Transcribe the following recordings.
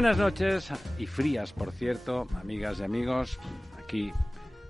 Buenas noches y frías, por cierto, amigas y amigos. Aquí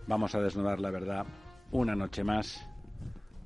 vamos a desnudar la verdad una noche más,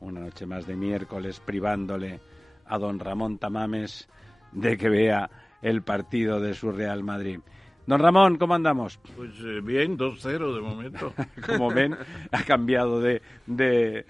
una noche más de miércoles, privándole a don Ramón Tamames de que vea el partido de su Real Madrid. Don Ramón, ¿cómo andamos? Pues eh, bien, 2-0 de momento. Como ven, ha cambiado de, de,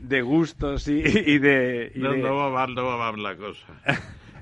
de gustos y, y de... y no, de- no va mal, no va mal la cosa.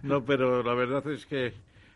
No, pero la verdad es que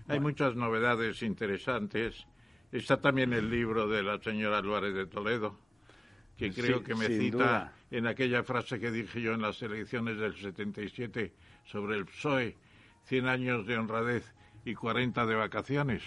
hay muchas novedades interesantes. Está también el libro de la señora Álvarez de Toledo, que creo Sí, que me cita duda. en aquella frase que dije yo en las elecciones del 77 sobre el PSOE, 100 años de honradez y 40 de vacaciones.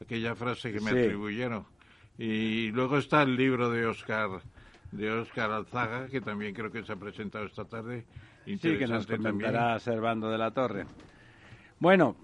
Aquella frase que me Sí. atribuyeron. Y luego está el libro de Oscar de Oscar Alzaga, que también creo que se ha presentado esta tarde. Sí, que nos también. comentará Servando de la Torre. Bueno,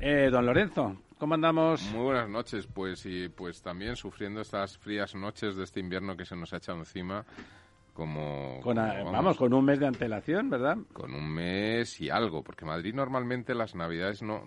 eh, don Lorenzo, ¿cómo andamos? Muy buenas noches, pues y pues también sufriendo estas frías noches de este invierno que se nos ha echado encima, como, Con, como, vamos, con un mes de antelación, ¿verdad? con un mes y algo, porque Madrid normalmente las Navidades no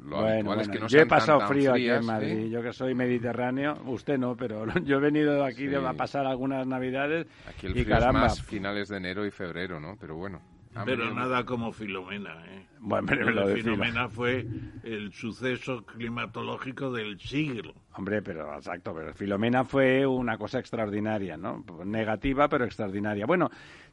lo bueno, habitual es que no yo he tan, pasado tan frío frías, aquí en Madrid, ¿eh? yo que soy mediterráneo, usted no, pero yo he venido aquí Sí. a pasar algunas navidades Aquí el y frío caramba, es más finales de enero y febrero, ¿no? Pero bueno. Han Pero nada como Filomena, ¿eh? Bueno, pero Lo de Filomena fue el suceso climatológico del siglo. Hombre, pero exacto, pero Filomena fue una cosa extraordinaria, ¿no? Negativa, pero extraordinaria. Bueno,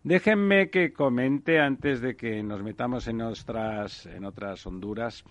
déjenme que comente antes de que nos metamos en otras, en otras Honduras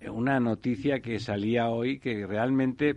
eh, una noticia que salía hoy que realmente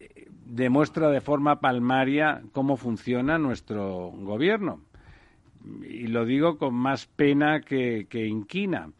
eh, demuestra de forma palmaria cómo funciona nuestro gobierno. Y lo digo con más pena que, inquina.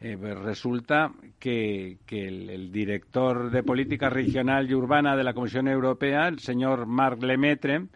Eh, pues resulta que, el, director de política regional y urbana de la Comisión Europea, el señor Marc Lemaitre,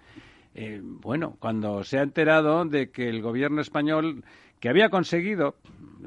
eh, bueno, cuando se ha enterado de que el gobierno español, que había conseguido,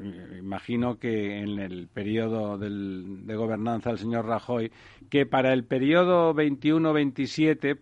eh, imagino que en el periodo de gobernanza del señor Rajoy, que para el periodo 21-27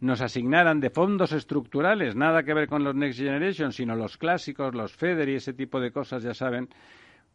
nos asignaran de fondos estructurales, nada que ver con los Next Generation, sino los clásicos, los FEDER y ese tipo de cosas, ya saben,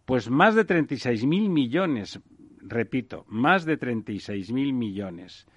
pues más de 36.000 millones, repito, más de 36.000 millones.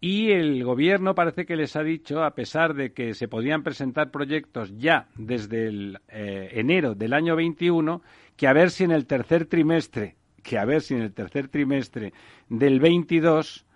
Y el gobierno parece que les ha dicho, a pesar de que se podían presentar proyectos ya desde el eh, enero del año 21, que a ver si en el tercer trimestre, que a ver si en el tercer trimestre del 22 eh,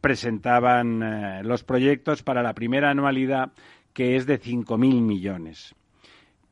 presentaban eh, los proyectos para la primera anualidad, que es de 5.000 millones.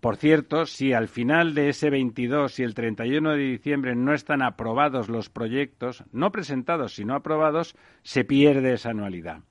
Por cierto, si al final de ese 22 y el 31 de diciembre no están aprobados los proyectos, no presentados, sino aprobados, se pierde esa anualidad.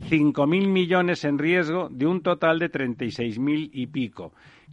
5.000 millones en riesgo de un total de 36.000 y pico,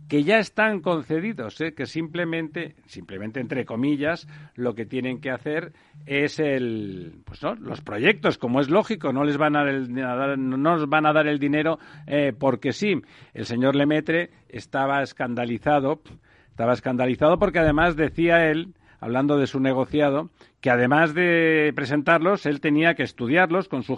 que ya están concedidos, ¿eh? que simplemente, simplemente entre comillas, lo que tienen que hacer es el, pues no, los proyectos, como es lógico, no les van a dar el, a dar- no nos van a dar el dinero eh, porque sí. El señor Lemetre estaba escandalizado, estaba escandalizado porque además decía él, hablando de su negociado, que además de presentarlos, él tenía que estudiarlos con su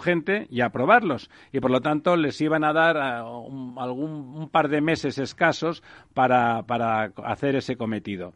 gente y aprobarlos. Y por lo tanto les iban a dar ah, un, algún, un par de meses escasos para, para hacer ese cometido.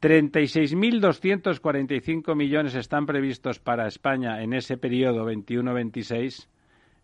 36.245 millones están previstos para España en ese periodo 21-26,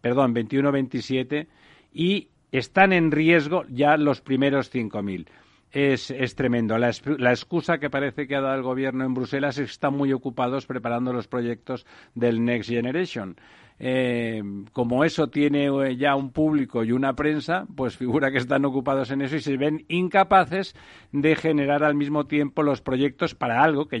perdón, 21-27, y están en riesgo ya los primeros 5.000 es, es tremendo. La, la excusa que parece que ha dado el gobierno en Bruselas es que están muy ocupados preparando los proyectos del Next Generation. Eh, como eso tiene eh, ya un público y una prensa, pues figura que están ocupados en eso y se ven incapaces de generar al mismo tiempo los proyectos para algo que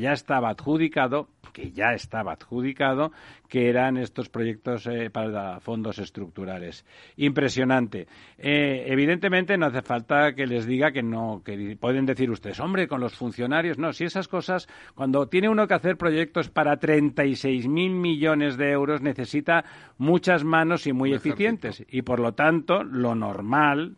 ya estaba adjudicado, que ya estaba adjudicado, que eran estos proyectos eh, para fondos estructurales. Impresionante. evidentemente no hace falta que les diga que no, que pueden decir ustedes, hombre, con los funcionarios, no, si esas cosas, cuando tiene uno que hacer proyectos para 36.000 millones de euros, necesita muchas manos y muy eficientes. Y por lo tanto, lo normal,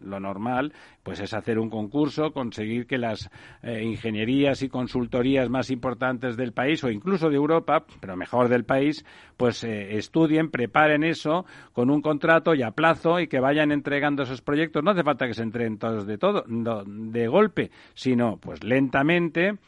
lo normal, pues es hacer un concurso, conseguir que las eh, ingenierías y consultorías más importantes del país o incluso de Europa, pero mejor del país, pues eh, estudien, preparen eso con un contrato y a plazo y que vayan entregando esos proyectos. No hace falta que se entreguen todos de todo, de golpe, sino pues lentamente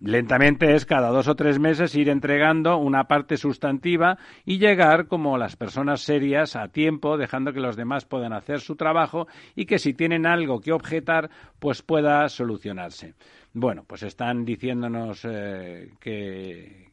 Lentamente es cada dos o tres meses ir entregando una parte sustantiva y llegar como las personas serias a tiempo, dejando que los demás puedan hacer su trabajo y que si tienen algo que objetar, pues pueda solucionarse. Bueno, pues están diciéndonos eh, que,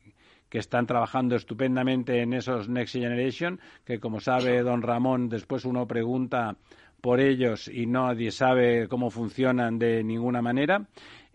que están trabajando estupendamente en esos Next Generation, que como sabe don Ramón, después uno pregunta por ellos y nadie sabe cómo funcionan de ninguna manera.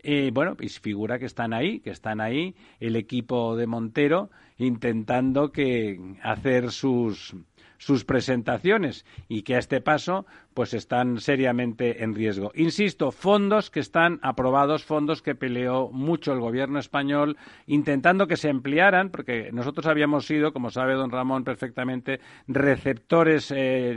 Y bueno, pues figura que están ahí, que están ahí el equipo de Montero intentando que hacer sus sus presentaciones y que a este paso pues están seriamente en riesgo. Insisto, fondos que están aprobados, fondos que peleó mucho el gobierno español intentando que se emplearan, porque nosotros habíamos sido, como sabe don Ramón perfectamente, receptores eh,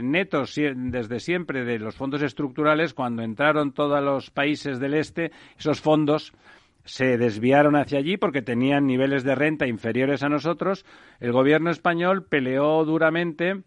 netos desde siempre de los fondos estructurales cuando entraron todos los países del este, esos fondos se desviaron hacia allí porque tenían niveles de renta inferiores a nosotros. El gobierno español peleó duramente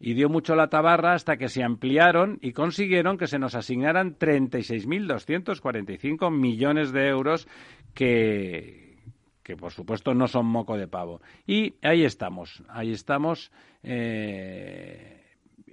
y dio mucho la tabarra hasta que se ampliaron y consiguieron que se nos asignaran 36.245 millones de euros que, que por supuesto no son moco de pavo. Y ahí estamos, ahí estamos. Eh,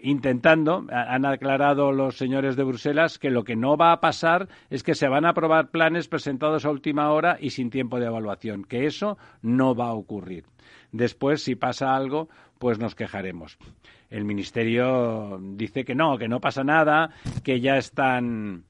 intentando, han aclarado los señores de Bruselas que lo que no va a pasar es que se van a aprobar planes presentados a última hora y sin tiempo de evaluación, que eso no va a ocurrir. Después, si pasa algo, pues nos quejaremos. El Ministerio dice que no, que no pasa nada, que ya están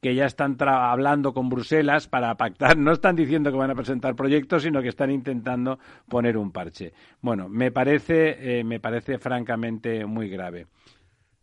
que ya están hablando con Bruselas para pactar. No están diciendo que van a presentar proyectos, sino que están intentando poner un parche. Bueno, me parece, eh, me parece francamente muy grave.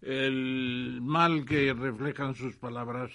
El mal que reflejan sus palabras,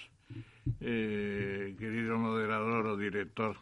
eh, querido moderador o director,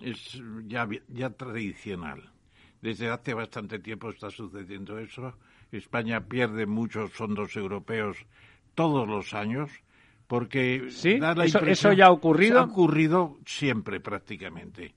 es ya, ya tradicional. Desde hace bastante tiempo está sucediendo eso. España pierde muchos fondos europeos todos los años porque ¿Sí? ¿Eso, ya ha ocurrido? Ha ocurrido siempre prácticamente.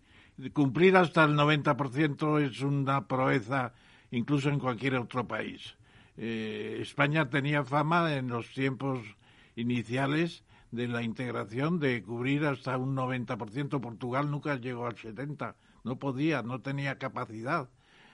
Cumplir hasta el 90% es una proeza incluso en cualquier otro país. Eh, España tenía fama en los tiempos iniciales de la integración de cubrir hasta un 90%. Portugal nunca llegó al 70%. No podía, no tenía capacidad.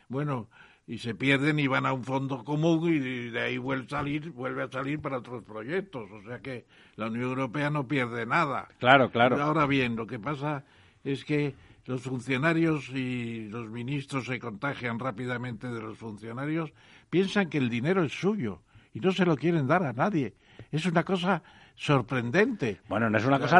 Bueno, y se pierden y van a un fondo común y de ahí vuelve a salir, vuelve a salir para otros proyectos. O sea que la Unión Europea no pierde nada. Claro, claro. Ahora bien, lo que pasa es que los funcionarios y los ministros se contagian rápidamente de los funcionarios, piensan que el dinero es suyo y no se lo quieren dar a nadie. Es una cosa sorprendente. Bueno, no es una cosa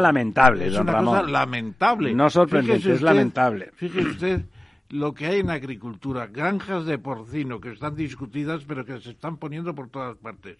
lamentable, es don una cosa lamentable. No sorprendente, es lamentable. Fíjese usted lo que hay en agricultura, granjas de porcino que están discutidas pero que se están poniendo por todas partes,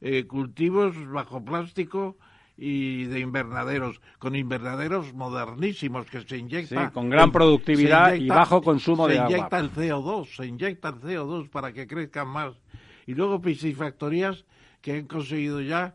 eh, cultivos bajo plástico y de invernaderos, con invernaderos modernísimos que se inyectan. con gran productividad y bajo consumo de agua. Se inyecta el CO2, se inyecta el CO2 para que crezcan más. Y luego piscifactorías que han conseguido ya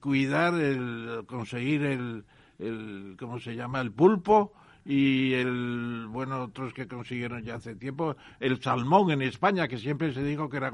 cuidar, el, conseguir el, el ¿cómo se llama?, el pulpo y el, bueno, otros que consiguieron ya hace tiempo, el salmón en España, que siempre se dijo que era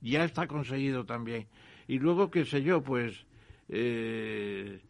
ya está conseguido también. Y luego, qué sé yo, pues, eh,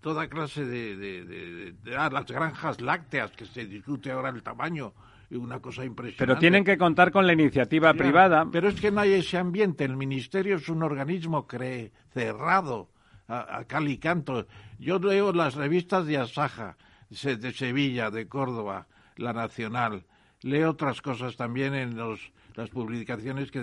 toda clase de, de, ah, las granjas lácteas, que se discute ahora el tamaño, una cosa impresionante. Pero tienen que contar con la iniciativa privada. Pero es que no hay ese ambiente. El ministerio es un organismo cree, cerrado a, a cal y canto. Yo leo las revistas de Asaja de Sevilla, de Córdoba, La Nacional. Lee otras cosas también en los las publicaciones que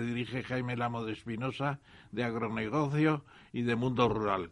dirige Jaime Lamo de Espinosa, de agronegocio y de mundo rural.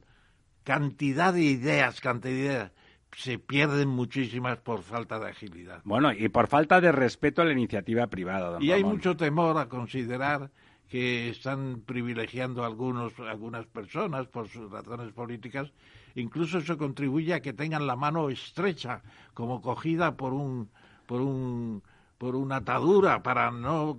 Cantidad de ideas, cantidad de ideas. Se pierden muchísimas por falta de agilidad. Bueno, y por falta de respeto a la iniciativa privada. Don y hay mucho temor a considerar que están privilegiando a algunos, algunas personas por sus razones políticas. Incluso eso contribuye a que tengan la mano estrecha, como cogida por un, por un por una atadura para no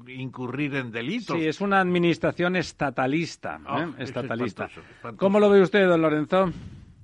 incurrir en delitos. Sí, es una administración estatalista. Ah, ¿eh? es estatalista. espantoso, espantoso. ¿Cómo lo ve usted, don Lorenzo?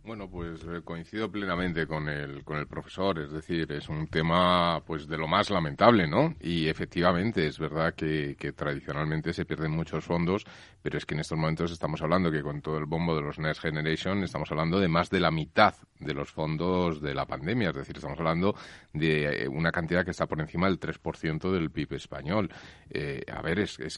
Bueno, pues eh, coincido plenamente con el, con el profesor, es decir, es un tema pues de lo más lamentable, ¿no? Y efectivamente es verdad que, que tradicionalmente se pierden muchos fondos, pero es que en estos momentos estamos hablando que con todo el bombo de los Next Generation estamos hablando de más de la mitad de los fondos de la pandemia, es decir, estamos hablando de eh, una cantidad que está por encima del 3% del PIB español. Eh, a ver, es, es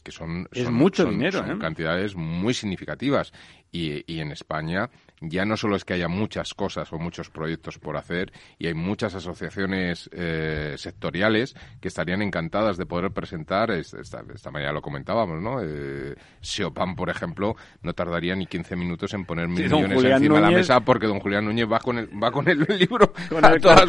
que son, Es son- mucho son- dinero, son ¿eh? cantidades muy significativas. Y, y en España ya no solo es que haya muchas cosas o muchos proyectos por hacer, y hay muchas asociaciones eh, sectoriales que estarían encantadas de poder presentar, es- esta, esta mañana lo comentábamos, ¿no? Eh, Seopan, por ejemplo, no tardaría ni 15 minutos en poner mil millones Julián encima de la mesa porque don Julián Núñez va con el, va con el libro Con a el todas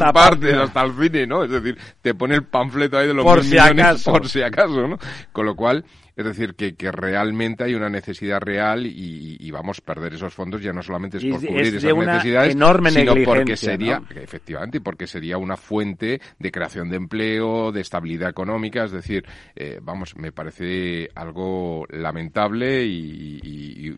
partes, hasta el cine, ¿no? Es decir, te pone el panfleto ahí de los Por mil si millones acaso. por si acaso, ¿no? Con lo cual, es decir, que, que realmente hay una necesidad real y, y vamos a perder esos fondos ya no solamente es por es cubrir de esas una necesidades, enorme sino porque sería, ¿no? efectivamente, porque sería una fuente de creación de empleo, de estabilidad económica, es decir, eh, vamos, me parece algo lamentable y, y- y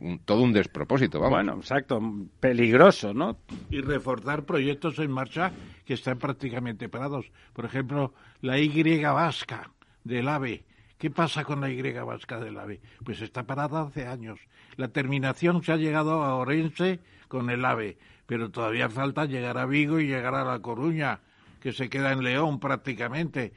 un- todo un despropósito, vamos. Bueno, exacto. Peligroso, ¿no? y reforzar proyectos en marcha que están prácticamente parados. Por ejemplo, la Y vasca del AVE. ¿Qué pasa con la Y vasca del AVE? Pues está parada hace años. La terminación se ha llegado a Orense con el AVE, pero todavía falta llegar a Vigo y llegar a La Coruña, que se queda en León prácticamente.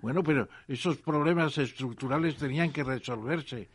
Bueno, pero esos problemas estructurales tenían que resolverse.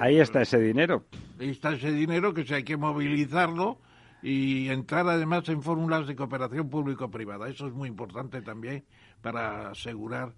Ahí está ese dinero. Ahí está ese dinero que se hay que movilizarlo y entrar además en fórmulas de cooperación público-privada. Eso es muy importante también para asegurar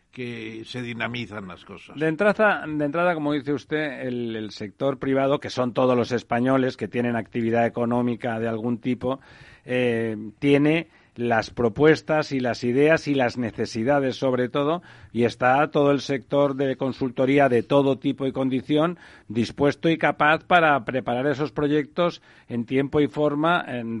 que se dinamizan las cosas. De entrada, de entrada como dice usted, el, el sector privado, que son todos los españoles que tienen actividad económica de algún tipo, eh, tiene las propuestas y las ideas y las necesidades sobre todo y está todo el sector de consultoría de todo tipo y condición dispuesto y capaz para preparar esos proyectos en tiempo y forma en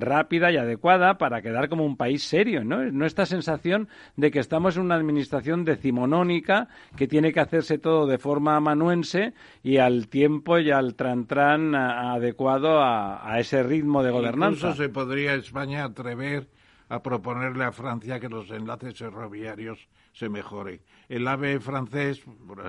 rápida y adecuada para quedar como un país serio, ¿no? No esta sensación de que estamos en una administración decimonónica que tiene que hacerse todo de forma amanuense y al tiempo y al tran-tran a- adecuado a, a ese ritmo de gobernanza. Incluso se podría España atrever a proponerle a Francia que los enlaces ferroviarios se mejoren. El AVE francés,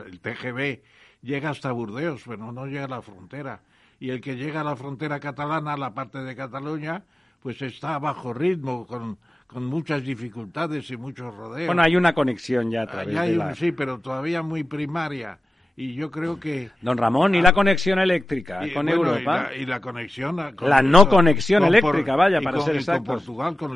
el TGV, llega hasta Burdeos, pero no llega a la frontera. Y el que llega a la frontera catalana, la parte de Cataluña, pues está a bajo ritmo, con, con muchas dificultades y muchos rodeos. Bueno, hay una conexión ya a través Ya hay de un- la... Sí, pero todavía muy primaria. Y yo creo que... Don Ramón, ¿y la conexión eléctrica y, con bueno, y Europa? la, y la conexión... a- con- La no conexión con eléctrica, vaya, para con- ser y con. Portugal, con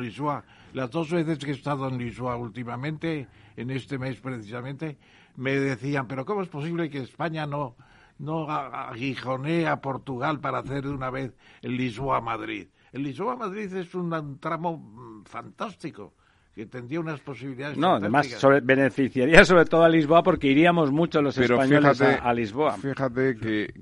Lisboa. Las dos veces que he estado en Lisboa últimamente, en este mes precisamente, me decían, pero ¿cómo es posible que España no, no aguijonee a Portugal para hacer de una vez el Lisboa-Madrid? El Lisboa-Madrid es un, un tramo mm, fantástico, que tendría unas posibilidades No, además sobre- beneficiaría sobre todo a Lisboa porque iríamos mucho los Pero españoles fíjate, a, a Lisboa. Fíjate que,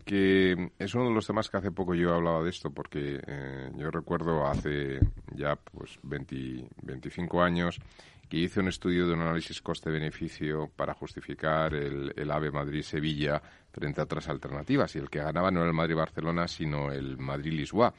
que es uno de los temas que hace poco yo hablaba de esto, porque eh, yo recuerdo hace ya pues 20 25 años que hice un estudio de un análisis coste-beneficio para justificar el, el AVE Madrid-Sevilla frente a otras alternativas. Y el que ganaba no era el Madrid-Barcelona, sino el Madrid-Lisboa.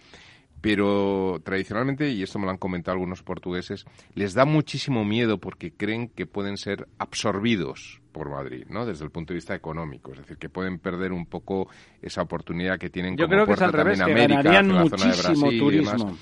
Pero tradicionalmente, y esto me lo han comentado algunos portugueses, les da muchísimo miedo porque creen que pueden ser absorbidos por Madrid, ¿no? Desde el punto de vista económico, es decir, que pueden perder un poco esa oportunidad que tienen Yo como creo que es puerta al revés, también que América, ganarían hacia la zona de muchísimo Brasil y demás. turismo.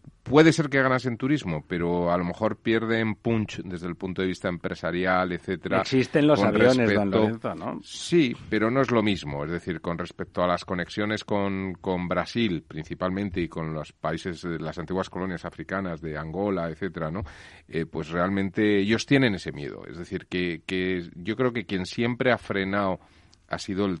Puede ser que ganase en turismo, pero a lo mejor pierde en punch desde el punto de vista empresarial, etcétera. Existen los aviones, don Lorenzo, ¿no? Sí, pero no es lo mismo. Es decir, con respecto a las conexiones con, con Brasil, principalmente, y con los países, las antiguas colonias africanas de Angola, etcétera, ¿no? Eh, pues realmente ellos tienen ese miedo. Es decir, que, que yo creo que quien siempre ha frenado ha sido el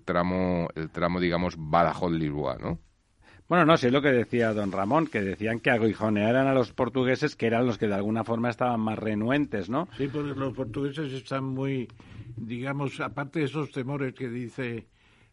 tramo, el tramo digamos, Badajoz-Lisboa, ¿no? Bueno, no, sé lo que decía don Ramón, que decían que aguijonearan a los portugueses, que eran los que de alguna forma estaban más renuentes, ¿no? Sí, porque los portugueses están muy, digamos, aparte de esos temores que dice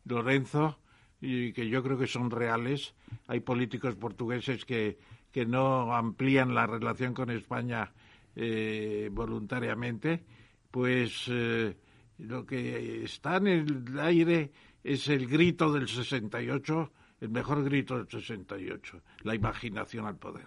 Lorenzo, y que yo creo que son reales, hay políticos portugueses que, que no amplían la relación con España eh, voluntariamente, pues eh, lo que está en el aire es el grito del 68 el mejor grito del 68, la imaginación al poder.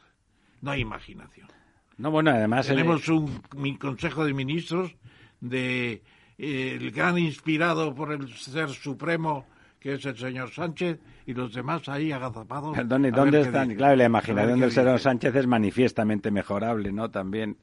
No hay imaginación. No, bueno, además... Tenemos un Consejo de Ministros de eh, el gran inspirado por el ser supremo que es el señor Sánchez y los demás ahí agazapados. ¿Dónde, dónde están? Claro, la imaginación del señor Sánchez es manifiestamente mejorable, ¿no? También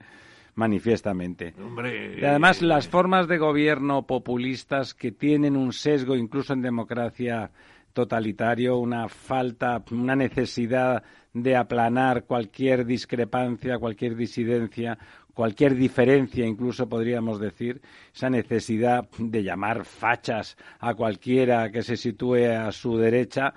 manifiestamente. Hombre, y además las formas de gobierno populistas que tienen un sesgo incluso en democracia totalitario, una falta, una necesidad de aplanar cualquier discrepancia, cualquier disidencia, cualquier diferencia, incluso podríamos decir, esa necesidad de llamar fachas a cualquiera que se sitúe a su derecha,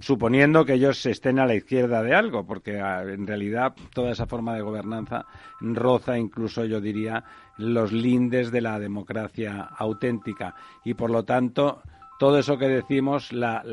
suponiendo que ellos estén a la izquierda de algo, porque ah, en realidad toda esa forma de gobernanza roza incluso, yo diría, los lindes de la democracia auténtica. Y, por lo tanto, todo eso que decimos, la,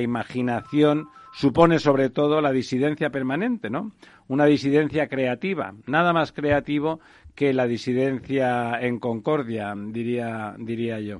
imaginación supone sobre todo la disidencia permanente, ¿no? Una disidencia creativa, nada más creativo que la disidencia en concordia, diría, diría yo.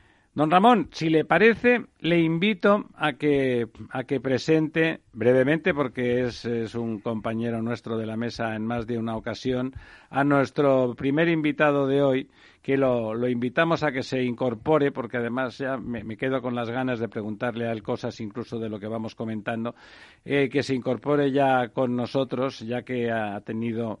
Don Ramón, si le parece, le invito a que, a que presente brevemente, porque es, es, un compañero nuestro de la mesa en más de una ocasión, a nuestro primer invitado de hoy, que lo, lo invitamos a que se incorpore, porque además ya me, me, quedo con las ganas de preguntarle a él cosas incluso de lo que vamos comentando, eh, que se incorpore ya con nosotros, ya que ha tenido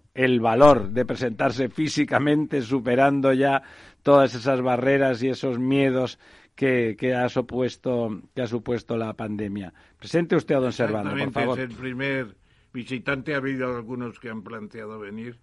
el valor de presentarse físicamente, superando ya todas esas barreras y esos miedos que, que, ha, supuesto, que ha supuesto la pandemia. Presente usted a don Servando, por favor. Es el primer visitante, ha habido algunos que han planteado venir,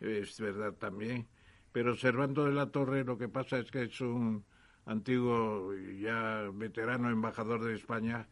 es verdad también, pero Servando de la Torre lo que pasa es que es un antiguo, ya veterano embajador de España,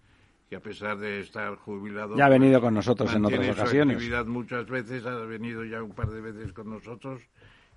que a pesar de estar jubilado... Ya ha venido con nosotros en otras ocasiones. Actividad muchas veces, ha venido ya un par de veces con nosotros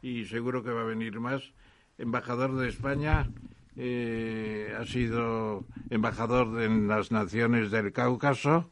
y seguro que va a venir más embajador de España, eh, ha sido embajador en las naciones del Cáucaso,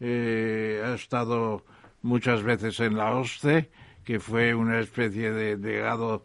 eh, ha estado muchas veces en la OSCE, que fue una especie de legado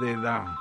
de la...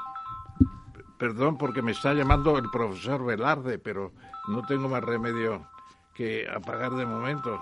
Perdón porque me está llamando el profesor Velarde, pero no tengo más remedio que apagar de momento.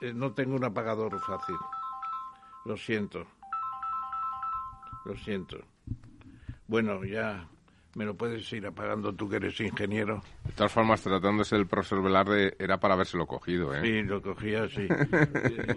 Eh, no tengo un apagador fácil. Lo siento. Lo siento. Bueno, ya me lo puedes ir apagando tú que eres ingeniero. De todas formas, tratándose del profesor Velarde, era para habérselo cogido, ¿eh? Sí, lo cogía, sí.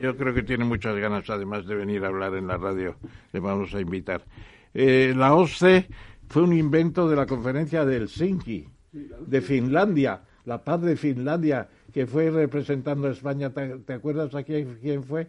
Yo creo que tiene muchas ganas, además de venir a hablar en la radio. Le vamos a invitar. Eh, la OSCE fue un invento de la conferencia de Helsinki, de Finlandia, la paz de Finlandia, que fue representando a España. ¿Te, acuerdas aquí quién fue?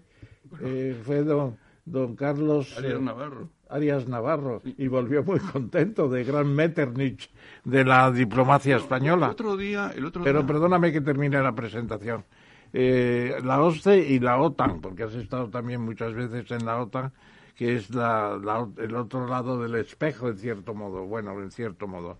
Eh, fue don, don Carlos... Arias Navarro. Arias Navarro y volvió muy contento de gran Metternich de la diplomacia española. El otro día, el otro Pero día... perdóname que termine la presentación. Eh, la OSCE y la OTAN, porque has estado también muchas veces en la OTAN, que es la, la, el otro lado del espejo, en cierto modo. Bueno, en cierto modo.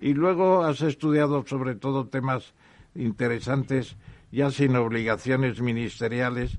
Y luego has estudiado sobre todo temas interesantes, ya sin obligaciones ministeriales,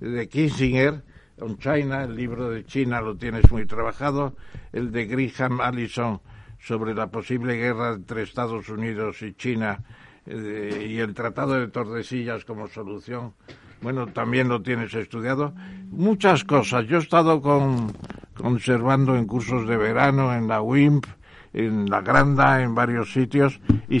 de Kissinger, on China, el libro de China lo tienes muy trabajado, el de Graham Allison sobre la posible guerra entre Estados Unidos y China eh, y el Tratado de Tordesillas como solución, bueno, también lo tienes estudiado. Muchas cosas. Yo he estado con, conservando en cursos de verano, en la WIMP, en la Granda, en varios sitios, y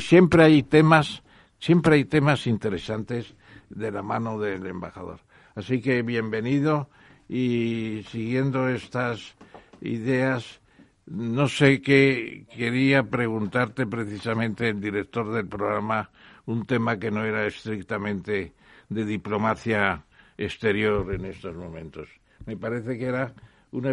siempre hay temas, siempre hay temas interesantes de la mano del embajador. Así que bienvenido y siguiendo estas ideas, no sé qué quería preguntarte precisamente el director del programa, un tema que no era estrictamente de diplomacia exterior en estos momentos. Me parece que era una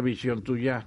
visión tuya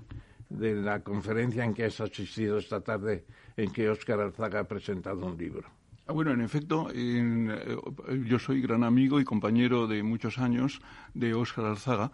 de la conferencia en que has asistido esta tarde, en que Óscar Alzaga ha presentado un libro. Ah, bueno, en efecto, eh, yo soy gran amigo y compañero de muchos años de Óscar Alzaga.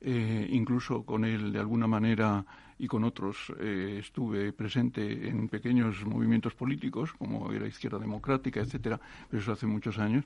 Eh, incluso con él, de alguna manera, y con otros, eh, estuve presente en pequeños movimientos políticos, como era Izquierda Democrática, etcétera, pero eso hace muchos años.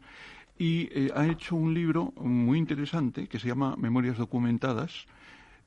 Y ha hecho un libro muy interesante que se llama Memorias Documentadas,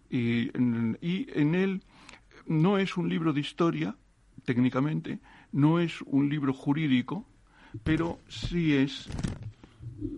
y, en él no es un libro de historia, técnicamente, no es un libro jurídico, pero sí es,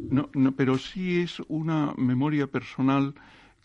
no, pero sí es una memoria personal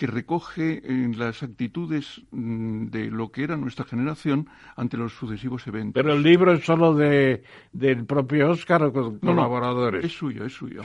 que recoge en las actitudes mm, de lo que era nuestra generación ante los sucesivos eventos. Pero el libro es solo de, del propio Oscar o con colaboradores. es suyo, es suyo.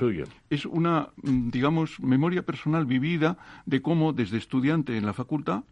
Es una, mm, digamos, memoria personal vivida de cómo desde estudiante en la facultad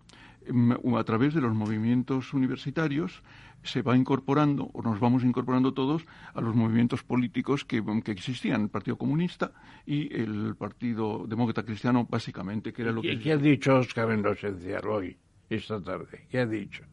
mm, a través de los movimientos universitarios se va incorporando, o nos vamos incorporando todos, a los movimientos políticos que, existían, el Partido Comunista y el Partido Demócrata Cristiano, básicamente, que era lo que... ¿Qué ha dicho Oscar en esencial hoy, esta tarde? ¿Qué ha dicho?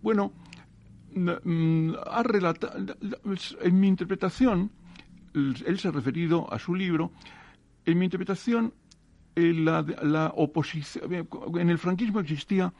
Bueno, mm, ha relatado, en mi interpretación, él se ha referido a su libro, en mi interpretación, eh, la, la oposición, en el franquismo existía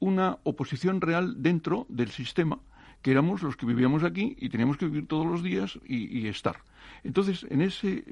una oposición real dentro del sistema, que éramos los que vivíamos aquí y teníamos que vivir todos los días y, estar. Entonces, en ese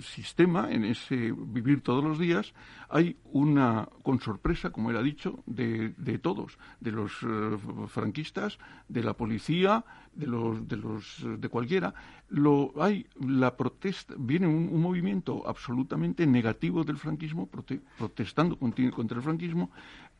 sistema, en ese vivir todos los días, hay una, con sorpresa, como era dicho, de, todos, de los eh, franquistas, de la policía, de los, de los, de cualquiera. Lo, hay la protesta, viene un, movimiento absolutamente negativo del franquismo, protestando contra el franquismo,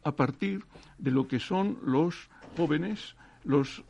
a partir de lo que son los jóvenes, los,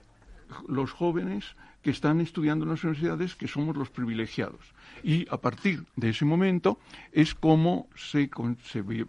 los jóvenes que están estudiando en las universidades, que somos los privilegiados. Y a partir de ese momento es como se,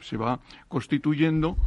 se, va constituyendo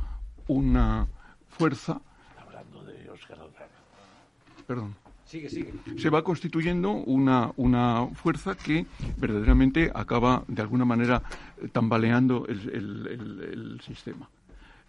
una fuerza. Hablando de Oscar Perdón. Sigue, sigue. Se va constituyendo una, una fuerza que verdaderamente acaba de alguna manera tambaleando el, el sistema.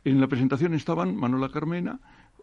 En la presentación estaban Manuela Carmena,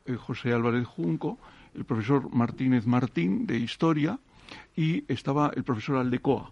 eh, José Álvarez Junco, el profesor Martínez Martín de Historia y estaba el profesor Aldecoa.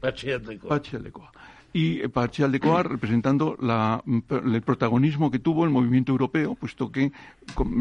Pachi Aldecoa. Pachi Aldecoa. Y eh, Pachi Aldecoa representando la, el protagonismo que tuvo el movimiento europeo, puesto que,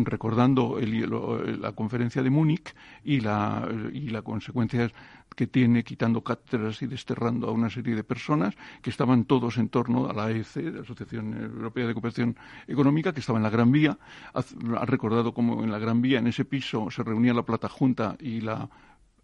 recordando la conferencia de Múnich y, la, y las consecuencias que tiene quitando cátedras y desterrando a una serie de personas que estaban todos en torno a la AEC, la Asociación Europea de Cooperación Económica, que estaba en la Gran Vía. Ha recordado cómo en la Gran Vía, en ese piso, se reunía la Plata Junta y la,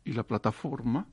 y la plataforma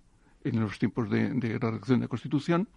en los tiempos de, de redacción de la Constitución.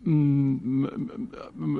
Mm,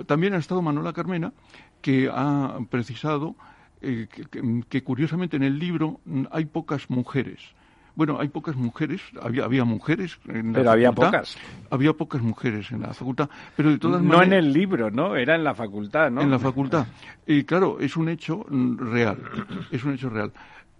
también ha estado Manuela Carmena, que ha precisado eh, que, curiosamente en el libro hay pocas mujeres. Bueno, hay pocas mujeres, había, había mujeres en la Pero había pocas. Había pocas mujeres en la facultad, pero de todas No en el libro, ¿no? Era en la facultad, ¿no? En la facultad. Y claro, es un hecho real, es un hecho real.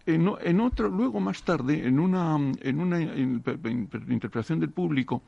En, en otro, luego más tarde, en una, en una interpretación del público,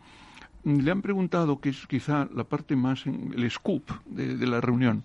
le han preguntado, que es quizá la parte más, el scoop de la reunión,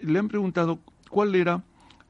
le han preguntado cuál era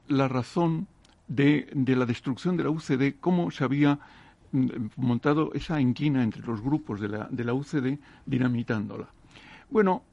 la razón de, la destrucción de la UCD, cómo se había mm, montado esa inquina entre los grupos de la, UCD dinamitándola. Bueno,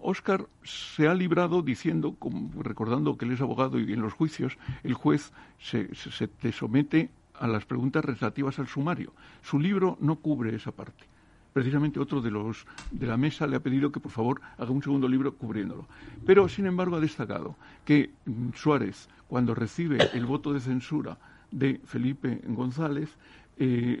Oscar mm, se ha librado diciendo, recordando que él es abogado y en los juicios el juez se, se, se somete a las preguntas relativas al sumario. Su libro no cubre esa parte precisamente otro de los de la mesa le ha pedido que por favor haga un segundo libro cubriéndolo. Pero sin embargo ha destacado que mm, Suárez cuando recibe el voto de censura de Felipe González, eh,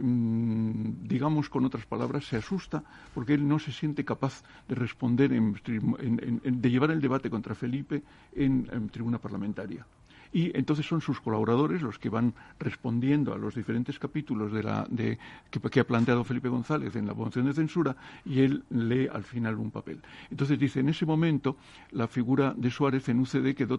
mm, digamos con otras palabras, se asusta porque él no se siente capaz de responder, de llevar el debate contra Felipe en, tribuna parlamentaria. Y entonces son sus colaboradores los que van respondiendo a los diferentes capítulos de la, de, que, ha planteado Felipe González en la moción de censura y él lee al final un papel. Entonces dice, en ese momento la figura de Suárez en UCD quedó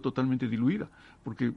totalmente diluida, porque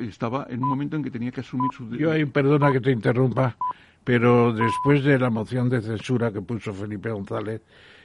estaba en un momento en que tenía que asumir su... Yo, hay, perdona que te interrumpa, pero después de la moción de censura que puso Felipe González,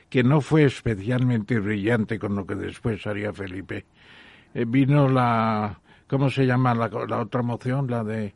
que no fue especialmente brillante con lo que después haría Felipe, eh, vino la, ¿cómo se llama la, otra moción? La de,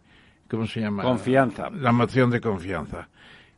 ¿cómo se llama? Confianza. La moción de confianza.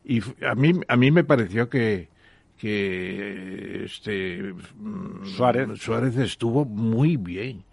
Y a mí, a mí me pareció que, que este mm, Suárez. Suárez estuvo muy bien.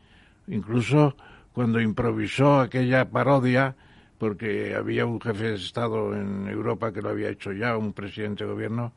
Incluso cuando improvisó aquella parodia, porque había un jefe de Estado en Europa que lo había hecho ya, un presidente de gobierno,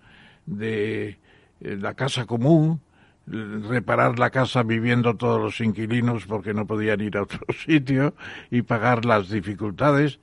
de eh, la casa común, reparar la casa viviendo todos los inquilinos porque no podían ir a otro sitio y pagar las dificultades.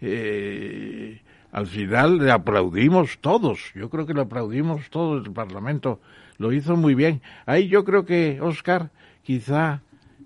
Eh, al final le aplaudimos todos, yo creo que le aplaudimos todos el Parlamento, lo hizo muy bien. Ahí yo creo que Oscar quizá...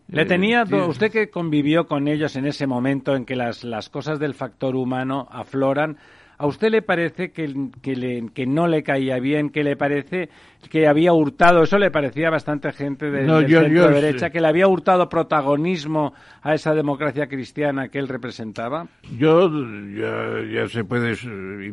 Le eh, tenía, usted que convivió con ellos en ese momento en que las, las cosas del factor humano afloran, ¿A usted le parece que, que, no le caía bien, que le parece que había hurtado, eso le parecía a bastante gente de, no, derecha, que le había hurtado protagonismo a esa democracia cristiana que él representaba? Yo, ya, se puede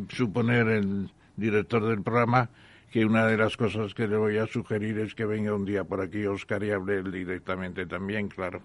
suponer el director del programa que una de las cosas que le voy a sugerir es que venga un día por aquí Oscar y hable él directamente también, claro.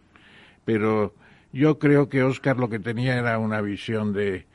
Pero yo creo que Oscar lo que tenía era una visión de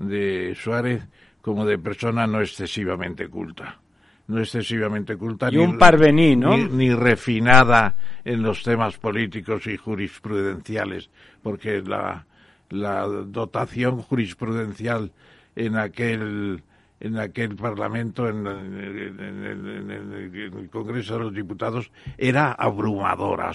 de Suárez como de persona no excesivamente culta. No excesivamente culta. Y un parvení, ¿no? Ni, refinada en los temas políticos y jurisprudenciales, porque la, la dotación jurisprudencial en aquel en aquel Parlamento, en, el Congreso de los Diputados, era abrumadora.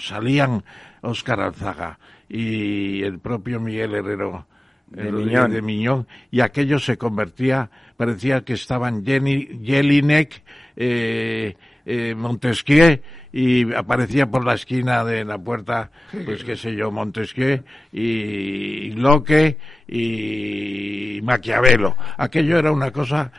Salían Óscar Alzaga y el propio Miguel Herrero de, Miñón. y aquello se convertía, parecía que estaban Jenny, Jelinek, eh, eh, Montesquieu y aparecía por la esquina de la puerta, pues qué sé yo, Montesquieu y Locke y Maquiavelo. Aquello era una cosa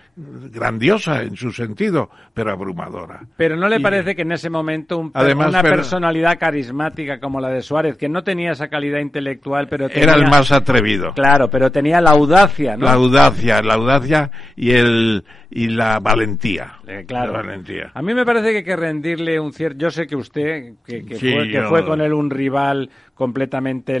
grandiosa en su sentido, pero abrumadora. Pero ¿no le parece que en ese momento una personalidad carismática como la de Suárez, que no tenía esa calidad intelectual, pero Era el más atrevido. Claro, pero tenía la audacia, ¿no? La audacia, la audacia y el y la valentía. Eh, claro. valentía. A mí me parece que hay que rendirle un cierto... Yo sé que usted, que, fue, que fue con él un rival completamente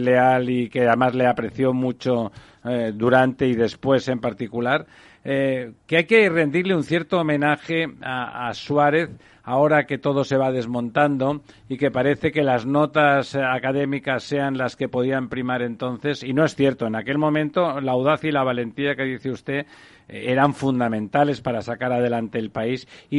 leal y que además le apreció mucho eh, durante y después en particular, eh, que hay que rendirle un cierto homenaje a, Suárez ahora que todo se va desmontando y que parece que las notas académicas sean las que podían primar entonces. Y no es cierto. En aquel momento la audacia y la valentía que dice usted eh, eran fundamentales para sacar adelante el país y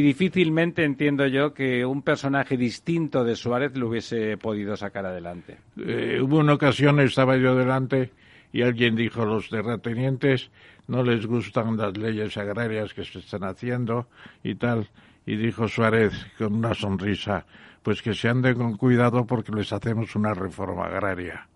difícilmente entiendo yo que un personaje distinto de Suárez lo hubiese podido sacar adelante. Eh, hubo una ocasión, estaba yo delante y alguien dijo los terratenientes no les gustan las leyes agrarias que se están haciendo y tal. Y dijo Suárez con una sonrisa, pues que se anden con cuidado porque les hacemos una reforma agraria.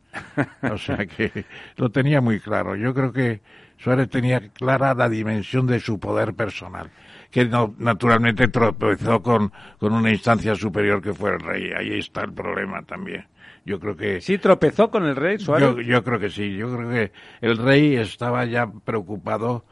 o sea que lo tenía muy claro. Yo creo que Suárez tenía clara la dimensión de su poder personal, que no, naturalmente tropezó con, con una instancia superior que fue el rey. Ahí está el problema también. Yo creo que... ¿Sí tropezó con el rey Suárez? Yo, creo que sí. Yo creo que el rey estaba ya preocupado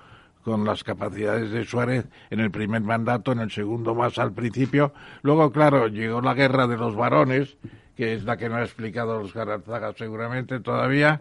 con las capacidades de Suárez en el primer mandato, en el segundo más al principio. Luego, claro, llegó la guerra de los varones, que es la que no ha explicado los Arzaga seguramente todavía,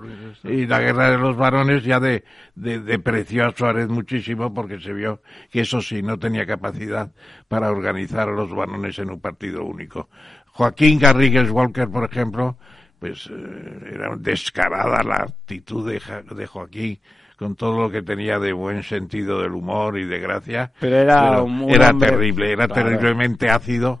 y la guerra de los varones ya de, de, depreció a Suárez muchísimo porque se vio que eso sí no tenía capacidad para organizar a los varones en un partido único. Joaquín Garrigues Walker, por ejemplo, pues eh, era descarada la actitud de, de, Joaquín con todo lo que tenía de buen sentido del humor y de gracia. Pero era, era terrible, era terriblemente ácido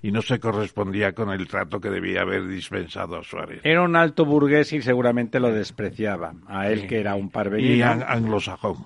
y no se correspondía con el trato que debía haber dispensado a Suárez. Era un alto burgués y seguramente lo despreciaba, a él que era un parvenino. Y anglosajón.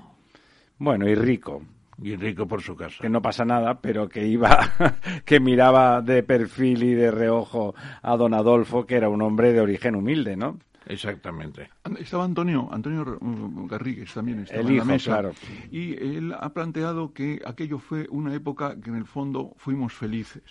Bueno, y rico y rico por su casa. Que no pasa nada, pero que iba, que miraba de perfil y de reojo a don Adolfo, que era un hombre de origen humilde, ¿no? Exactamente. Estaba Antonio, Antonio Garrigues también estaba El en la mesa. claro. Y él ha planteado que aquello fue una época que en el fondo fuimos felices.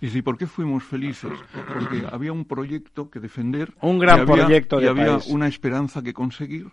Y ¿y por qué fuimos felices? Porque había un proyecto que defender. Un gran y había- proyecto de Y había país. una esperanza que conseguir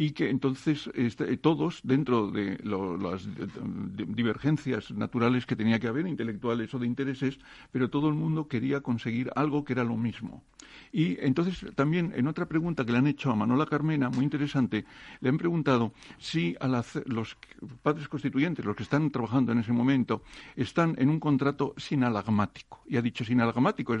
y que entonces este, todos, dentro de lo- las di- divergencias naturales que tenía que haber, intelectuales o de intereses, pero todo el mundo quería conseguir algo que era lo mismo. Y entonces también en otra pregunta que le han hecho a Manola Carmena, muy interesante, le han preguntado si al hacer- los padres constituyentes, los que están trabajando en ese momento, están en un contrato sinalagmático. Y ha dicho sinalagmático, es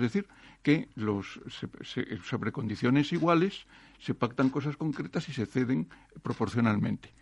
decir, que los, se- se- sobre condiciones iguales se pactan cosas concretas y se ceden proporcionalmente.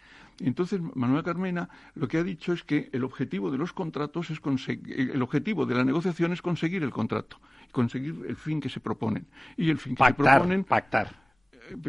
Entonces, Manuel Carmena lo que ha dicho es que el objetivo de los contratos es conseguir, el objetivo de la negociación es conseguir el contrato, conseguir el fin que se proponen. Y el fin que se proponen pactar.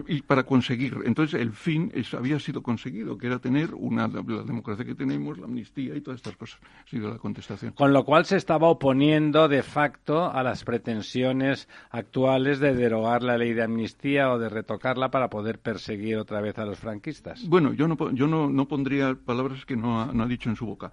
Y para conseguir. Entonces, el fin es- había sido conseguido, que era tener una, la democracia que tenemos, la amnistía y todas estas cosas. Ha sido la contestación. Con lo cual se estaba oponiendo de facto a las pretensiones actuales de derogar la ley de amnistía o de retocarla para poder perseguir otra vez a los franquistas. Bueno, yo no, yo no, no pondría palabras que no ha, no ha dicho en su boca,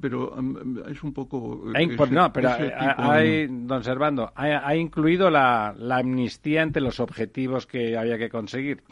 pero es un poco... Ha ese- no, pero ese hay, de- don Servando, ha, ha incluido la, la amnistía entre los objetivos que había que conseguir.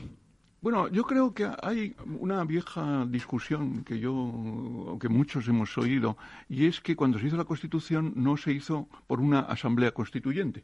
Bueno, yo creo que hay una vieja discusión que yo, que muchos hemos oído, y es que cuando se hizo la Constitución no se hizo por una asamblea constituyente.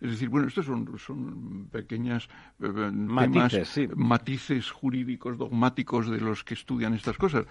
Es decir, bueno, estos son, son pequeñas eh, eh, Matices, temas, sí. matices jurídicos, dogmáticos de los que estudian estas cosas.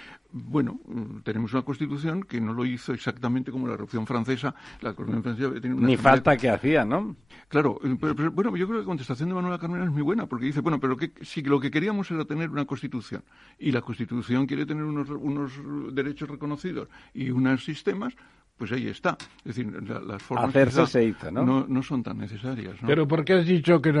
Bueno, mm, tenemos una constitución que no lo hizo exactamente como la Revolución Francesa. La Revolución Francesa tenido una Ni falta que hacía, ¿no? Claro, eh, pero, pero, bueno, yo creo que la contestación de Manuela Carmena es muy buena, porque dice, bueno, pero que, si lo que queríamos era tener una constitución, y la constitución quiere tener unos, unos derechos reconocidos y unos sistemas, pues ahí está. Es decir, la- las formas Hacerse se hizo, ¿no? no no son tan necesarias. ¿no? Pero ¿por qué has dicho que no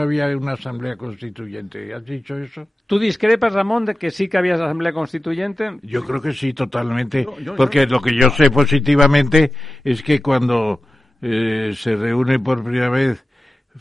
había una asamblea constituyente? ¿Has dicho eso? ¿Tú discrepas, Ramón, de que sí que había asamblea constituyente? Yo creo que sí, totalmente. Yo- yo- porque yo- lo que yo sé positivamente es que cuando eh, se reúne por primera vez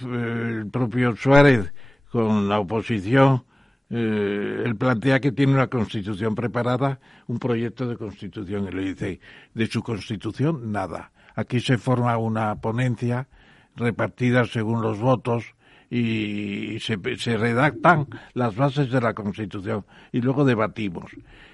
eh, el propio Suárez con la oposición, eh, él plantea que tiene una constitución preparada, un proyecto de constitución, y le dice, de su constitución, nada. Aquí se forma una ponencia repartida según los votos y se, se redactan las bases de la Constitución y luego debatimos.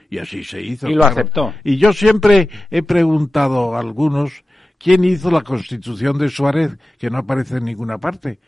Y así se hizo. Y lo aceptó. Y yo siempre he preguntado a algunos quién hizo la Constitución de Suárez, que no aparece en ninguna parte.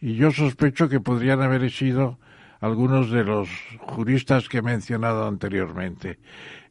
Y yo sospecho que podrían haber sido algunos de los juristas que he mencionado anteriormente.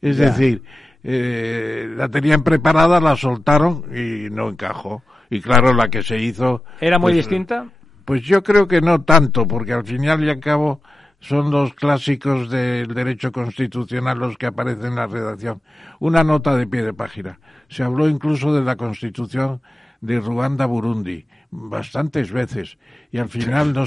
Es Ya. decir, eh, la tenían preparada, la soltaron y no encajó. Y claro, la que se hizo... ¿Era muy pues, distinta? pues yo creo que no tanto, porque al final y al cabo son los clásicos del derecho constitucional los que aparecen en la redacción. Una nota de pie de página. Se habló incluso de la constitución de Ruanda-Burundi bastantes veces y al final no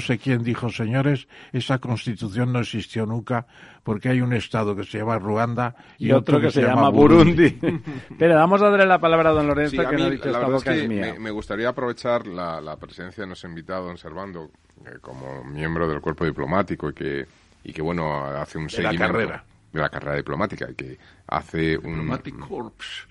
sé quién dijo señores esa constitución no existió nunca porque hay un estado que se llama Ruanda Y, otro que, se, llama Burundi. Pero vamos a darle la palabra a don Lorenzo, Sí, a que mí no ha dicho la esta es boca que es mía. me, me gustaría aprovechar la, la presencia de nuestro invitado, don Servando, eh, como miembro del cuerpo diplomático y que, y que bueno, hace un la seguimiento carrera. de la carrera diplomática y que hace un Diplomatic Corps.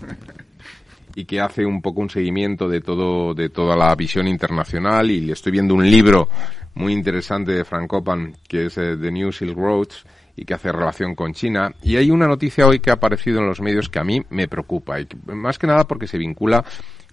y que hace un poco un seguimiento de todo de toda la visión internacional. Y le estoy viendo un libro muy interesante de Frank Copan que es eh, The New Silk Roads y que hace relación con China. Y hay una noticia hoy que ha aparecido en los medios que a mí me preocupa y más que nada porque se vincula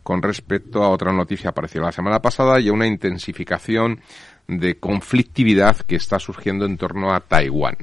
con respecto a otra noticia apareció la semana pasada y a una intensificación de conflictividad que está surgiendo en torno a Taiwán.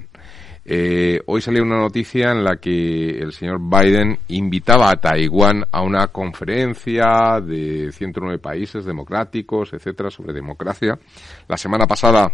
Eh, hoy salió una noticia en la que el señor Biden invitaba a Taiwán a una conferencia de 109 países democráticos, etcétera, sobre democracia. La semana pasada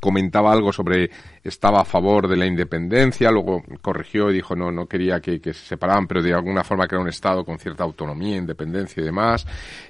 comentaba algo sobre estaba a favor de la independencia, luego corrigió y dijo no, no quería que, se separaban, pero de alguna forma era un Estado con cierta autonomía, independencia y demás.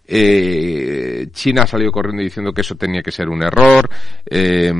Eh, China salió corriendo diciendo que eso tenía que ser un error. Eh,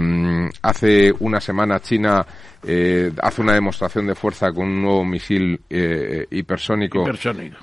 hace una semana China eh, hace una demostración de fuerza con un nuevo misil eh, hipersónico,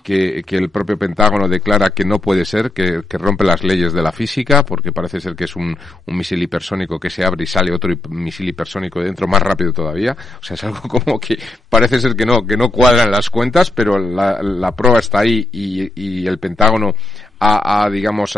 Que, el propio Pentágono declara que no puede ser, que, rompe las leyes de la física, porque parece ser que es un, misil hipersónico que se abre y sale otro misil hipersónico dentro más rápido todavía. O sea, es algo como que parece ser que no, que no cuadran las cuentas, pero la, prueba está ahí y, el Pentágono ha, digamos,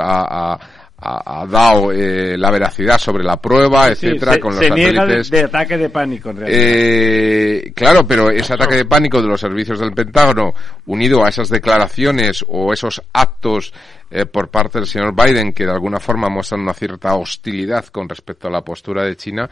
ha ha, dado eh, la veracidad sobre la prueba, etcétera, con los se niega de, ataque de pánico, en realidad. Eh, claro, pero ese ataque de pánico de los servicios del Pentágono, unido a esas declaraciones o esos actos eh, por parte del señor Biden, que de alguna forma muestran una cierta hostilidad con respecto a la postura de China,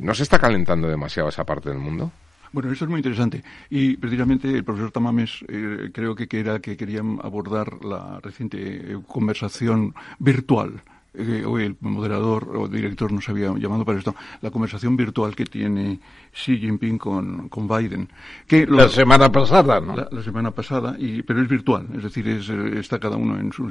¿no se está calentando demasiado esa parte del mundo? Bueno, eso es muy interesante. Y precisamente el profesor Tamames eh, creo que era que querían abordar la reciente eh, conversación virtual eh, o el moderador o director nos había llamado para esto, la conversación virtual que tiene Xi Jinping con, con Biden. Que la semana pasada, ¿no? La, semana pasada, y, pero es virtual, es decir, es, está cada uno en su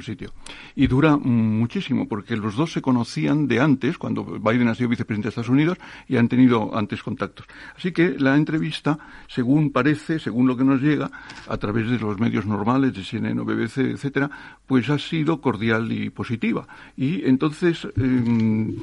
sitio. Y dura muchísimo, porque los dos se conocían de antes, cuando Biden ha sido vicepresidente de Estados Unidos, y han tenido antes contactos. Así que la entrevista, según parece, según lo que nos llega, a través de los medios normales, de CNN o BBC, etcétera, pues ha sido cordial y positiva. Y entonces, em,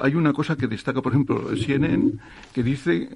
hay una cosa que destaca, por ejemplo, CNN, que dice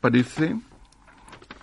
parece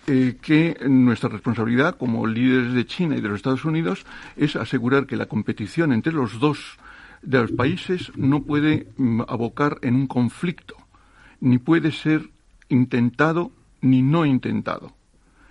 eh, que nuestra responsabilidad como líderes de China y de los Estados Unidos es asegurar que la competición entre los dos de los países no puede mm, abocar en un conflicto, ni puede ser intentado ni no intentado.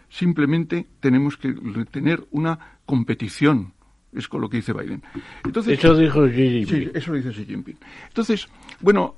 Simplemente tenemos que tener una competición, es con lo que dice Biden. Entonces, eso dijo Xi Jinping. Sí, eso lo dice Xi Jinping. Entonces, bueno,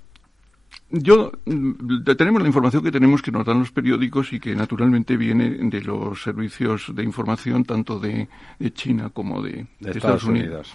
yo mm, tenemos la información que tenemos que nos dan los periódicos y que naturalmente viene de los servicios de información tanto de, China como de, Estados, Unidos.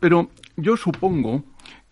Pero yo supongo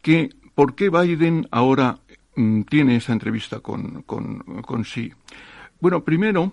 que ¿por qué Biden ahora mm, tiene esa entrevista con, con, con Xi? Bueno, primero,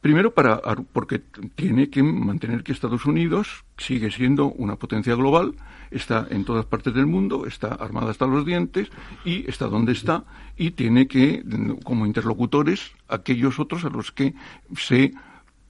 primero para, porque tiene que mantener que Estados Unidos sigue siendo una potencia global está en todas partes del mundo, está armada hasta los dientes y está donde está y tiene que, como interlocutores, aquellos otros a los que se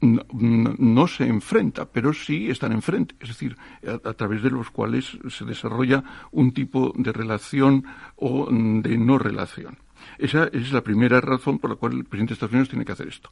no se enfrenta, pero sí están enfrente, es decir, a, través de los cuales se desarrolla un tipo de relación o de no relación. Esa es la primera razón por la cual el presidente de Estados Unidos tiene que hacer esto.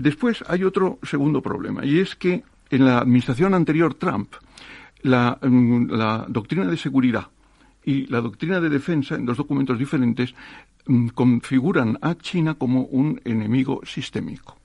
Después hay otro segundo problema, y es que en la administración anterior Trump, Mm, la, doctrina de seguridad y la doctrina de defensa, en dos documentos diferentes, mm, configuran a China como un enemigo sistémico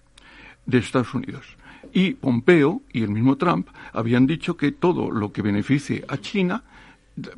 de Estados Unidos. Y Pompeo y el mismo Trump habían dicho que todo lo que beneficie a China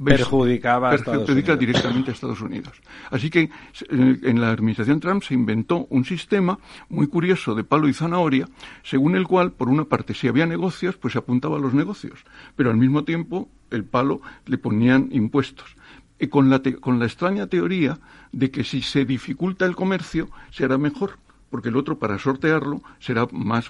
perjudicaba perjudica directamente a Estados Unidos. Así que eh, en la administración Trump se inventó un sistema muy curioso de palo y zanahoria, según el cual, por una parte, si había negocios, pues se apuntaba a los negocios, pero al mismo tiempo el palo le ponían impuestos. Y con la, con la extraña teoría de que si se dificulta el comercio, será mejor porque el otro para sortearlo será más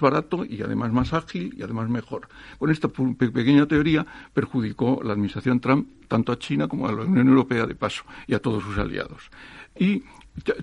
barato y además más ágil y además mejor. Con esta pequeña teoría perjudicó la administración Trump tanto a China como a la Unión Europea de paso y a todos sus aliados. Y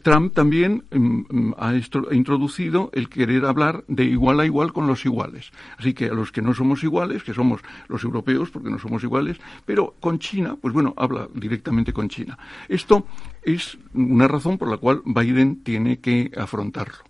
Trump también mm, mm, ha introducido el querer hablar de igual a igual con los iguales. Así que a los que no somos iguales, que somos los europeos, porque no somos iguales, pero con China, pues bueno, habla directamente con China. Esto es una razón por la cual Biden tiene que afrontarlo.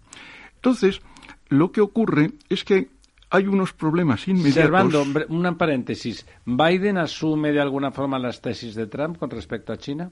Entonces, lo que ocurre es que hay unos problemas inmediatos. Servando, una paréntesis. ¿Biden asume de alguna forma las tesis de Trump con respecto a China?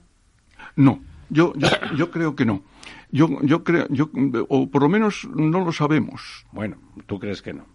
No, yo, yo, yo creo que no. Yo, yo creo, yo, o por lo menos no lo sabemos. Bueno, ¿tú crees que no?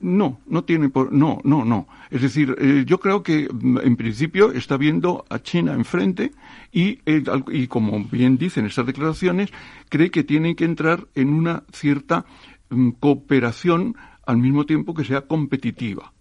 No, no tiene por, no, no, no. Es decir, eh, yo creo que mm, en principio está viendo a China enfrente y, eh, y como bien dicen estas declaraciones, cree que tiene que entrar en una cierta mm, cooperación al mismo tiempo que sea competitiva.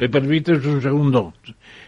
¿Me permites un segundo?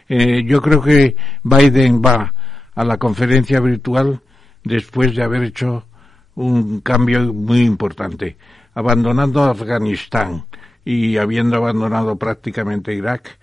Eh, yo creo que Biden va a la conferencia virtual después de haber hecho un cambio muy importante, abandonando Afganistán y habiendo abandonado prácticamente Irak,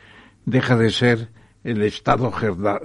deja de ser el Estado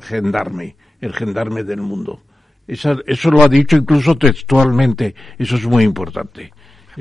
gendarme, el gendarme del mundo. eso lo ha dicho incluso textualmente, eso es muy importante.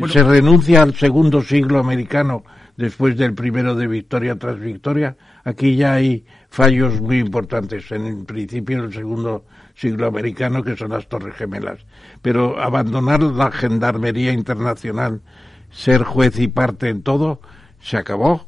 Se renuncia al segundo siglo americano después del primero de victoria tras victoria. Aquí ya hay fallos muy importantes. En el principio del segundo siglo americano, que son las Torres Gemelas. Pero abandonar la gendarmería internacional, ser juez y parte en todo, se acabó.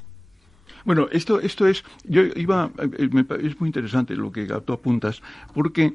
Bueno, esto, esto es, yo iba, eh, es muy interesante lo que tú apuntas, porque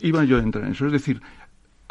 iba yo a entrar en eso. Es decir,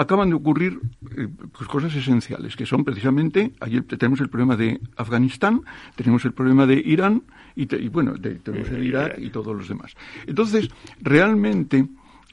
acaban de ocurrir eh, pues cosas esenciales, que son precisamente, ayer tenemos el problema de Afganistán, tenemos el problema de Irán y, bueno, tenemos el Irak y todos los demás. Entonces, realmente,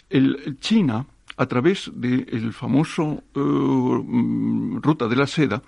el, China, a través del famoso eh, mm, ruta de la seda,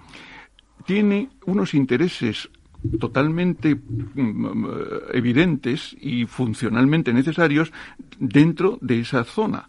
tiene unos intereses totalmente mm, evidentes y funcionalmente necesarios dentro de esa zona.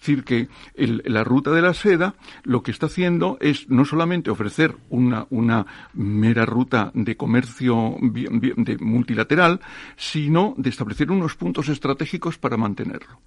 Es decir, que la ruta de la seda lo que está haciendo es no solamente ofrecer una, una mera ruta de comercio de multilateral, sino de establecer unos puntos estratégicos para mantenerlo.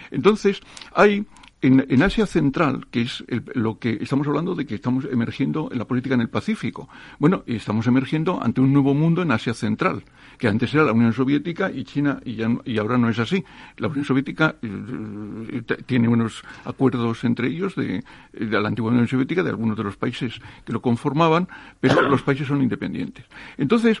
Entonces, hay en, Asia Central, que es lo que estamos hablando de que estamos emergiendo en la política en el Pacífico. Bueno, estamos emergiendo ante un nuevo mundo en Asia Central, que antes era la Unión Soviética y China, y, y ahora no es así. La Unión Soviética eh, tiene unos acuerdos entre ellos de, de la antigua Unión Soviética, de algunos de los países que lo conformaban, pero los países son independientes. Entonces,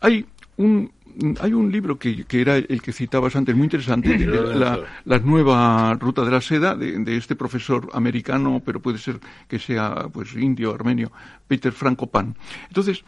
hay un, hay un libro que, que, era el que citabas antes, muy interesante, la, la, nueva ruta de la seda, de, este profesor americano, pero puede ser que sea pues indio, armenio, Peter Franco Pan. Entonces,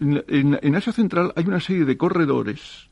en, Asia Central hay una serie de corredores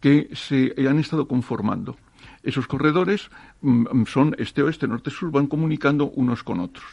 que se han estado conformando. Esos corredores mm, son este-oeste, norte-sur, van comunicando unos con otros.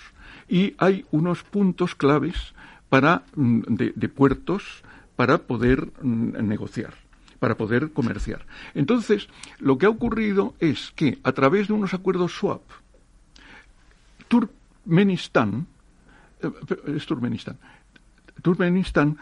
Y hay unos puntos claves para, mm, de, de puertos para poder mm, negociar para poder comerciar. Entonces, lo que ha ocurrido es que a través de unos acuerdos swap, Turkmenistán, eh, es Turkmenistán, Turkmenistán,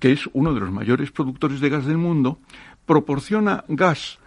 que es uno de los mayores productores de gas del mundo, proporciona gas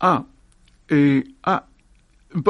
a, eh, a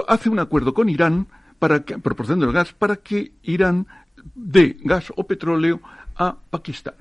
hace un acuerdo con Irán para que, proporcionando el gas para que Irán dé gas o petróleo a Pakistán.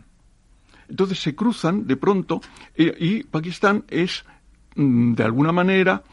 Entonces se cruzan de pronto eh, y Pakistán es, mm, de alguna manera,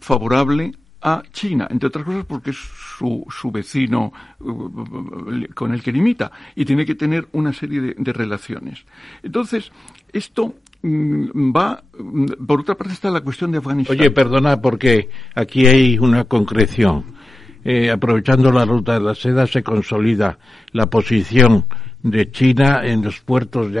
favorable a China, entre otras cosas porque es su, su vecino uh, con el que limita y tiene que tener una serie de, relaciones. Entonces, esto mm, va, mm, por otra parte está la cuestión de Afganistán. Oye, perdona porque aquí hay una concreción. Eh, aprovechando la ruta de la seda se consolida la posición de China en los puertos de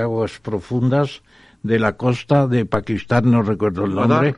aguas profundas de la costa de Pakistán, no recuerdo el nombre,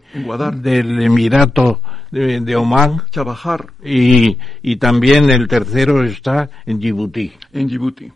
del Emirato de, de Omán, Chabahar. Y, y también el tercero está en Djibouti. En Djibouti,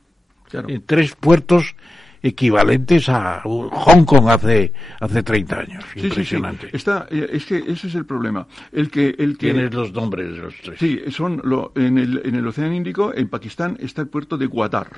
claro. tres puertos equivalentes a Hong Kong hace hace 30 años. Impresionante. Está, eh, es que ese es el problema. El que, el que... Tienes los nombres de los tres. Sí, son lo, en, el, en el Océano Índico, en Pakistán, está el puerto de Guadar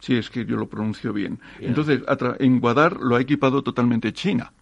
si es que yo lo pronuncio bien. Entonces, en Guadar lo ha equipado totalmente China.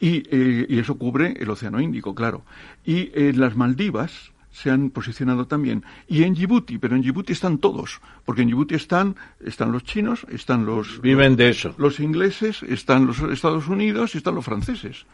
Eh, y, eso cubre el Océano Índico, claro. Y en las Maldivas se han posicionado también. Y en Djibouti, pero en Djibouti están todos, porque en Djibouti están, están los chinos, están los... Viven de eso. Los ingleses, están los Estados Unidos y están los franceses.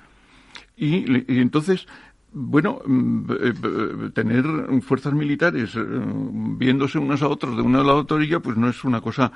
y entonces bueno, mm, eh, eh, tener fuerzas militares eh, viéndose unas a otras de una a la otra orilla, pues no es una cosa.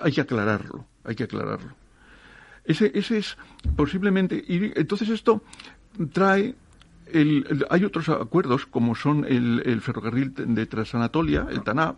hay que aclararlo, hay que aclararlo. Ese, ese es posiblemente. Y entonces esto trae. El, hay otros acuerdos, como son el, el ferrocarril de Transanatolia, el TANAP,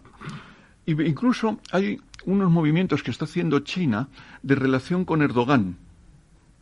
e incluso hay unos movimientos que está haciendo China de relación con Erdogan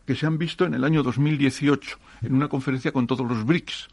que se han visto en el año 2018 en una conferencia con todos los BRICS.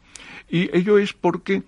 Y ello es porque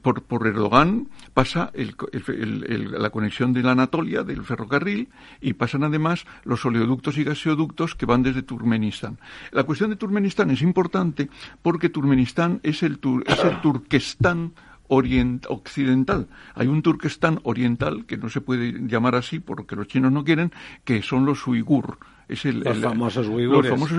por, por, Erdogan pasa la conexión de la Anatolia, del ferrocarril, y pasan además los oleoductos y gaseoductos que van desde Turkmenistán. La cuestión de Turkmenistán es importante porque Turkmenistán es el, es el Turquestán occidental. Hay un Turquestán oriental, que no se puede llamar así porque los chinos no quieren, que son los uigur. Es el, los famosos uigures. Los famosos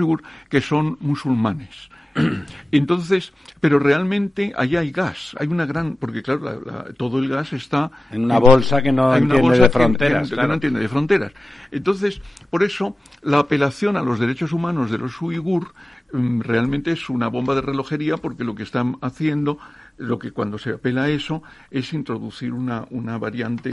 uigur, que son musulmanes. Entonces, pero realmente allá hay gas, hay una gran, porque claro, todo el gas está en una bolsa que no entiende de fronteras, no entiende de fronteras. Entonces, por eso la apelación a los derechos humanos de los uigur mm, realmente es una bomba de relojería, porque lo que están haciendo, lo que cuando se apela a eso es introducir una, una variante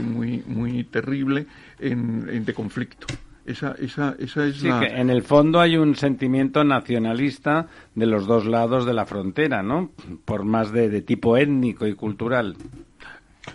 muy muy terrible en de conflicto. Esa, esa, esa es sí, que en el fondo hay un sentimiento nacionalista de los dos lados de la frontera, ¿no? Por más de, tipo étnico y cultural.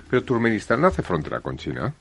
Pero Turkmenistán no hace frontera con China.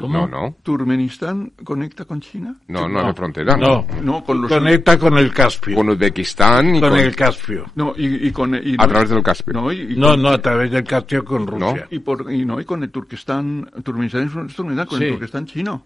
¿Cómo? No, no. ¿Turkmenistán conecta con China? No, no, hace frontera. No, no, con los... conecta con el Caspio. Con Uzbekistán y con, el Caspio. No, y, con... a través del Caspio. No, no, no, a través del Caspio con Rusia. Y, por, y no, y con el Turquestán... Turkmenistán es un con el Turquestán chino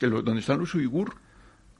que donde están los uigur.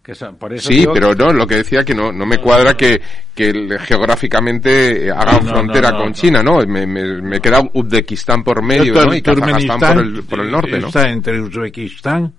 Que por eso sí, pero no, lo que decía que no, no me cuadra que, que geográficamente hagan frontera con China, ¿no? Me, me, queda Uzbekistán por medio, ¿no? Y Kazajstán por el, por el norte, ¿no? Está entre Uzbekistán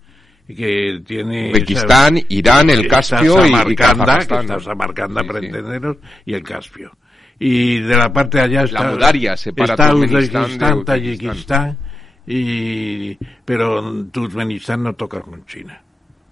que tiene Uzbekistán, Irán, el Caspio y, Samarcanda, que está Samarcanda para entendernos, y el Caspio. Y de la parte de allá está, la Bulgaria separa está Uzbekistán, Tayikistán y pero Turkmenistán no toca con China.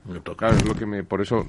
No toca. es lo que me por eso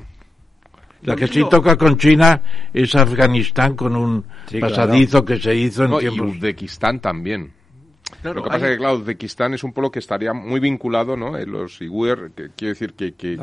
la que sí toca con China es Afganistán con un pasadizo que se hizo en tiempos... Y Uzbekistán también. lo que pasa es que, claro, Uzbekistán es un pueblo que estaría muy vinculado, ¿no? En los uigures, que quiero decir que, que,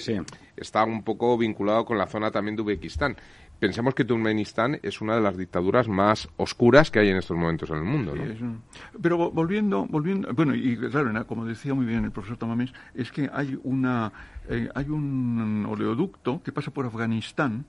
sí. está un poco vinculado con la zona también de Uzbekistán pensemos que Turkmenistán es una de las dictaduras más oscuras que hay en estos momentos en el mundo. ¿no? pero volviendo, volviendo, bueno, y claro, como decía muy bien el profesor Tomamés, es que hay una, eh, hay un oleoducto que pasa por Afganistán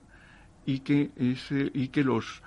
y que es, eh, y que los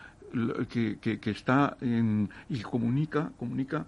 que, que, está en, y comunica, comunica,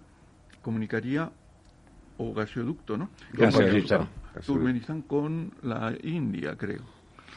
comunicaría o gasoducto, ¿no? Gasoducto. Turkmenistán con la India, creo.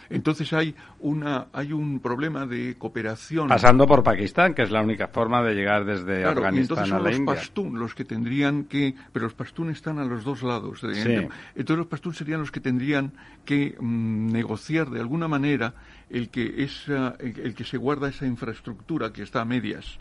Entonces hay, una, hay un problema de cooperación. Pasando por Pakistán, que es la única forma de llegar desde Afganistán a la los Pastún los que tendrían que. Pero los Pastún están a los dos lados. Entonces los Pastún serían los que tendrían que mm, negociar de alguna manera el que, esa, el, que se guarda esa infraestructura que está a medias.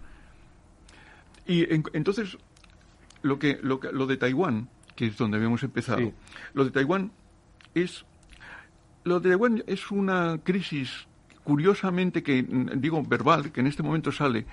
Y entonces, lo, que, lo, lo de Taiwán, que es donde habíamos empezado, lo de Taiwán es lo de Taiwán es una crisis curiosamente que, digo, verbal, que en este momento sale,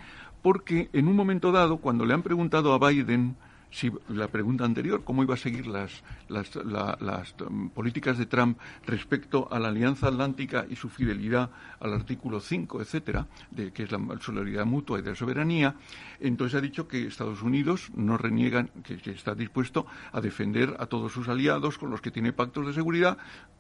porque en un momento dado, cuando le han preguntado a Biden si la pregunta anterior, cómo iba a seguir las, las, las um, políticas de Trump respecto a la Alianza Atlántica y su fidelidad al artículo 5, etcétera, de que es la solidaridad mutua y de la soberanía, entonces ha dicho que Estados Unidos no reniega, que, está dispuesto a defender a todos sus aliados con los que tiene pactos de seguridad,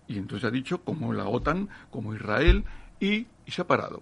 y entonces ha dicho como la OTAN, como Israel, y se ha parado.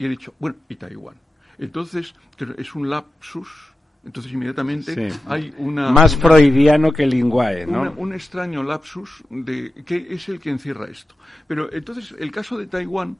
Y ha dicho, bueno, y Taiwán. Entonces, es un lapsus entonces inmediatamente hay una... Más freudiano que linguae, ¿no? un extraño lapsus de qué es el que encierra esto. Pero entonces el caso de Taiwán,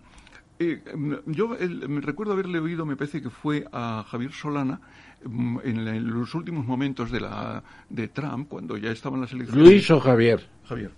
eh, yo me recuerdo haberle oído, me parece que fue a Javier Solana, mm, en, los últimos momentos de, la, de Trump, cuando ya estaban las elecciones... Luis o Javier. Javier.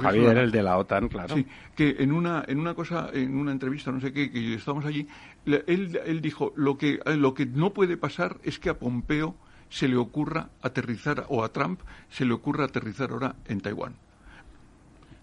Javier, el de la OTAN, claro. Sí, que en una, en una cosa, en una entrevista, no sé qué, que estábamos allí, él, él dijo, lo que, lo que no puede pasar es que a Pompeo se le ocurra aterrizar, o a Trump se le ocurra aterrizar ahora en Taiwán.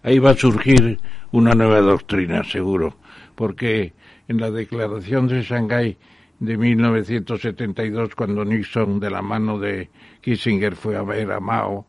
Ahí va a surgir una nueva doctrina, seguro, porque en la declaración de Shanghái de 1972, cuando Nixon, de la mano de Kissinger, fue a ver a Mao,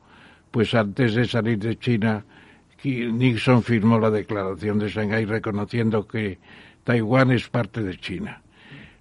pues antes de salir de China, Nixon firmó la declaración de Shanghái reconociendo que Taiwán es parte de China.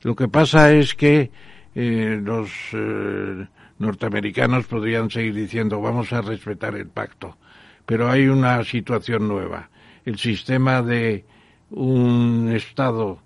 Lo que pasa es que eh, los eh, norteamericanos podrían seguir diciendo vamos a respetar el pacto, pero hay una situación nueva. El sistema de un Estado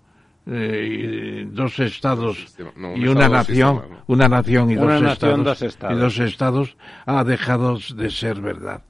eh, dos estados y una nación, una nación y, dos, estados, y dos estados ha dejado de ser verdad.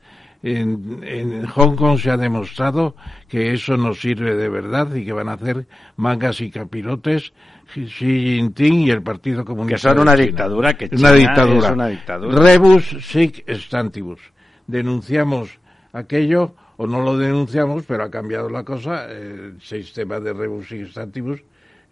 En, en, Hong Kong se ha demostrado que eso no sirve de verdad y que van a hacer mangas y capirotes Xi Jinping y el Partido Comunista. Que son una dictadura, que una dictadura. es una dictadura. Rebus sic stantibus. Denunciamos aquello o no lo denunciamos, pero ha cambiado la cosa, el sistema de rebus sic stantibus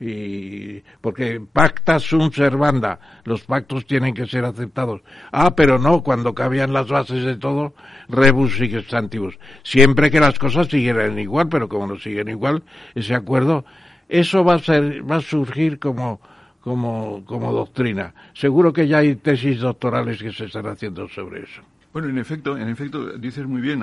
y porque pacta sunt servanda, los pactos tienen que ser aceptados. Ah, pero no, cuando cabían las bases de todo, rebus sic stantibus. Siempre que las cosas siguieran igual, pero como no siguen igual, ese acuerdo, eso va a ser, va a surgir como como, como doctrina. Seguro que ya hay tesis doctorales que se están haciendo sobre eso. Bueno, en efecto, en efecto, dices muy bien,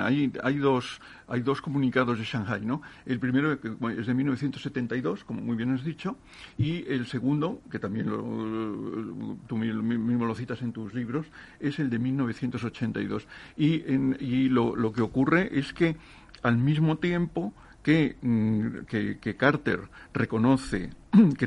hay, hay, dos, hay dos comunicados de Shanghai, ¿no? El primero es de 1972, como muy bien has dicho, y el segundo, que también lo, tú mismo lo citas en tus libros, es el de 1982. Y, en, y lo, lo que ocurre es que al mismo tiempo Mm, que, que, Carter reconoce, que,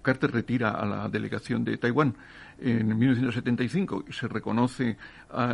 Carter retira a la delegación de Taiwán en 1975 y se reconoce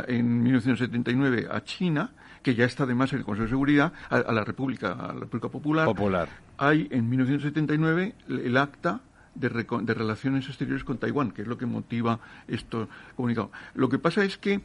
en 1979 a China, que ya está además en el Consejo de Seguridad, a, la República, a la República Popular. Popular. Hay en 1979 el acta de, de, relaciones exteriores con Taiwán, que es lo que motiva esto comunicado. Lo que pasa es que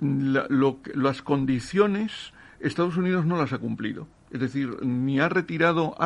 las condiciones Estados Unidos no las ha cumplido es decir, ni ha retirado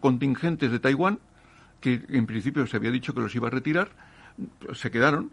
contingentes de Taiwán, que en principio se había dicho que los iba a retirar, se quedaron,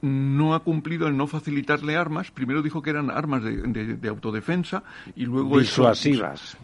no ha cumplido en no facilitarle armas. Primero dijo que eran armas de, autodefensa y luego... Disuasivas.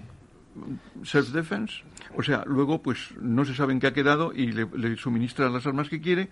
Self-defense. O sea, luego pues no se sabe en qué ha quedado y le, le suministra las armas que quiere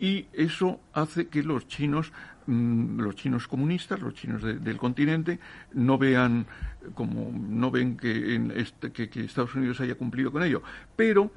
y eso hace que los chinos Mm, los chinos comunistas, los chinos del continente, no vean como no ven que, en este, que, Estados Unidos haya cumplido con ello. Pero,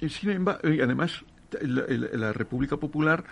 eh, sin embargo, además, la, República Popular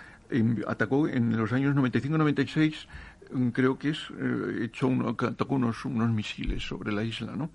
atacó en los años 95-96, mm, creo que es, eh, echó uno, atacó unos, unos misiles sobre la isla, ¿no?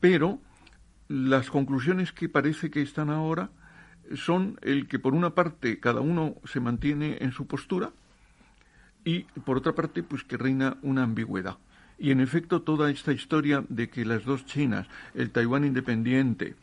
Pero las conclusiones que parece que están ahora son el que por una parte cada uno se mantiene en su postura, y por otra parte pues que reina una ambigüedad. Y en efecto toda esta historia de que las dos Chinas, el Taiwán independiente,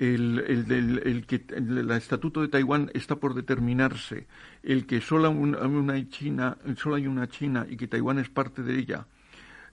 el, el, el, que el, estatuto de Taiwán está por determinarse, el que solo una, China, solo hay una China y que Taiwán es parte de ella,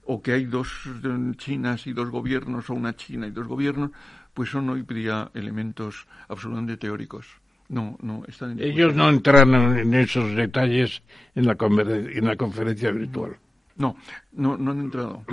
o que hay dos Chinas y dos gobiernos, o una China y dos gobiernos, pues son hoy día elementos absolutamente teóricos. No, no, están Ellos no entraron en esos detalles en la, en la conferencia virtual. No, no, no han entrado.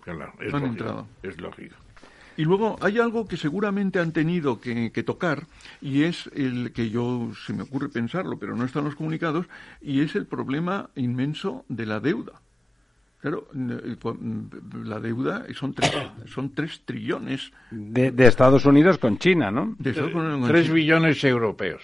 Claro, es no han entrado. Es lógico. Y luego hay algo que seguramente han tenido que, que, tocar y es el que yo se me ocurre pensarlo, pero no están los comunicados, y es el problema inmenso de la deuda. Claro, eh, la deuda son tres, son tres trillones. De, Estados Unidos con China, ¿no? De tres billones europeos,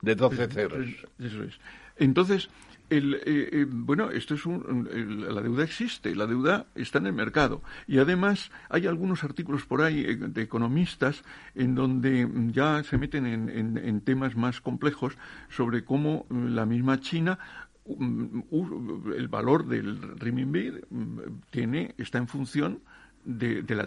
de 12 ceros. Eso es. Entonces, el, eh, eh, bueno, esto es la deuda existe, la deuda está en el mercado. Y además hay algunos artículos por ahí de economistas en donde ya se meten en, temas más complejos sobre cómo la misma China el valor del renminbi mm, tiene, está en función de, la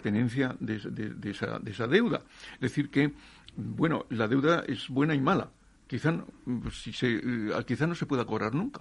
tenencia de, esa, de, esa, deuda. Es decir, que, bueno, la deuda es buena y mala. Quizá, si se, eh, quizá no se pueda cobrar nunca.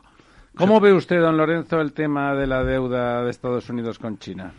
¿Cómo ve usted, don Lorenzo, el tema de la deuda de Estados Unidos con China?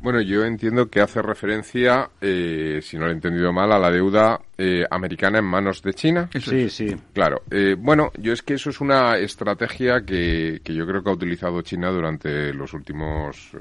Bueno, yo entiendo que hace referencia, eh, si no lo he entendido mal, a la deuda eh, americana en manos de China. Sí, sí. Claro. Eh, bueno, yo es que eso es una estrategia que, que yo creo que ha utilizado China durante los últimos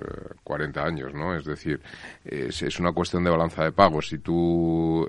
40 años, ¿no? Es decir, es, es, una cuestión de balanza de pagos. Si tú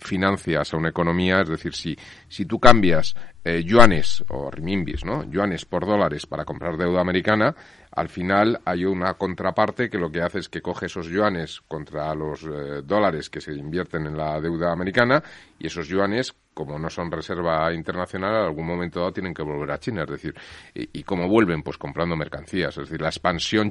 financias a una economía, es decir, si, si tú cambias yuanes o rimimbis, ¿no? Yuanes por dólares para comprar deuda americana, al final hay una contraparte que lo que hace es que coge esos yuanes contra los eh, dólares que se invierten en la deuda americana y esos yuanes como no son reserva internacional, en algún momento dado tienen que volver a China. Es decir, y, cómo vuelven? Pues comprando mercancías. Es decir, la expansión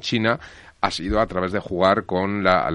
china ha sido a través de jugar con, la,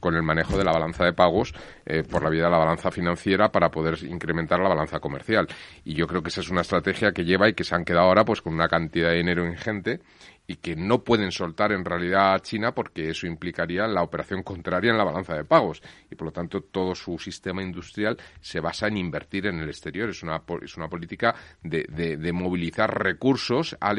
con el manejo de la balanza de pagos eh, por la vía de la balanza financiera para poder incrementar la balanza comercial. Y yo creo que esa es una estrategia que lleva y que se han quedado ahora pues con una cantidad de dinero ingente y que no pueden soltar en realidad a China porque eso implicaría la operación contraria en la balanza de pagos y por lo tanto todo su sistema industrial se basa en invertir en el exterior. Es una, es una política de, de, movilizar recursos al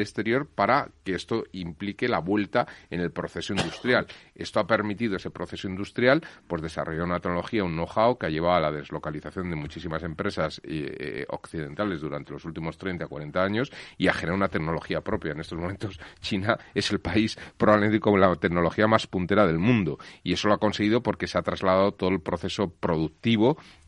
exterior para que esto implique la vuelta en el proceso industrial. Esto ha permitido ese proceso industrial pues desarrollar una tecnología, un know-how que ha llevado a la deslocalización de muchísimas empresas eh, occidentales durante los últimos 30, 40 años y a generar una tecnología propia. En estos momentos China es el país probablemente con la tecnología más puntera del mundo y eso lo ha conseguido porque se ha trasladado todo el proceso productivo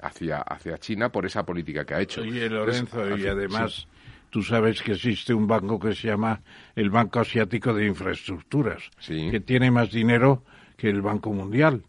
hacia, hacia China por esa política que ha hecho. Oye, Lorenzo, y además... Tú sabes que existe un banco que se llama el Banco Asiático de Infraestructuras, que tiene más dinero que el Banco Mundial.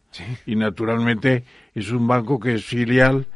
Y naturalmente es un banco que es filial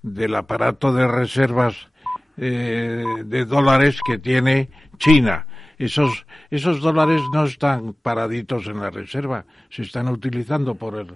del aparato de reservas eh, de dólares que tiene China. Esos, esos dólares no están paraditos en la reserva, se están utilizando por el,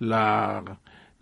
la,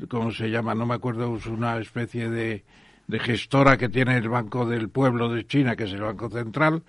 ¿cómo se llama? No me acuerdo, es una especie de, gestora que tiene el Banco del Pueblo de China, que es el Banco Central,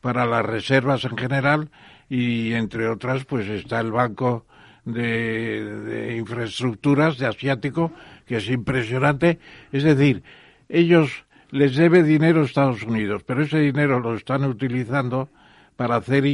para las reservas en general y entre otras pues está el Banco de, de Infraestructuras de Asiático, que es impresionante. Es decir, ellos les debe dinero a Estados Unidos, pero ese dinero lo están utilizando para hacer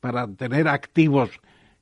para tener activos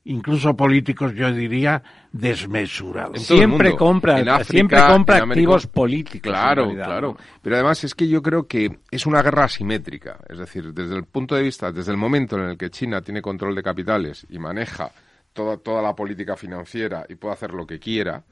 incluso políticos, yo diría, desmesurados. Siempre compra, siempre compra activos políticos. Claro, claro. Pero además es que yo creo que es una guerra asimétrica. Es decir, desde el punto de vista, desde el momento en el que China tiene control de capitales y maneja toda, toda la política financiera y puede hacer lo que quiera,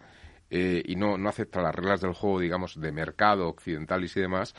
eh, y no, no acepta las reglas del juego, digamos, de mercado occidentales y demás,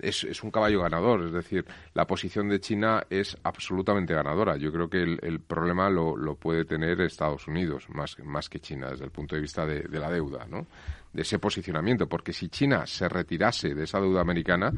es, es, un caballo ganador. Es decir, la posición de China es absolutamente ganadora. Yo creo que el, problema lo, lo, puede tener Estados Unidos más, más que China desde el punto de vista de, la deuda, ¿no? de ese posicionamiento, porque si China se retirase de esa deuda americana,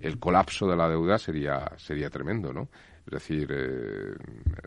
el colapso de la deuda sería, sería tremendo, ¿no? Es decir, eh,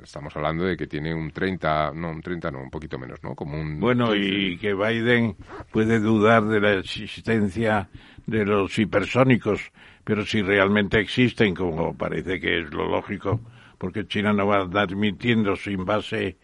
estamos hablando de que tiene un 30, no, un 30 no, un poquito menos, ¿no? Como un bueno, y que Biden puede dudar de la existencia de los hipersónicos, pero si realmente existen, como parece que es lo lógico, porque China no va a andar mintiendo sin base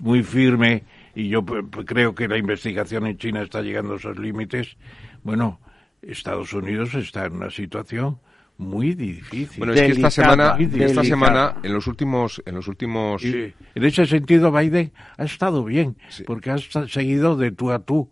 muy firme, y yo creo que la investigación en China está llegando a esos límites, bueno, Estados Unidos está en una situación muy difícil. Bueno, es que esta semana, esta semana, en los últimos, en los últimos. en ese sentido, Biden ha estado bien, porque ha seguido de tú a tú,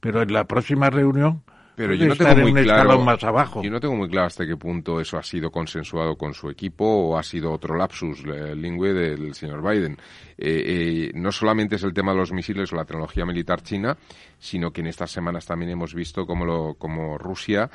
pero en la próxima reunión pero yo no tengo muy claro más abajo. Yo no tengo muy claro hasta qué punto eso ha sido consensuado con su equipo o ha sido otro lapsus eh, lingüe del señor Biden. Eh, eh, no solamente es el tema de los misiles o la tecnología militar china, sino que en estas semanas también hemos visto cómo, lo, cómo Rusia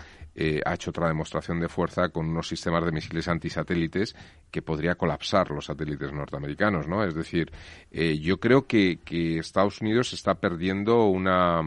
ha hecho otra demostración de fuerza con unos sistemas de misiles antisatélites que podría colapsar los satélites norteamericanos, ¿no? Es decir, yo creo que Estados Unidos está perdiendo una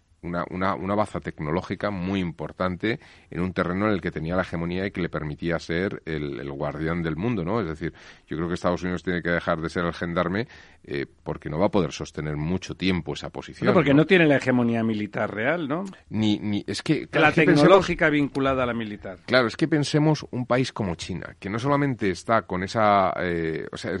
una, una, una, baza tecnológica muy importante en un terreno en el que tenía la hegemonía y que le permitía ser el, guardián del mundo, ¿no? Es decir, yo creo que Estados Unidos tiene que dejar de ser el gendarme eh, porque no va a poder sostener mucho tiempo esa posición. No, porque ¿no? tiene la hegemonía militar real, ¿no? Ni, ni es que la tecnológica vinculada a la militar. Claro, es que pensemos un país como China, que no solamente está con esa, eh, o sea, es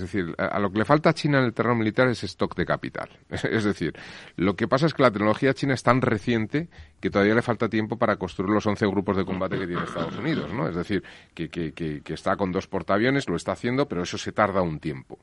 decir, a, a, lo que le falta a China en el terreno militar es stock de capital. es decir, lo que pasa es que la tecnología china es tan reciente que todavía le falta tiempo para construir los 11 grupos de combate que tiene Estados Unidos, ¿no? Es decir, que, que, que, que está con dos portaaviones, lo está haciendo, pero eso se tarda un tiempo.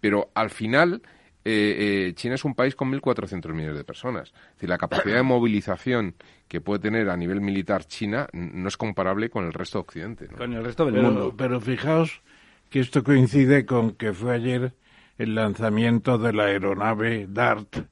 Pero al final, eh, eh, China es un país con 1.400 millones de personas. Es decir, la capacidad de movilización que puede tener a nivel militar China no es comparable con el resto de Occidente. Con el resto del mundo. Pero fijaos que esto coincide con que fue ayer el lanzamiento de la aeronave DART,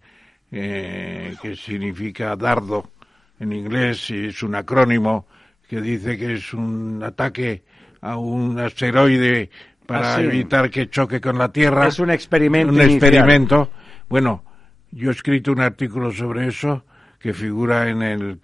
eh, que significa dardo en inglés, y es un acrónimo que dice que es un ataque a un asteroide para ah, evitar que choque con la Tierra. Es un experimento. Un experimento. Bueno, yo he escrito un artículo sobre eso que figura en el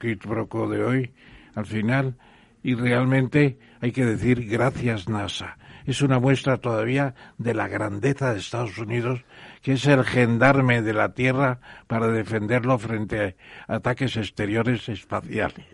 kit pro de hoy, al final, y realmente hay que decir gracias NASA. Es una muestra todavía de la grandeza de Estados Unidos, que es el gendarme de la Tierra para defenderlo frente a ataques exteriores espaciales.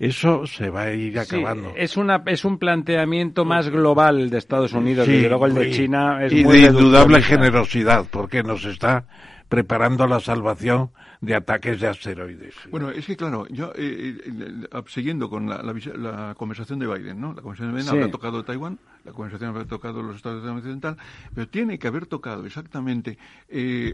Eso se va a ir acabando. es, una, es un planteamiento más global de Estados Unidos y luego el de China es y de indudable generosidad, porque nos está preparando la salvación de ataques de asteroides. Bueno, es que claro, yo eh, eh, siguiendo con la, conversación de Biden, ¿no? La conversación de Biden habrá tocado Taiwán, la conversación habrá tocado los Estados Unidos Occidental, pero tiene que haber tocado exactamente eh,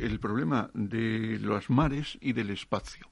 el problema de los mares y del espacio.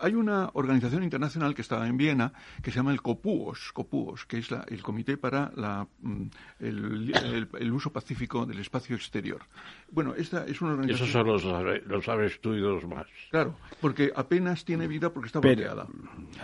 Hay una organización internacional que está en Viena que se llama el COPUOS, COPUOS que es el Comité para mm, el, Uso Pacífico del Espacio Exterior. Bueno, esta es una organización... Eso solo lo sabes tú y dos más. Claro, porque apenas tiene vida porque está bloqueada.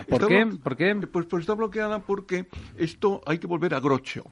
¿Por qué? ¿Por qué? Pues, pues, está bloqueada porque esto hay que volver a Grocho,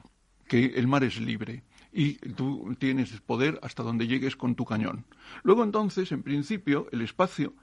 que el mar es libre y tú tienes poder hasta donde llegues con tu cañón. Luego entonces, en principio, el espacio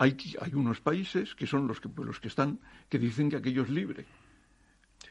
hay, unos países que son los que, los que están, que dicen que aquello es libre.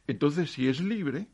Entonces, si es libre,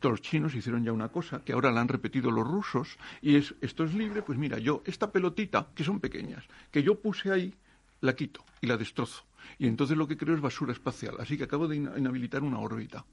los chinos hicieron ya una cosa que ahora la han repetido los rusos y es esto es libre, pues mira, yo esta pelotita que son pequeñas, que yo puse ahí, la quito y la destrozo. Y entonces lo que creo es basura espacial, así que acabo de inhabilitar una órbita.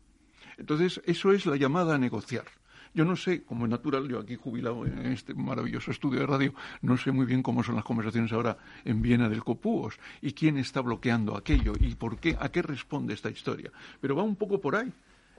Entonces, eso es la llamada a negociar. Yo no sé, como es natural, yo aquí jubilado en este maravilloso estudio de radio, no sé muy bien cómo son las conversaciones ahora en Viena del Copúos y quién está bloqueando aquello y por qué, a qué responde esta historia. Pero va un poco por ahí.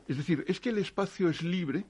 Es decir, es que el espacio es libre,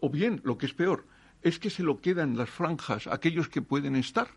o bien, lo que es peor, es que se lo quedan las franjas aquellos que pueden estar.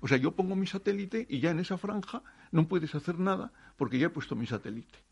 O sea, yo pongo mi satélite y ya en esa franja no puedes hacer nada porque ya he puesto mi satélite.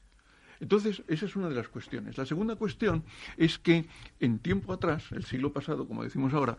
Entonces, esa es una de las cuestiones. La segunda cuestión es que en tiempo atrás, el siglo pasado, como decimos ahora,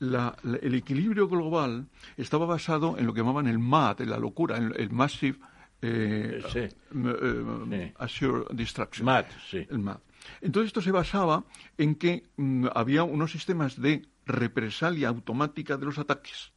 el equilibrio global estaba basado en lo que llamaban el MAD, la locura, el, Massive eh, eh, Assured Destruction. MAD, sí. El MAD. Entonces esto se basaba en que mm, había unos sistemas de represalia automática de los ataques.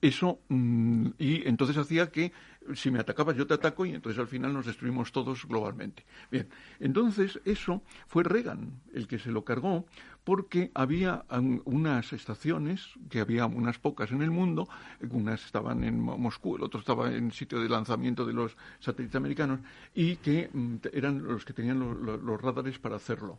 Eso, mm, y entonces hacía que si me atacabas yo te ataco y entonces al final nos destruimos todos globalmente. Bien, entonces eso fue Reagan el que se lo cargó porque había unas estaciones, que había unas pocas en el mundo, unas estaban en Moscú, el otro estaba en sitio de lanzamiento de los satélites americanos, y que mm, eran los que tenían los, radares para hacerlo.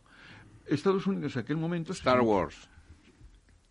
Estados Unidos en aquel momento... Star Wars.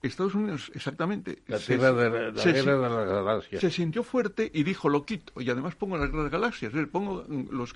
Estados Unidos, exactamente. La tierra de, la, se, guerra de las galaxias. Se sintió fuerte y dijo, lo quito. Y además pongo la guerra de las galaxias, pongo los,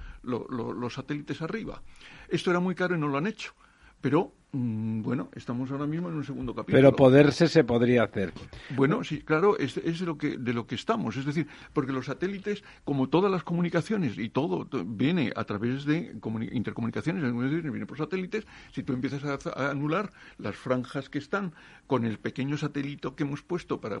los, los satélites arriba. Esto era muy caro y no lo han hecho. Pero Mm, bueno, estamos ahora mismo en un segundo capítulo. Pero poderse se podría hacer. Bueno, sí, claro, es, de, lo que, de lo que estamos. Es decir, porque los satélites, como todas las comunicaciones, y todo viene a través de intercomunicaciones, viene por satélites, si tú empiezas a, anular las franjas que están con el pequeño satélite que hemos puesto para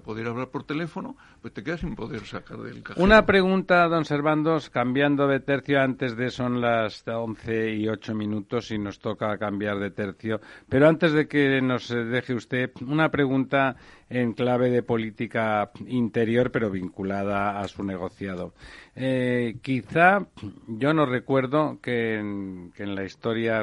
poder hablar por teléfono, pues te quedas sin poder sacar del cajero. Una pregunta, don Servandos, cambiando de tercio, antes de son las 11 y 8 minutos y nos toca cambiar de tercio. Pero antes de que nos deje usted una pregunta en clave de política interior, pero vinculada a su negociado. Eh, quizá yo no recuerdo que en, la historia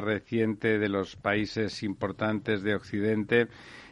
reciente de los países importantes de Occidente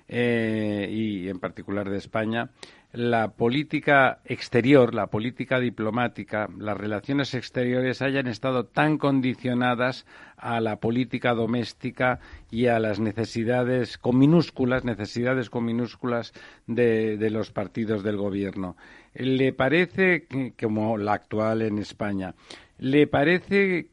eh, y en particular de España, la política exterior, la política diplomática, las relaciones exteriores hayan estado tan condicionadas a la política doméstica y a las necesidades con minúsculas, necesidades con minúsculas de, los partidos del gobierno. ¿Le parece, como la actual en España, le parece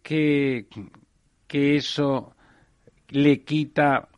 que, que eso le quita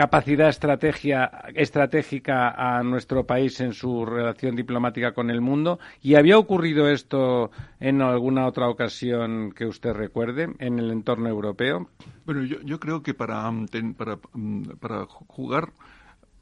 capacidad estrategia, estratégica a nuestro país en su relación diplomática con el mundo. ¿Y había ocurrido esto en alguna otra ocasión que usted recuerde en el entorno europeo? Bueno, yo, creo que para, mm, para, mm, para jugar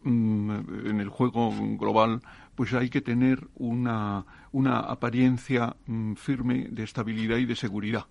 mm, en el juego global, pues hay que tener una, una apariencia firme de estabilidad y de seguridad.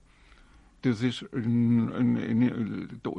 Entonces,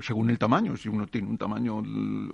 según el tamaño, si uno tiene un tamaño...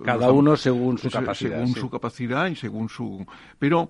Cada uno según su capacidad. Según su capacidad y según su... Pero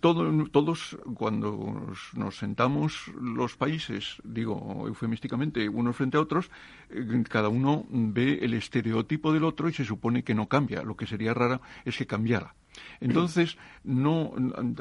todo, todos, cuando nos sentamos los países, digo eufemísticamente, unos frente a otros, eh, cada uno ve el estereotipo del otro y se supone que no cambia. Lo que sería raro es que cambiara. Entonces, no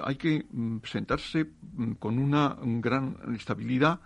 hay que mm, sentarse mm, con una gran estabilidad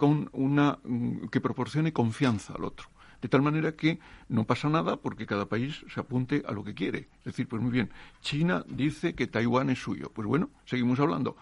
con una mm, que proporcione confianza al otro. De tal manera que no pasa nada porque cada país se apunte a lo que quiere. Es decir, pues muy bien, China dice que Taiwán es suyo. Pues bueno, seguimos hablando.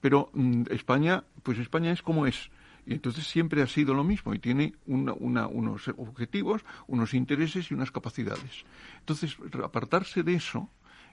Pero mm, España, pues España es como es. Y entonces siempre ha sido lo mismo y tiene unos objetivos, unos intereses y unas capacidades. Entonces, apartarse de eso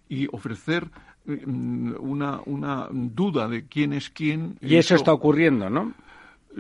y ofrecer mm, una, una duda de quién es quién. Y eso está ocurriendo, ¿no?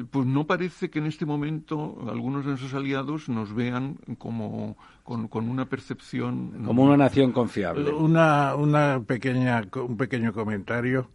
Pues no parece que en este momento algunos de nuestros aliados nos vean como con, una percepción como una nación confiable. Una, una pequeña un pequeño comentario,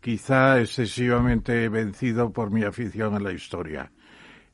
quizá excesivamente vencido por mi afición a la historia.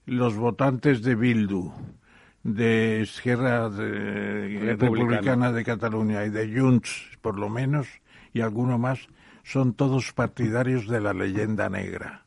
Los votantes de Bildu, de Esquerra Republicana de Cataluña y de Junts, por lo menos, y alguno más, son todos partidarios de la leyenda negra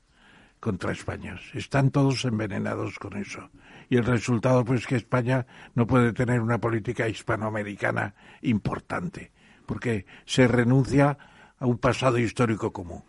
contra España. Están todos envenenados con eso. Y el resultado, pues, que España no puede tener una política hispanoamericana importante, porque se renuncia a un pasado histórico común.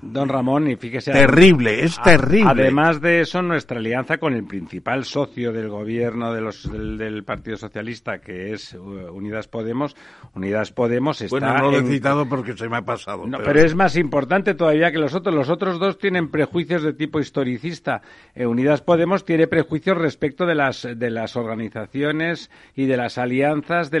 Don Ramón, y fíjese. Terrible, es terrible. Además de eso, nuestra alianza con el principal socio del gobierno de los, del, Partido Socialista, que es uh, Unidas Podemos, Unidas Podemos está. Bueno, no lo he citado porque se me ha pasado. pero... es más importante todavía que los otros. Los otros dos tienen prejuicios de tipo historicista. Eh, Unidas Podemos tiene prejuicios respecto de las, de las organizaciones y de las alianzas de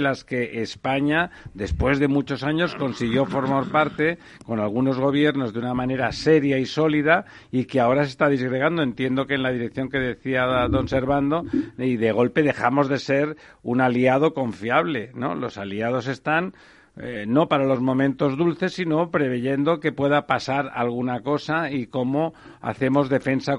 las que España, después de muchos años, consiguió formar parte con algunos gobiernos de una manera manera seria y sólida y que ahora se está disgregando. Entiendo que en la dirección que decía don Servando y de golpe dejamos de ser un aliado confiable, ¿no? Los aliados están eh, no para los momentos dulces, sino preveyendo que pueda pasar alguna cosa y cómo hacemos defensa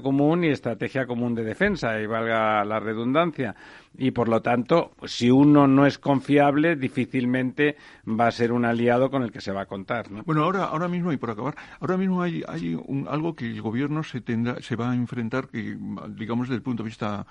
común y estrategia común de defensa, y valga la redundancia y por lo tanto, si uno no es confiable, difícilmente va a ser un aliado con el que se va a contar. ¿no? Bueno, ahora, ahora mismo, y por acabar, ahora mismo hay, hay algo que el gobierno se, tendrá, se va a enfrentar, digamos, desde el punto de vista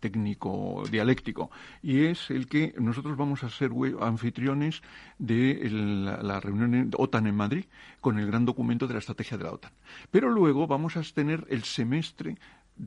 técnico, dialéctico, y es el que nosotros vamos a ser anfitriones de la, reunión OTAN en Madrid con el gran documento de la estrategia de la OTAN. Pero luego vamos a tener el semestre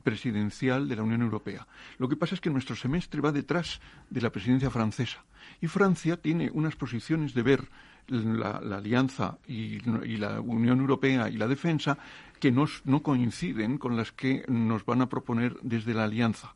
presidencial de la Unión Europea. Lo que pasa es que nuestro semestre va detrás de la presidencia francesa y Francia tiene unas posiciones de ver la, alianza y, la Unión Europea y la defensa que no coinciden con las que nos van a proponer desde la alianza.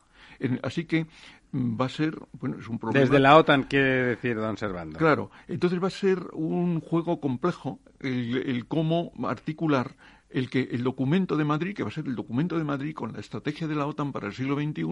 así que mm, va a ser, bueno, es un problema. Desde la OTAN, quiere decir, don Servando. Claro, entonces va a ser un juego complejo el cómo articular el que el documento de Madrid, que va a ser el documento de Madrid con la estrategia de la OTAN para el siglo XXI,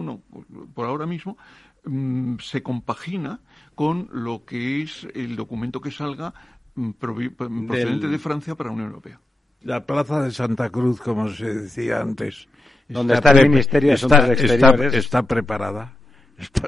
por ahora mismo, mm, se compagina con lo que es el documento que salga mm, procedente de Francia para la Unión Europea. La plaza de Santa Cruz, como se decía antes, donde está, el Ministerio de está, Exteriores, está, preparada,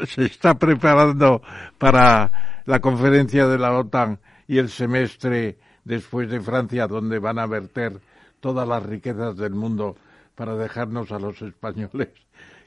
se está preparando para la conferencia de la OTAN y el semestre después de Francia, donde van a verter todas las riquezas del mundo para dejarnos a los españoles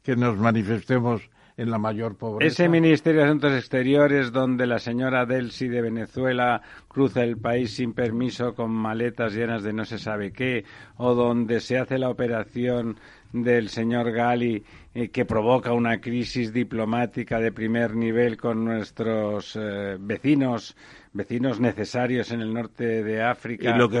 que nos manifestemos en la mayor pobreza. Ese Ministerio de Asuntos Exteriores donde la señora Delsi de Venezuela cruza el país sin permiso con maletas llenas de no se sabe qué, o donde se hace la operación del señor Gali eh, que provoca una crisis diplomática de primer nivel con nuestros eh, vecinos vecinos necesarios en el norte de África. Y lo que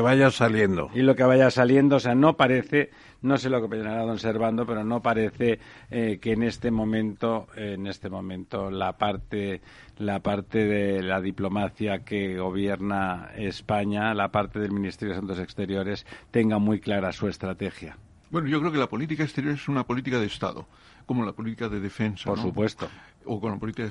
vaya saliendo. Y lo que vaya saliendo, o sea, no parece, no sé lo que opinará don Servando, pero no parece eh, que en este momento, en este momento, la parte, la parte de la diplomacia que gobierna España, la parte del Ministerio de Asuntos Exteriores, tenga muy clara su estrategia. Bueno, yo creo que la política exterior es una política de Estado, como la política de defensa. Por supuesto o con la política de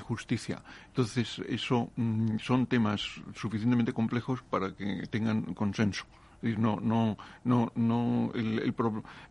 justicia. Entonces, eso mm, son temas suficientemente complejos para que tengan consenso No, no, no, no. El,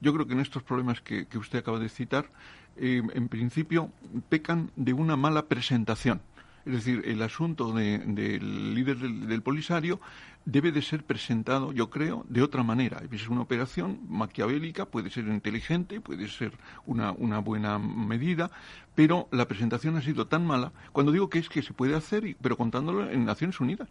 yo creo que en estos problemas que, usted acaba de citar, eh, en principio pecan de una mala presentación. Es decir, el asunto del líder del, Polisario debe de ser presentado, yo creo, de otra manera. Es una operación maquiavélica, puede ser inteligente, puede ser una, buena medida, pero la presentación ha sido tan mala, cuando digo que es que se puede hacer, pero contándolo en Naciones Unidas.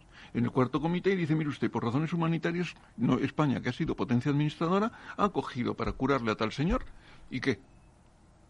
En el cuarto comité dice, mire usted, por razones humanitarias, no, España, que ha sido potencia administradora, ha acogido para curarle a tal señor. ¿Y qué?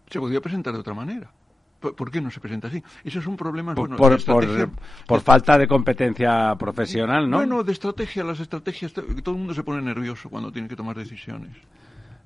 Se podía presentar de otra manera. ¿Por qué no se presenta así? Eso es un problema por, por, falta de competencia profesional, ¿no? Bueno, de estrategia, las estrategias, todo el mundo se pone nervioso cuando tiene que tomar decisiones.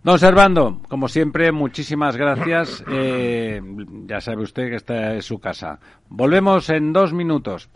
Don Servando, como siempre, muchísimas gracias. Eh, ya sabe usted que esta es su casa. Volvemos en dos minutos.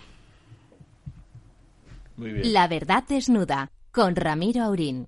La verdad desnuda, con Ramiro Aurín.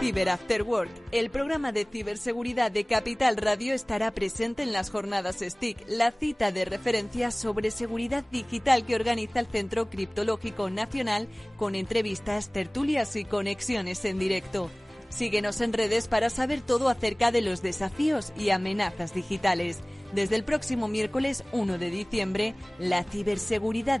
Cyber After Work, el programa de ciberseguridad de Capital Radio estará presente en las jornadas STIC, la cita de referencia sobre seguridad digital que organiza el Centro Criptológico Nacional con entrevistas, tertulias y conexiones en directo. Síguenos en redes para saber todo acerca de los desafíos y amenazas digitales. Desde el próximo miércoles 1 de diciembre, la ciberseguridad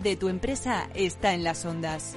de tu empresa está en las ondas.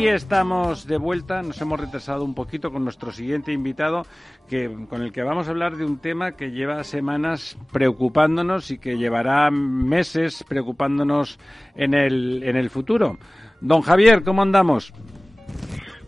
Aquí estamos de vuelta, nos hemos retrasado un poquito con nuestro siguiente invitado, que, con el que vamos a hablar de un tema que lleva semanas preocupándonos y que llevará meses preocupándonos en el, en el futuro. Don Javier, ¿cómo andamos?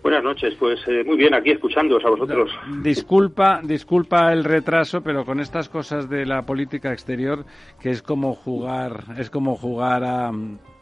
Buenas noches, pues eh, muy bien, aquí escuchándoos a vosotros. Disculpa, disculpa el retraso, pero con estas cosas de la política exterior, que es como jugar, es como jugar a,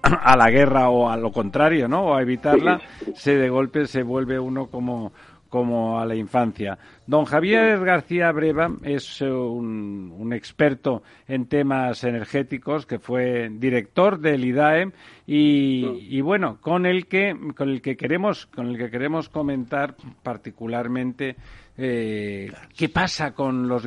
a la guerra o a lo contrario, ¿no? O a evitarla, se de golpe se vuelve uno como como a la infancia. Don Javier García Breva es un, un, experto en temas energéticos que fue director del IDAE y, y, bueno, con el que con el que queremos con el que queremos comentar particularmente eh, qué pasa con los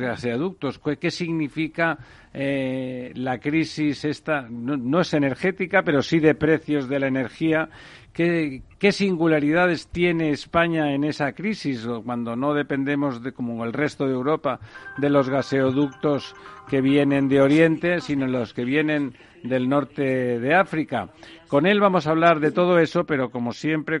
gaseoductos, qué, significa eh, la crisis esta, no, es energética, pero sí de precios de la energía. ¿Qué, ¿Qué, singularidades tiene España en esa crisis cuando no dependemos de como el resto de Europa de los gaseoductos que vienen de Oriente, sino los que vienen del norte de África? Con él vamos a hablar de todo eso, pero como siempre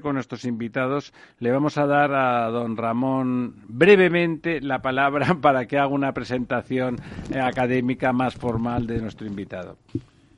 con nuestros invitados le vamos a dar a don Ramón brevemente la palabra para que haga una presentación eh, académica más formal de nuestro invitado.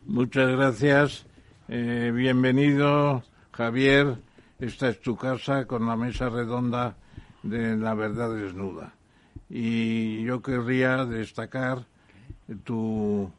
Muchas gracias. Eh, bienvenido, Javier. Esta es tu casa con la mesa redonda de la verdad desnuda. Y yo querría destacar tu,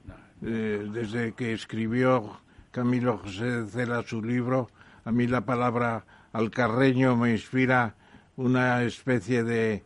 eh, desde que escribió Camilo José Cela su libro, a mí la palabra alcarreño me inspira una especie de,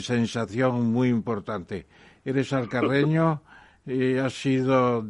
sensación muy importante. Eres alcarreño, y has sido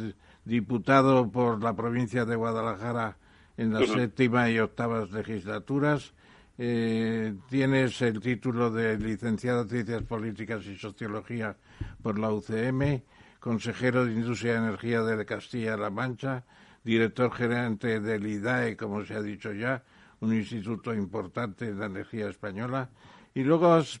diputado por la provincia de Guadalajara en la séptima y octavas legislaturas. Eh, tienes el título de licenciado en Ciencias Políticas y Sociología por la UCM consejero de Industria y Energía de Castilla-La Mancha, director gerente del IDAE, como se ha dicho ya, un instituto importante de la energía española, y luego has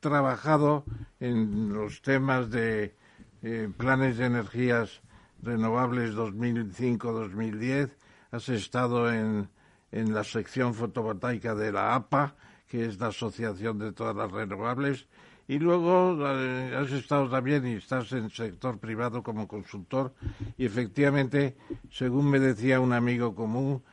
trabajado en los temas de eh, planes de energías renovables 2005-2010, has estado en, en la sección fotovoltaica de la APA, que es la Asociación de todas las renovables, y luego eh, has estado también y estás en sector privado como consultor y efectivamente, según me decía un amigo común,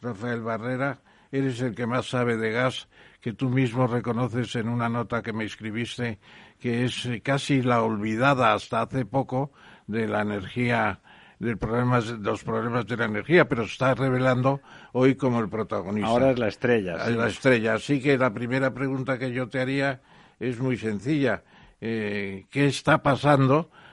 Rafael Barrera, eres el que más sabe de gas, que tú mismo reconoces en una nota que me escribiste, que es casi la olvidada hasta hace poco de la energía del problemas, los problemas de la energía, pero se está revelando hoy como el protagonista. Ahora es la estrella. Es la estrella. Así que la primera pregunta que yo te haría es muy sencilla. Eh, ¿Qué está pasando?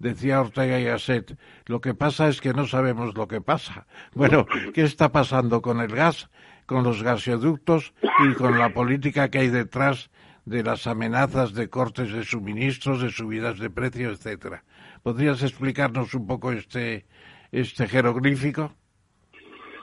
Decía Ortega y Gasset, lo que pasa es que no sabemos lo que pasa. Bueno, ¿qué está pasando con el gas, con los gasoductos y con la política que hay detrás de las amenazas de cortes de suministros, de subidas de precios, etcétera? ¿Podrías explicarnos un poco este, este jeroglífico?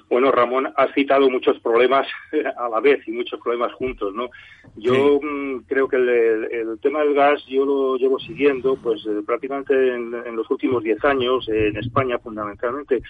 Bueno, Ramón, ha citado muchos problemas a la vez y muchos problemas juntos, ¿no? Yo mm, creo que el, tema del gas yo lo llevo siguiendo, pues eh, prácticamente en, los últimos diez años, en España fundamentalmente.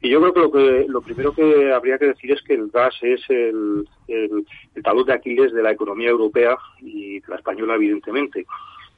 Y yo creo que lo, que lo primero que habría que decir es que el gas es el, el, el talón de Aquiles de la economía europea y la española, evidentemente.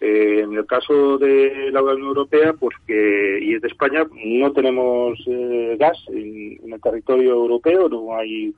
Eh, en el caso de la Unión Europea, pues que, y de España, no tenemos eh, gas en, el territorio europeo, no hay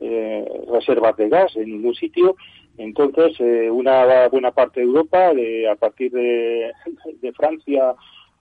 eh, reservas de gas en ningún sitio. Entonces, una buena parte de Europa, a partir de, de Francia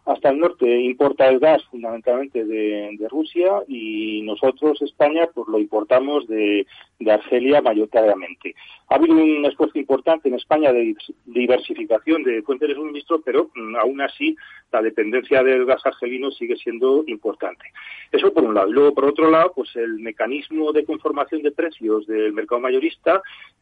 hasta el norte importa el gas fundamentalmente de, Rusia y nosotros, España, pues lo importamos de, Argelia mayoritariamente. Ha habido un esfuerzo importante en España de diversificación de fuentes de suministro, pero mm, aún así la dependencia del gas argelino sigue siendo importante. Eso por un lado. Y luego, por otro lado, pues el mecanismo de conformación de precios del mercado mayorista,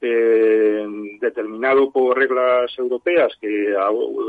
eh, determinado por reglas europeas, que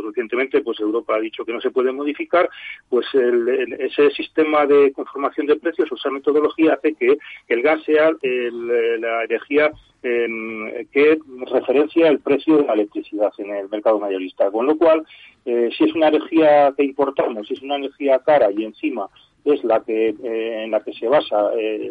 recientemente pues Europa ha dicho que no se puede modificar, pues ese sistema de conformación de precios, o esa metodología, hace que el gas sea la energía que referencia el precio de la electricidad en el mercado mayorista. Con lo cual, eh, si es una energía que importamos, si es una energía cara y encima es la que eh, en la que se basa eh,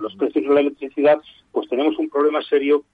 los precios de la electricidad, pues tenemos un problema serio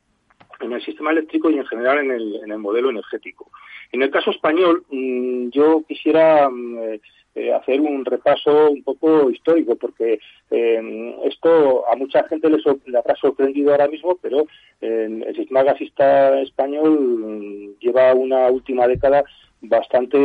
en el sistema eléctrico y en general en el, en el modelo energético. En el caso español, mm, yo quisiera mm, eh, hacer un repaso un poco histórico, porque eh, esto a mucha gente le, habrá sorprendido ahora mismo, pero eh, el sistema gasista español mm, lleva una última década bastante,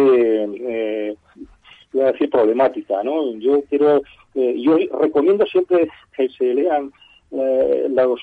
voy a decir, problemática. ¿no? Yo quiero, yo recomiendo siempre que se lean eh, los,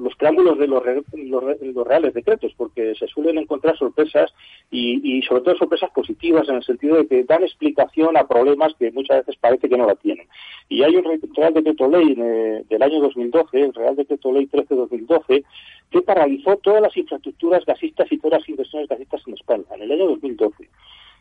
los, preámbulos de los, los, reales decretos, porque se suelen encontrar sorpresas y, sobre todo sorpresas positivas en el sentido de que dan explicación a problemas que muchas veces parece que no la tienen. Y hay un Real Decreto Ley del año 2012, el Real Decreto Ley 13-2012, que paralizó todas las infraestructuras gasistas y todas las inversiones gasistas en España en el año 2012.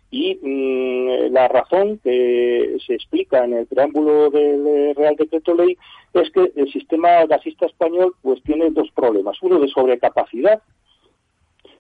Y mm, la razón que se explica en el preámbulo del Real Decreto Ley es que el sistema gasista español pues tiene dos problemas. Uno de sobrecapacidad.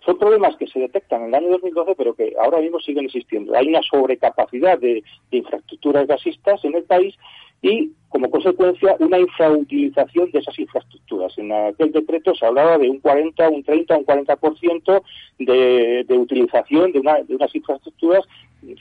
Son problemas que se detectan en el año 2012, pero que ahora mismo siguen existiendo. Hay una sobrecapacidad de infraestructuras gasistas en el país y, como consecuencia, una infrautilización de esas infraestructuras. En aquel decreto se hablaba de un 40, un 30, un 40% de, de utilización de, una, de unas infraestructuras,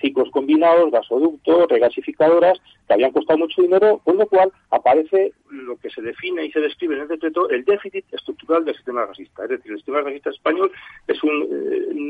ciclos combinados, gasoductos, regasificadoras, que habían costado mucho dinero, con lo cual aparece lo que se define y se describe en el decreto el déficit estructural del sistema gasista. Es decir, el sistema gasista español es un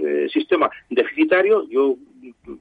eh, sistema deficitario, yo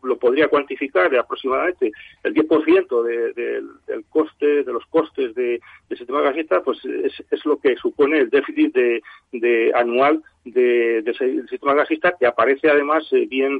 lo podría cuantificar de aproximadamente el 10% de, del coste, de los costes de, del sistema gasista, pues es, lo que supone el déficit de, anual del sistema gasista, que aparece además eh, bien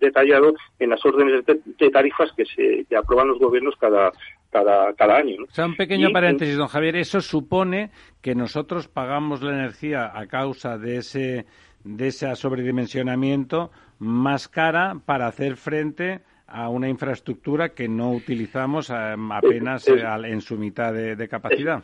detallado en las órdenes de, tarifas que se que aprueban los gobiernos cada, cada, cada año. O sea, un pequeño paréntesis, don Javier. Eso supone que nosotros pagamos la energía a causa de ese, de ese sobredimensionamiento más cara para hacer frente a una infraestructura que no utilizamos apenas en su mitad de, capacidad.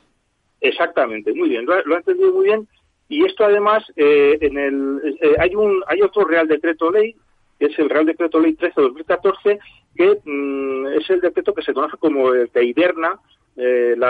Exactamente, muy bien, lo, lo ha entendido muy bien y esto además, eh, en el, eh, hay, un, hay otro Real Decreto Ley, que es el Real Decreto Ley 13-2014, que mm, es el decreto que se conoce como el que hiberna eh, el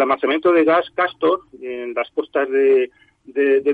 almacenamiento de gas Castor en las costas de, de, de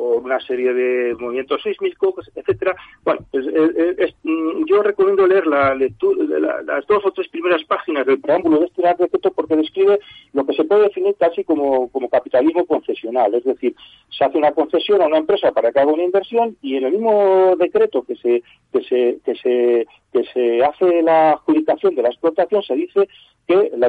o una serie de movimientos sísmicos, etcétera. Bueno, pues, eh, eh, mm, yo recomiendo leer la lectura, las dos o tres primeras páginas del preámbulo de este decreto porque describe lo que se puede definir casi como, como capitalismo concesional, es decir, se hace una concesión a una empresa para que haga una inversión y en el mismo decreto que se que se que se que se hace la adjudicación de la explotación se dice que la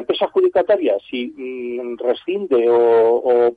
empresa adjudicataria, si mm, rescinde o,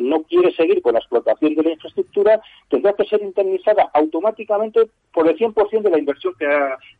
no quiere seguir con la explotación de la infraestructura, tendrá que ser indemnizada automáticamente por el 100% de la inversión que,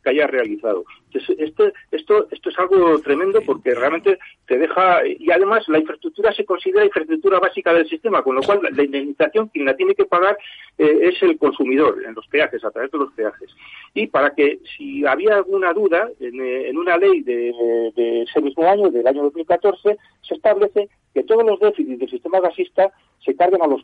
haya realizado. este, esto, esto es algo tremendo porque realmente te deja, y además la infraestructura se considera infraestructura básica del sistema, con lo cual la, indemnización quien la tiene que pagar eh, es el consumidor en los peajes, a través de los peajes. Y para que, si había alguna duda, en, eh, una ley de, ese mismo año, del año 2014, se establece que todos los déficits del sistema gasista se carguen a los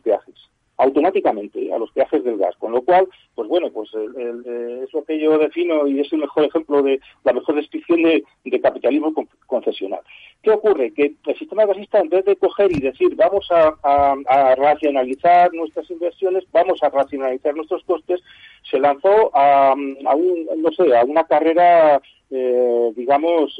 peajes automáticamente a los peajes del gas. Con lo cual, pues bueno, pues es lo que yo defino y es el mejor ejemplo de la mejor descripción de, capitalismo concesional. ¿Qué ocurre? Que el sistema gasista, en vez de coger y decir vamos a, racionalizar nuestras inversiones, vamos a racionalizar nuestros costes, se lanzó a, un, no sé, a una carrera, eh, digamos,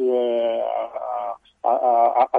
eh, a,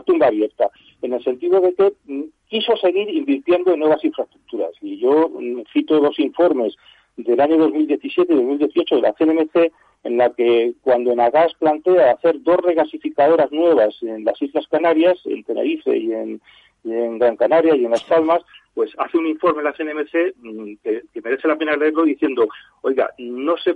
tumba abierta, en el sentido de que mm, quiso seguir invirtiendo en nuevas infraestructuras. Y yo mm, cito dos informes del año 2017 y 2018 de la CNMC, en la que cuando Enagas plantea hacer dos regasificadoras nuevas en las Islas Canarias, en Tenerife y en, Gran Canaria y en Las Palmas, pues hace un informe la CNMC mm, que, merece la pena leerlo diciendo, oiga, no se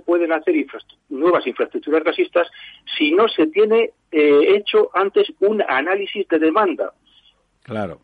pueden hacer nuevas infraestructuras gasistas si no se tiene eh, hecho antes un análisis de demanda. Claro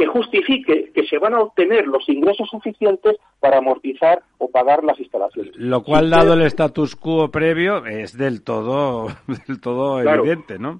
que justifique que se van a obtener los ingresos suficientes para amortizar o pagar las instalaciones. Lo cual, dado el status quo previo, es del todo, del todo evidente, ¿no?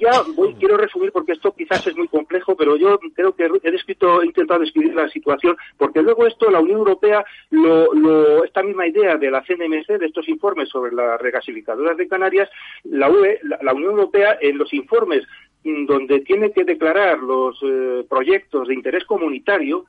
Ya voy, quiero resumir porque esto quizás es muy complejo, pero yo creo que he descrito, he intentado describir la situación, porque luego esto la Unión Europea, lo, esta misma idea de la CNMC, de estos informes sobre las regasificadoras de Canarias, la UE, la Unión Europea en los informes donde tiene que declarar los eh, proyectos de interés comunitario,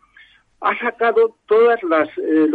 ha sacado todas las, eh,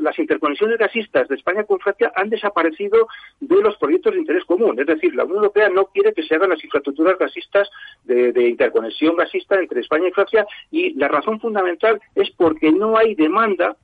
las interconexiones gasistas de España con Francia han desaparecido de los proyectos de interés común. Es decir, la Unión Europea no quiere que se hagan las infraestructuras gasistas de, interconexión gasista entre España y Francia y la razón fundamental es porque no hay demanda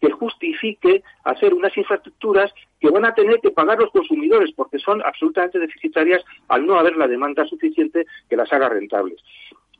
que justifique hacer unas infraestructuras que van a tener que pagar los consumidores porque son absolutamente deficitarias al no haber la demanda suficiente que las haga rentables.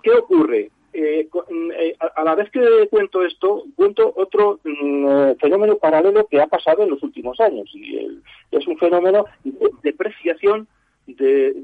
¿Qué ocurre? Eh, eh, a la vez que cuento esto, cuento otro mm, eh, fenómeno paralelo que ha pasado en los últimos años y es un fenómeno de depreciación de,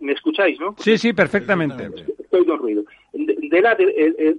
me, escucháis, ¿no? Sí, sí, perfectamente. Estoy de ruido. De, la,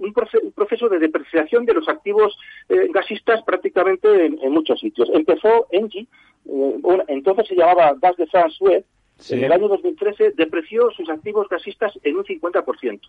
un, proceso de depreciación de los activos eh, gasistas prácticamente en, muchos sitios. Empezó Engie, eh, entonces se llamaba Gas de France Web, en el año 2013 depreció sus activos gasistas en un 50%.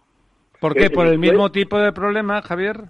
¿Por qué? ¿Por el mismo tipo de problema, Javier?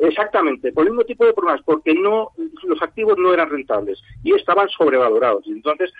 Exactamente, por el mismo tipo de problemas, porque no los activos no eran rentables y estaban sobrevalorados. Entonces,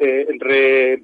eh,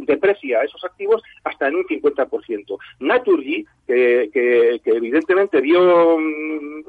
deprecia esos activos hasta en un 50%. Naturgy, que, que, evidentemente vio, mm,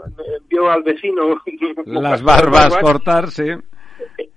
vio al vecino las barbas cortarse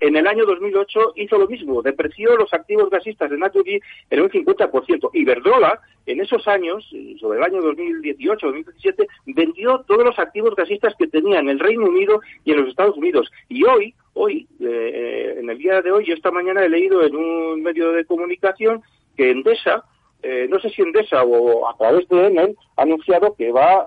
en el año 2008 hizo lo mismo, depreció los activos gasistas de Naturgy en un 50%. Y Verdrola, en esos años, sobre el año 2018-2017, vendió todos los activos gasistas que tenía en el Reino Unido y en los Estados Unidos. Y hoy, hoy, eh, en el día de hoy, yo esta mañana he leído en un medio de comunicación que Endesa, eh, no sé si Endesa o a través de Enel, ha anunciado que va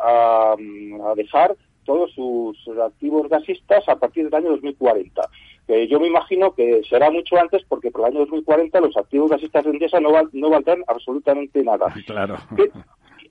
a dejar todos sus activos gasistas a partir del año 2040 yo me imagino que será mucho antes porque por el año 2040 los activos gasistas de Endesa no, no valdrán absolutamente nada. Claro.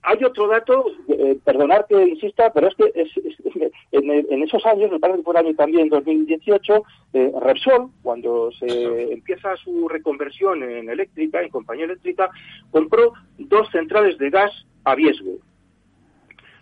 hay otro dato, eh, perdonar que insista, pero es que en, esos años, me parece que fue el año también, 2018, eh, Repsol, cuando se empieza su reconversión en eléctrica, en compañía eléctrica, compró dos centrales de gas a Viesgo.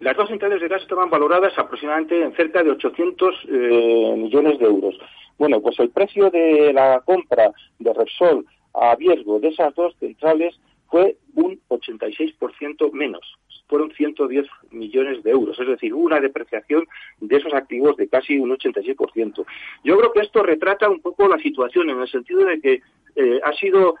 Las dos centrales de gas estaban valoradas aproximadamente en cerca de 800 eh, millones de euros. Bueno, pues el precio de la compra de Repsol a Viesgo de esas dos centrales fue un 86% menos. Fueron 110 millones de euros, es decir, una depreciación de esos activos de casi un 86%. Yo creo que esto retrata un poco la situación en el sentido de que eh, ha sido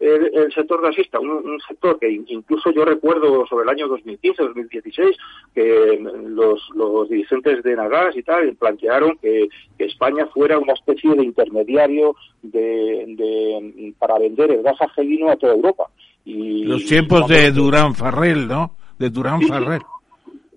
el, sector gasista un, sector que incluso yo recuerdo sobre el año 2015-2016 que los, dirigentes de Nagas y tal plantearon que, España fuera una especie de intermediario de, para vender el gas argelino a toda Europa. Y, Los tiempos de Durán Farrell, ¿no? De Durán Farrell.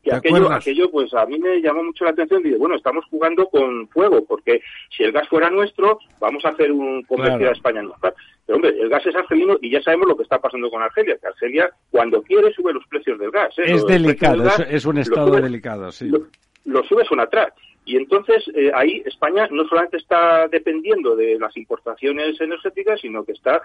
Que aquello, aquello, pues a mí me llamó mucho la atención. Dije, bueno, estamos jugando con fuego, porque si el gas fuera nuestro, vamos a hacer un comercio a España nuestra. Pero hombre, el gas es argelino y ya sabemos lo que está pasando con Argelia, que Argelia cuando quiere sube los precios del gas. ¿eh? Es delicado, es, un estado delicado, sí. Lo, lo sube son atrás. Y entonces eh, ahí España no solamente está dependiendo de las importaciones energéticas, sino que está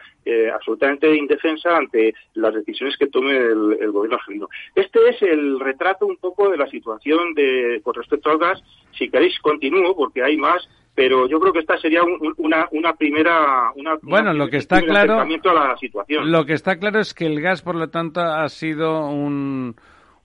eh, absolutamente indefensa ante las decisiones que tome el, gobierno argelino. Este es el retrato un poco de la situación de, con respecto al gas. Si queréis continúo, porque hay más, pero yo creo que esta sería una, una primera una, bueno lo que está claro a la situación. lo que está claro es que el gas por lo tanto ha sido un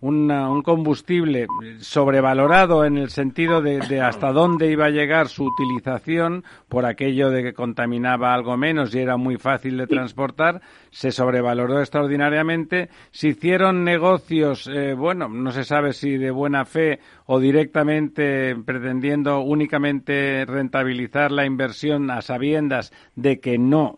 un combustible sobrevalorado en el sentido de, hasta dónde iba a llegar su utilización por aquello de que contaminaba algo menos y era muy fácil de transportar, se sobrevaloró extraordinariamente. Se hicieron negocios, eh, bueno, no se sabe si de buena fe o directamente pretendiendo únicamente rentabilizar la inversión a sabiendas de que no,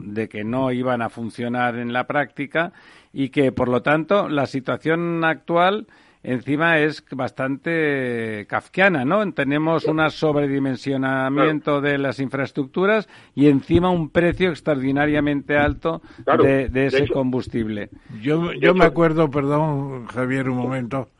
de que no iban a funcionar en la práctica y que, por lo tanto, la situación actual encima es bastante kafkiana, ¿no? Tenemos un sobredimensionamiento de las infraestructuras y encima un precio extraordinariamente alto de, ese combustible. Yo, yo me acuerdo, perdón, Javier, un momento,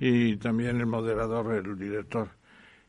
y también el moderador, el director.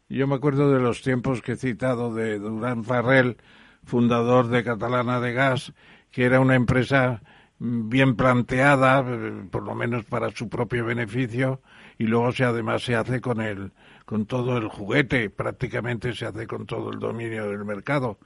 Yo me acuerdo de los tiempos que he citado de Durán Farrell, fundador de Catalana de Gas, que era una empresa bien planteada, eh, por lo menos para su propio beneficio, y luego se además se hace con el con todo el juguete, prácticamente se hace con todo el dominio del mercado.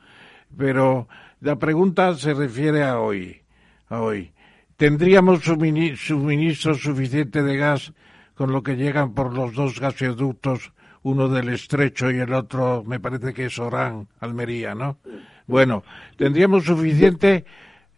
Pero la pregunta se refiere a hoy, a hoy. ¿Tendríamos suministro suficiente de gas con lo que llegan por los dos gasoductos, uno del Estrecho y el otro, me parece que es Orán, Almería, ¿no? Bueno, ¿tendríamos suficiente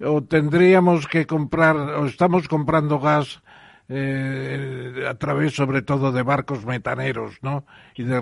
o tendríamos que comprar, o estamos comprando gas eh, a través sobre todo de barcos metaneros, ¿no? Y de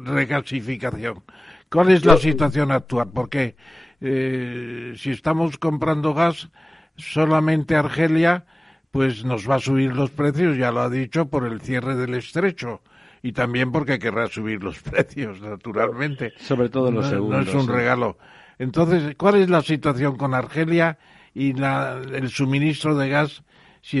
regasificación. ¿Cuál es la situación actual? Porque eh, si estamos comprando gas solamente Argelia, pues nos va a subir los precios, ya lo ha dicho, por el cierre del estrecho. Y también porque querrá subir los precios, naturalmente. Sobre todo los segundos. No es un regalo. Entonces, ¿cuál es la situación con Argelia y el suministro de gas si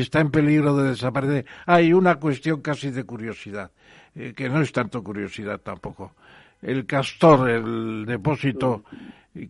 está en peligro de desaparecer? Hay una cuestión casi de curiosidad, eh, que no es tanto curiosidad tampoco. El castor, el depósito,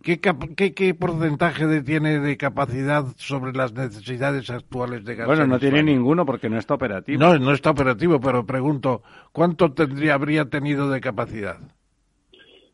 ¿qué, qué, porcentaje tiene de capacidad sobre las necesidades actuales de gas? Bueno, no tiene ninguno porque no está operativo. No, no está operativo, pero pregunto, ¿cuánto tendría, habría tenido de capacidad?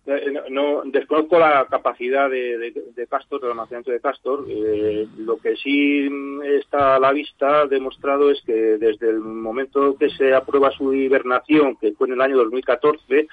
Eh, no, desconozco la capacidad de, Castor, del almacenamiento de Castor. Eh, lo que sí está a la vista demostrado es que desde el momento que se aprueba su hibernación, que fue en el año 2014,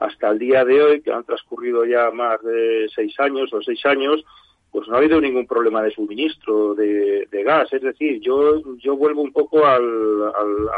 hasta el día de hoy, que han transcurrido ya más de seis años o seis años, pues no ha habido ningún problema de suministro de, gas. Es decir, yo, yo vuelvo un poco al,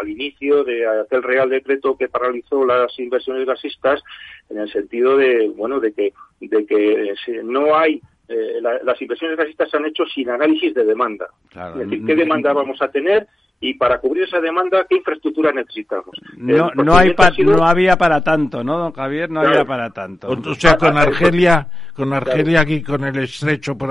al, inicio de aquel Real Decreto que paralizó las inversiones gasistas en el sentido de, bueno, de que, de que no hay eh, las inversiones gasistas se han hecho sin análisis de demanda. es decir, ¿qué demanda vamos a tener? Y para cubrir esa demanda, ¿qué infraestructura necesitamos? No, no, hay no había para tanto, ¿no, don Javier? No había para tanto. O, sea, con Argelia, con Argelia aquí, con el estrecho, por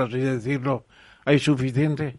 así decirlo, ¿hay suficiente?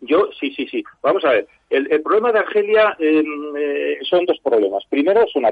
Yo, sí, sí, sí. Vamos a ver. el, problema de Argelia em, eh, son dos problemas. Primero, es una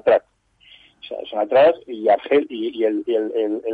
son atrás y, Argel, y, el,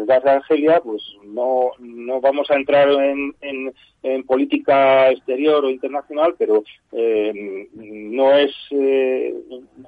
gas de Argelia, pues no, no vamos a entrar en, en, política exterior o internacional, pero eh, no es eh,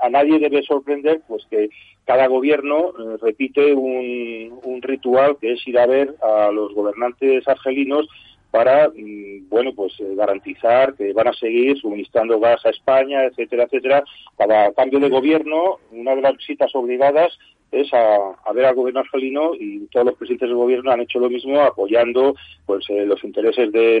a nadie debe sorprender pues que cada gobierno eh, repite un, un ritual que es ir a ver a los gobernantes argelinos para, mm, bueno, pues eh, garantizar que van a seguir suministrando gas a España, etcétera, etcétera. Cada cambio de gobierno, una de las visitas obligadas es a, ver al gobierno argelino y todos los presidentes del gobierno han hecho lo mismo apoyando pues eh, los intereses de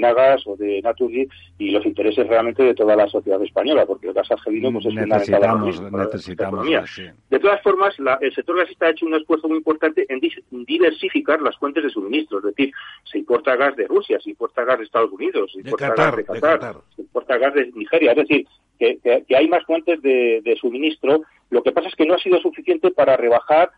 Nagas o de Naturgy y los intereses realmente de toda la sociedad española porque el gas argelino pues, es necesitamos, necesitamos de todas formas el sector gasista ha hecho un esfuerzo muy importante en diversificar las fuentes de suministro es decir se importa gas de Rusia se importa gas de Estados Unidos se importa gas de Qatar, se importa gas de Nigeria es decir que, hay más fuentes de suministro lo que pasa es que no ha sido suficiente para rebajar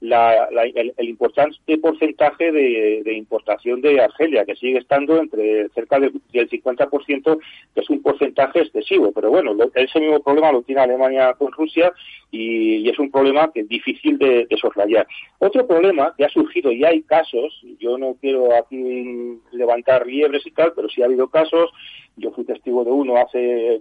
el, importante porcentaje de, importación de Argelia, que sigue estando entre cerca del, 50%, que es un porcentaje excesivo. Pero bueno, ese mismo problema lo tiene Alemania con Rusia y, es un problema que es difícil de, de, soslayar. Otro problema que ha surgido y hay casos, yo no quiero aquí levantar liebres y tal, pero sí ha habido casos, yo fui testigo de uno hace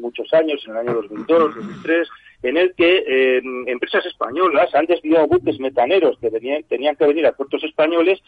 muchos años, en el año 2002, 2003, en el que eh, empresas españolas han desviado buques metaneros que tenían que venir a puertos españoles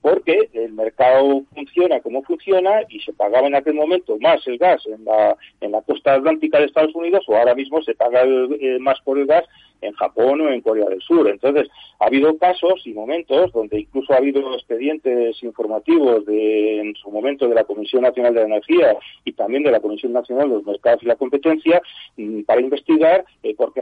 porque el mercado funciona como funciona y se pagaba en aquel momento más el gas en la, en la costa atlántica de Estados Unidos o ahora mismo se paga eh, más por el gas en Japón o en Corea del Sur. Entonces, ha habido casos y momentos donde incluso ha habido expedientes informativos de, en su momento de la Comisión Nacional de Energía y también de la Comisión Nacional de los Mercados y la Competencia mm, para investigar eh, por qué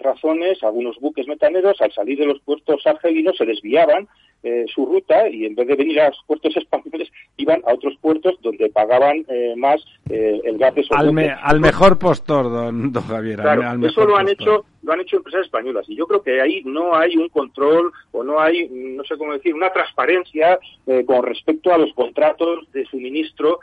razones algunos buques metaneros al salir de los puertos argelinos se desviaban eh, su ruta y en vez de venir a los puertos españoles iban a otros puertos donde pagaban eh, más eh, el gas de al, al mejor postor, don, don Javier. Claro, eso lo han hecho lo han hecho empresas españolas y yo creo que ahí no hay un control o no hay, no sé cómo decir, una transparencia con respecto a los contratos de suministro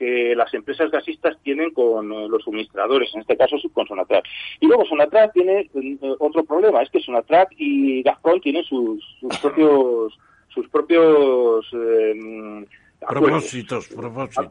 que las empresas gasistas tienen con los suministradores, en este caso con Sonatrach. Y luego Sonatrach tiene otro problema, es que Sonatrach y Gazprom tienen sus propios sus propios eh, propósitos,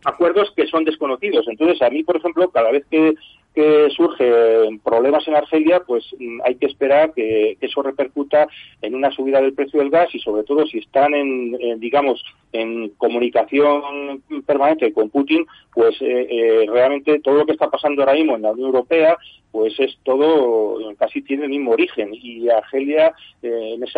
acuerdos que son desconocidos. Entonces, a mí, por ejemplo, cada vez que, que surgen problemas en Argelia, pues mm, hay que esperar que, eso repercuta en una subida del precio del gas y, sobre todo, si están en, digamos, en comunicación permanente con Putin, pues eh, eh, realmente todo lo que está pasando ahora mismo en la Unión Europea pues es todo, casi tiene el mismo origen y Argelia eh, en ese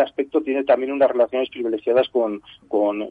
aspecto tiene también unas relaciones privilegiadas con, con,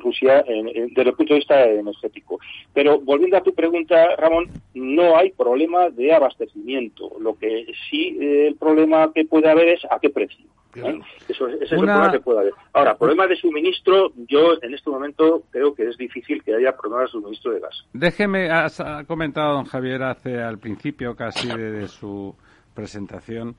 Rusia desde el punto de vista energético. Pero volviendo a tu pregunta, Ramón, no hay problema de abastecimiento. Lo que sí eh, el problema que puede haber es a qué precio. ¿eh? Eso, ese es el problema que puede haber. Ahora, problema de suministro, yo en este momento creo que es difícil que haya problema de suministro de gas. Déjeme, ha comentado don Javier hace al principio casi de de su presentación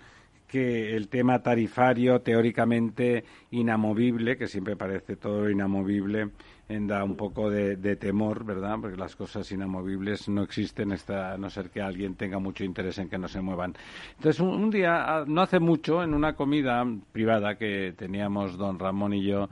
que el tema tarifario teóricamente inamovible, que siempre parece todo inamovible, da un poco de, temor, ¿verdad? Porque las cosas inamovibles no existen, a no ser que alguien tenga mucho interés en que no se muevan. Entonces, un, día, no hace mucho, en una comida privada que teníamos don Ramón y yo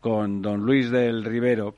con don Luis del Rivero,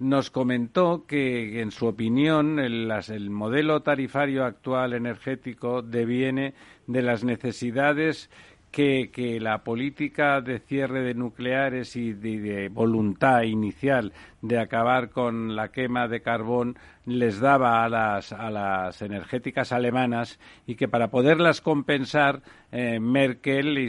nos comentó que, en su opinión, el, el, modelo tarifario actual energético deviene de las necesidades que, que la política de cierre de nucleares y de voluntad inicial de acabar con la quema de carbón les daba a las, a las energéticas alemanas y que para poderlas compensar eh, Merkel y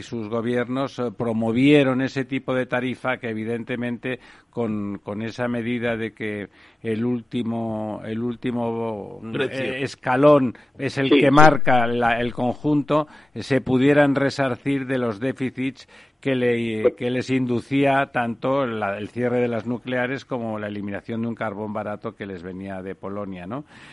sus gobiernos eh, promovieron ese tipo de tarifa que evidentemente con, con esa medida de que el último, el último eh, escalón es el que marca el conjunto, se pudieran resarcir de los déficits que, le, que les inducía tanto el cierre de las nucleares como la eliminación de un carbón barato que les venía de Polonia, ¿no?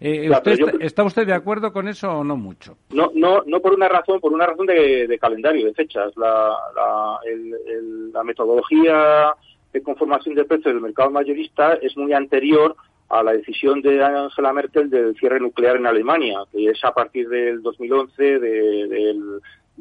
Eh, ¿Está usted de acuerdo con eso o no mucho? No, no, no por una razón, por una razón de, calendario, de fechas. La, la metodología de conformación de precios del mercado mayorista es muy anterior a la decisión de Angela Merkel del cierre nuclear en Alemania, que es a partir del 2011 de,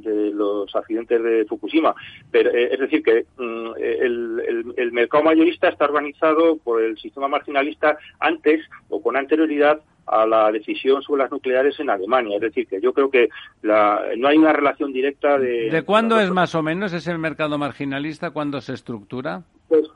los accidentes de Fukushima. Pero, eh, es decir, que mm, el, mercado mayorista está organizado por el sistema marginalista antes o con anterioridad a la decisión sobre las nucleares en Alemania. Es decir, que yo creo que no hay una relación directa de... ¿De cuándo es más o menos ese mercado marginalista? ¿Cuándo se estructura? Pues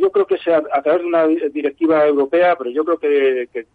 yo creo que sea a través de una directiva europea, pero yo creo que,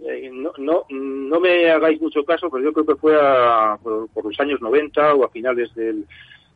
mm, no, no, no, me hagáis mucho caso, pero yo creo que fue por, los años 90 o a finales del,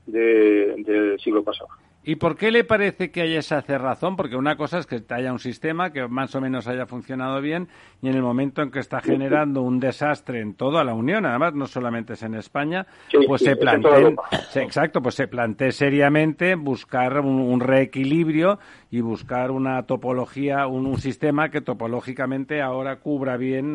del siglo pasado. ¿Y por qué le parece que haya esa cerrazón? Porque una cosa es que haya un sistema que más o menos haya funcionado bien y en el momento en que está generando un desastre en toda la Unión, además no solamente es en España, pues se plantee, exacto, pues se plantee seriamente buscar un, reequilibrio y buscar una topología, un, sistema que topológicamente ahora cubra bien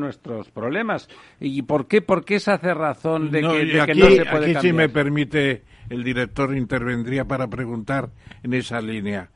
nuestros problemas. ¿Y por qué, por qué esa cerrazón de, que, aquí, no se puede aquí si me permite el director intervendría para preguntar en esa línea.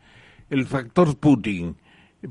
El factor Putin.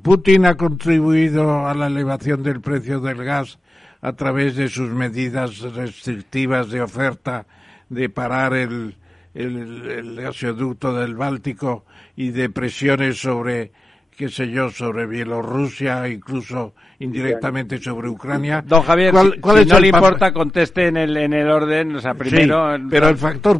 Putin ha contribuido a la elevación del precio del gas a través de sus medidas restrictivas de oferta, de parar el, el, gasoducto del Báltico y de presiones sobre qué sé yo, sobre Bielorrusia, incluso indirectamente sobre Ucrania. Don Javier, ¿cuál, si, no le importa, conteste en el, en el orden, o sea, primero... pero el factor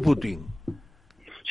Putin.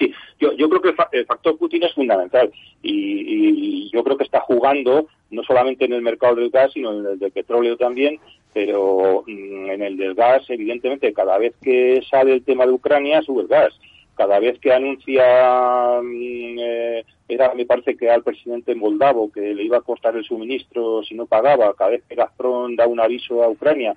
Sí, yo, creo que el, factor Putin es fundamental y, yo creo que está jugando no solamente en el mercado del gas, sino en el del petróleo también, pero mm, en el del gas, evidentemente, cada vez que sale el tema de Ucrania, sube el gas. Cada vez que anuncia, mm, eh, era, me parece que al presidente moldavo que le iba a costar el suministro si no pagaba, cada vez que Gazprom da un aviso a Ucrania,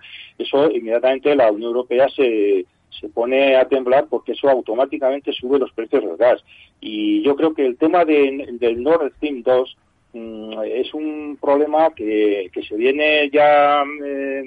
eso inmediatamente la Unión Europea se, se pone a temblar porque eso automáticamente sube los precios del gas. Y yo creo que el tema del Nord Stream 2 mm, es un problema que, que se viene ya, eh,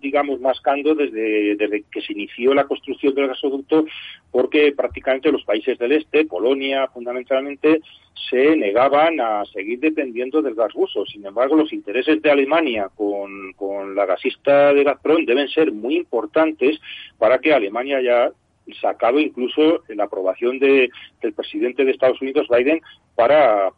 digamos, mascando desde, desde que se inició la construcción del gasoducto, porque prácticamente los países del este, Polonia fundamentalmente, se negaban a seguir dependiendo del gas ruso. Sin embargo, los intereses de Alemania con, con la gasista de Gazprom deben ser muy importantes para que Alemania haya sacado incluso la aprobación de, del presidente de Estados Unidos, Biden, para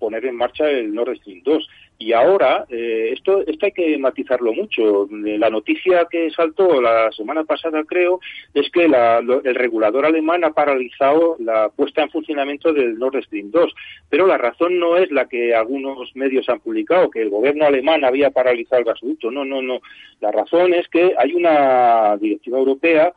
poner en marcha el Nord Stream 2. Y ahora, eh, esto, esto hay que matizarlo mucho. La noticia que saltó la semana pasada, creo, es que el regulador alemán ha paralizado la puesta en funcionamiento del Nord Stream 2. Pero la razón no es la que algunos medios han publicado, que el gobierno alemán había paralizado el gasoducto. No, no, no. La razón es que hay una directiva europea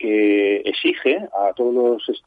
que exige a todos los eh,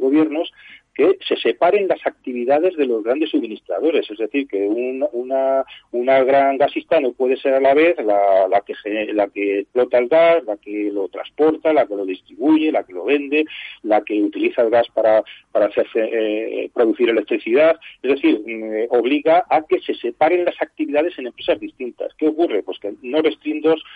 gobiernos que se separen las actividades de los grandes suministradores. Es decir, que una, una gran gasista no puede ser a la vez la, la, que, la que explota el gas, la que lo transporta, la que lo distribuye, la que lo vende, la que utiliza el gas para, para eh, producir electricidad. Es decir, mm, obliga a que se separen las actividades en empresas distintas. ¿Qué ocurre? Pues que Nord Stream 2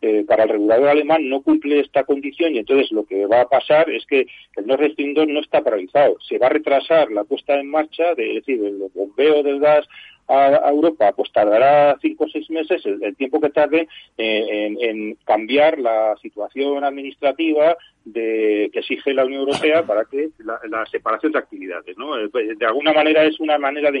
eh, para el regulador alemán no cumple esta condición y entonces lo que va a pasar es que el Nord Stream 2 no está paralizado. Se va a retrasar la puesta en marcha, de, es decir, el bombeo del gas a, Europa, pues tardará cinco o seis meses, el, tiempo que tarde eh, en, cambiar la situación administrativa de, que exige la Unión Europea para que la, separación de actividades. ¿no? Eh, pues, de alguna manera es una manera de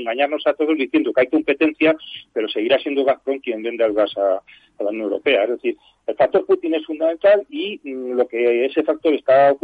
engañarnos a todos diciendo que hay competencia, pero seguirá siendo Gazprom quien vende el gas a, a la Unión Europea. Es decir, el factor Putin es fundamental y mm, lo que ese factor está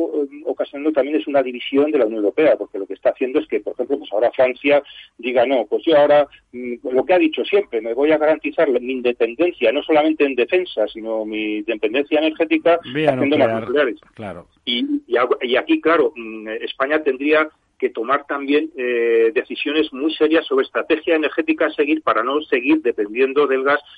ocasionando también es una división de la Unión Europea, porque lo que está haciendo es que, por ejemplo, pues ahora Francia diga, no, pues yo ahora, mm, lo que ha dicho siempre, me voy a garantizar mi independencia, no solamente en defensa, sino mi independencia energética haciendo las nucleares. Claro. Y, y, aquí, claro, mm, España tendría que tomar también eh, decisiones muy serias sobre estrategia energética a seguir para no seguir dependiendo del gas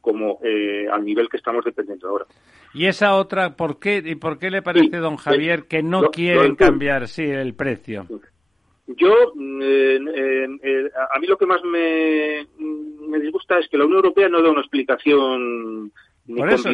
como eh, al nivel que estamos dependiendo ahora. Y esa otra, ¿por qué, y por qué le parece, don eh, Javier, que no quieren cambiar sí, el precio? Yo, a mí lo que más me, me disgusta es que la Unión Europea no da una explicación por eso,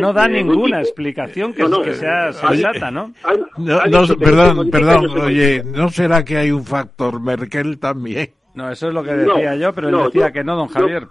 no da ninguna explicación que, sea sensata, ¿no? perdón, perdón, oye, ¿no será que hay un factor Merkel también? No, eso es lo que decía yo, pero él decía que no, don Javier.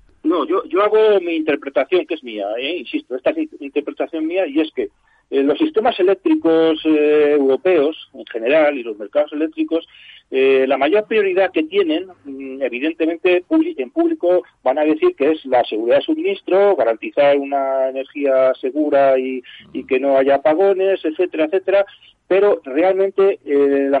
no, yo, yo hago mi interpretación, que es mía, ¿eh? insisto, esta es interpretación mía, y es que eh, los sistemas eléctricos eh, europeos en general y los mercados eléctricos, eh, la mayor prioridad que tienen, mm, evidentemente en público van a decir que es la seguridad de suministro, garantizar una energía segura y, y que no haya apagones, etcétera, etcétera, pero realmente eh, la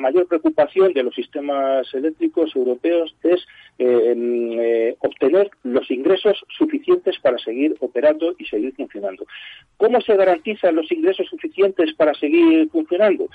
mayor preocupación de los sistemas eléctricos europeos es eh, eh, obtener los ingresos suficientes para seguir operando y seguir funcionando. ¿Cómo se garantizan los ingresos suficientes para seguir funcionando?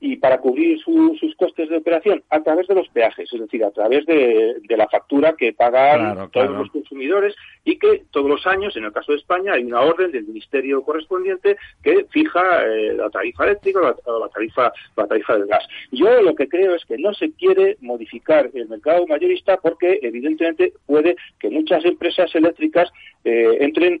Y para cubrir sus costes de operación a través de los peajes, es decir, a través de, la factura que pagan todos los consumidores y que todos los años, en el caso de España, hay una orden del ministerio correspondiente que fija eh, la tarifa eléctrica o la, tarifa, la tarifa del gas. Yo lo que creo es que no se quiere modificar el mercado mayorista porque evidentemente puede que muchas empresas eléctricas eh, entren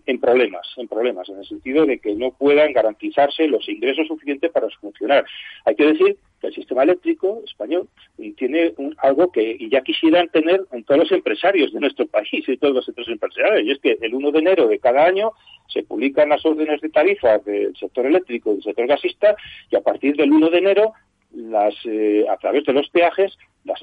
en problemas, en problemas, en el sentido de que no puedan garantizarse los ingresos suficientes para funcionar. Hay que decir que el sistema eléctrico español tiene algo que ya quisieran tener en todos los empresarios de nuestro país y todos los sectores empresariales, y es que el 1 de enero de cada año se publican las órdenes de tarifa del sector eléctrico y del sector gasista, y a partir del 1 de enero las, eh, a través de los peajes, las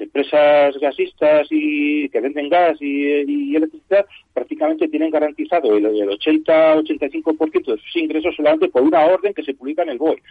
empresas gasistas y que venden gas y, electricidad prácticamente tienen garantizado el, el 80-85% de sus ingresos solamente por una orden que se publica en el BOE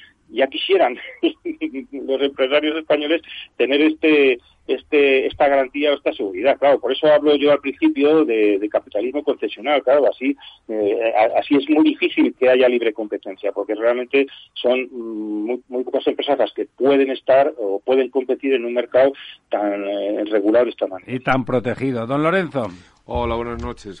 ya quisieran los empresarios españoles tener este, este, esta garantía o esta seguridad. Claro, por eso hablo yo al principio de, capitalismo concesional. Claro, así, eh, así es muy difícil que haya libre competencia, porque realmente son muy, muy, pocas empresas las que pueden estar o pueden competir en un mercado tan eh, esta manera. Y tan protegido. Don Lorenzo. Hola, buenas noches,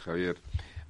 Javier.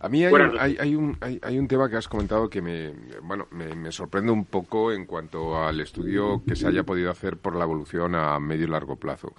A mí hay, un, hay, un, hay, un tema que has comentado que me, bueno, me, sorprende un poco en cuanto al estudio que se haya podido hacer por la evolución a medio y largo plazo.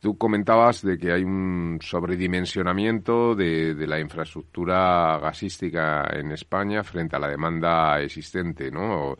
Tú comentabas de que hay un sobredimensionamiento de, la infraestructura gasística en España frente a la demanda existente, ¿no?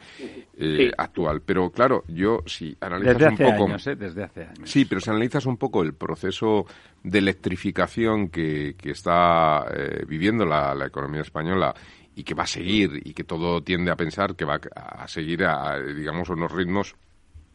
Eh, actual. Pero claro, yo si analizas un poco, ¿eh? desde hace años. Sí, pero si analizas un poco el proceso de electrificación que, que está eh, viviendo la, la economía española y que va a seguir y que todo tiende a pensar que va a seguir a, digamos, unos ritmos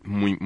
muy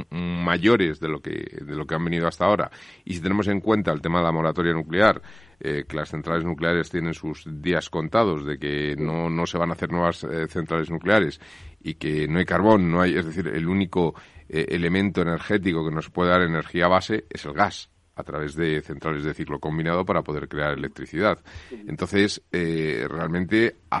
mayores de lo que de lo que han venido hasta ahora. Y si tenemos en cuenta el tema de la moratoria nuclear eh, que las centrales nucleares tienen sus días contados de que no, no se van a hacer nuevas eh, centrales nucleares y que no hay carbón no hay es decir el único eh, elemento energético que nos puede dar energía base es el gas a través de centrales de ciclo combinado para poder crear electricidad. Entonces, eh, realmente, a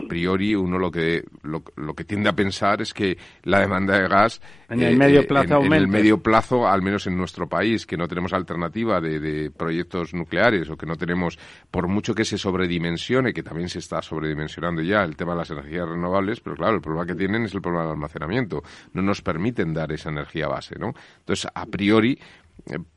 priori, uno lo que, lo, que tiende a pensar es que la demanda de gas... En el medio eh, plazo en, el medio plazo, al menos en nuestro país, que no tenemos alternativa de, de, proyectos nucleares o que no tenemos, por mucho que se sobredimensione, que también se está sobredimensionando ya el tema de las energías renovables, pero claro, el problema que tienen es el problema del almacenamiento. No nos permiten dar esa energía base, ¿no? Entonces, a priori, eh,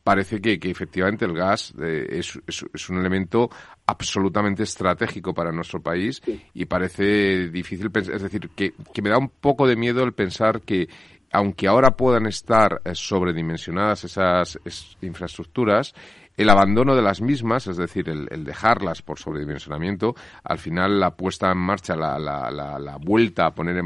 parece que, efectivamente el gas eh, es, es, un elemento absolutamente estratégico para nuestro país y parece difícil pensar, es decir, que, que, me da un poco de miedo el pensar que aunque ahora puedan estar eh, sobredimensionadas esas infraestructuras, el abandono de las mismas, es decir, el, dejarlas por sobredimensionamiento, al final la puesta en marcha, la, la, la, vuelta a poner en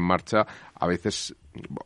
marcha, a veces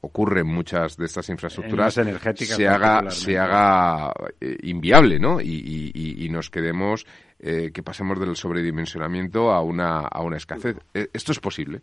ocurre en muchas de estas infraestructuras, se haga, se haga eh, inviable, ¿no? Y, y, y nos quedemos, eh, que pasemos del sobredimensionamiento a una, a una escasez. Eh, ¿Esto es posible?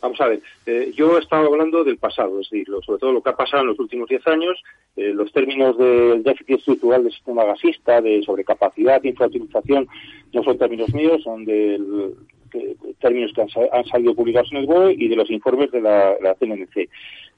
Vamos a ver, eh, yo he estado hablando del pasado, es decir, sobre todo lo que ha pasado en los últimos diez años, eh, los términos del déficit estructural del sistema gasista, de sobrecapacidad, infrautilización, no son términos míos, son del términos que han, salido publicados en el BOE y de los informes de la, CNMC.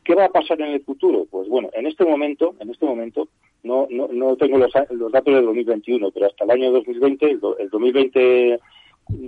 ¿Qué va a pasar en el futuro? Pues bueno, en este momento, en este momento, no, no, no tengo los, los datos del 2021, pero hasta el año 2020, el, el 2020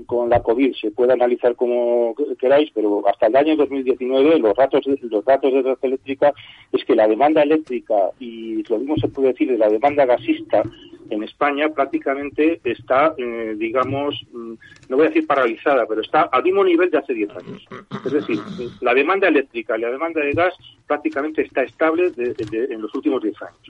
con la COVID se puede analizar como queráis, pero hasta el año 2019 los datos de, los datos de red eléctrica es que la demanda eléctrica y lo mismo se puede decir de la demanda gasista en España prácticamente está, eh, digamos, mm, no voy a decir paralizada, pero está al mismo nivel de hace 10 años. Es decir, la demanda eléctrica y la demanda de gas prácticamente está estable en los últimos 10 años.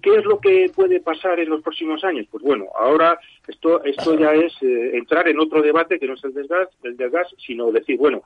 ¿Qué es lo que puede pasar en los próximos años? Pues bueno, ahora esto, esto ya es eh, entrar en otro debate que no es el del gas, el del sino decir, bueno,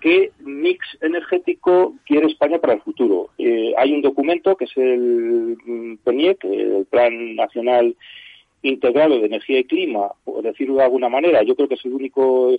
¿qué mix energético quiere España para el futuro? Eh, hay un documento que es el mm, PENIEC, el Plan Nacional Integrado de Energía y Clima, por decirlo de alguna manera. Yo creo que es el único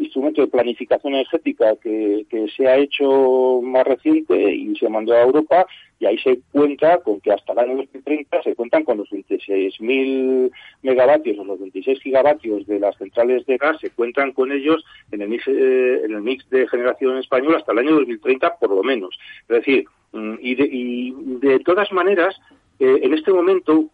instrumento de planificación energética que, se ha hecho más reciente y se mandó a Europa y ahí se cuenta con que hasta el año 2030 se cuentan con los 26.000 megavatios o los 26 gigavatios de las centrales de gas, se cuentan con ellos en el mix, eh, en el mix de generación española hasta el año 2030 por lo menos. Es decir, mm, y de, y de todas maneras, eh, en este momento,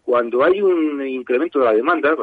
cuando hay un incremento de la demanda,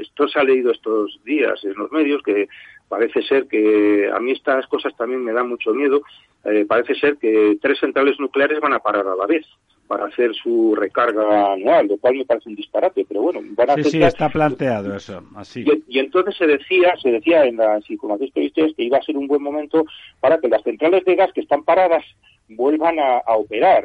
esto se ha leído estos días en los medios, que parece ser que a mí estas cosas también me dan mucho miedo. Eh, parece ser que tres centrales nucleares van a parar a la vez para hacer su recarga anual, lo cual me parece un disparate, pero bueno, van a sí, sí, está planteado eso, así. Y, entonces se decía, se decía en las informaciones periodísticas que iba a ser un buen momento para que las centrales de gas que están paradas vuelvan a, operar,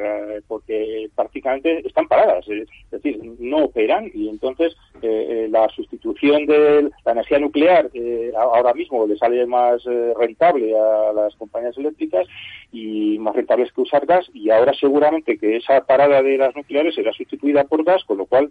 eh, porque prácticamente están paradas, es decir, no operan y entonces eh, la sustitución de la energía nuclear ahora mismo le sale más rentable a las compañías eléctricas y más rentables que usar gas y ahora seguramente que esa parada de las nucleares será sustituida por gas, con lo cual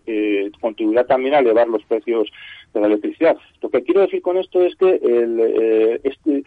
contribuirá también a elevar los precios de la electricidad. Lo que quiero decir con esto es que el, este,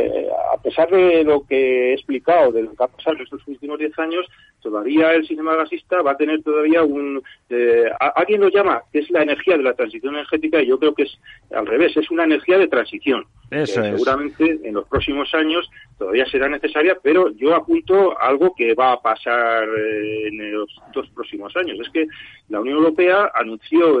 a pesar de lo que he explicado, de lo que ha pasado en estos últimos 10 años, todavía el sistema gasista va a tener todavía un... Eh, alguien lo llama que es la energía de la transición energética y yo creo que es al revés, es una energía de transición. Eso Seguramente en los próximos años todavía será necesaria, pero yo apunto algo que va a pasar eh, en los dos próximos años. Es que la Unión Europea anunció,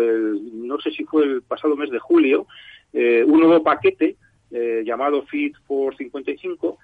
el, no sé si fue el pasado mes de julio, eh, un nuevo paquete llamado Fit for 55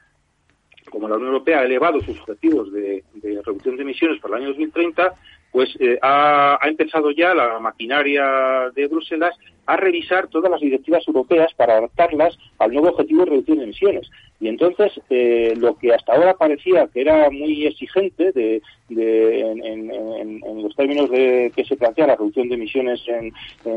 como la Unión Europea ha elevado sus objetivos de, reducción de emisiones para el año 2030, pues eh, ha, empezado ya la maquinaria de Bruselas a revisar todas las directivas europeas para adaptarlas al nuevo objetivo de reducción de emisiones. Y entonces, eh, lo que hasta ahora parecía que era muy exigente de, en, los términos de que se plantea la reducción de emisiones en,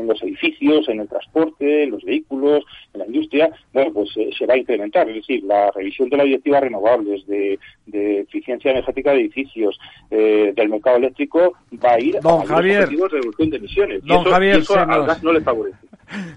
los edificios, en el transporte, en los vehículos, en la industria, bueno, pues eh, se va a incrementar. Es decir, la revisión de la directiva renovables, de, eficiencia energética de edificios, eh, del mercado eléctrico, va a ir a los objetivos de reducción de emisiones. Don Javier, eso al gas no le favorece.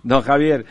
Don Javier,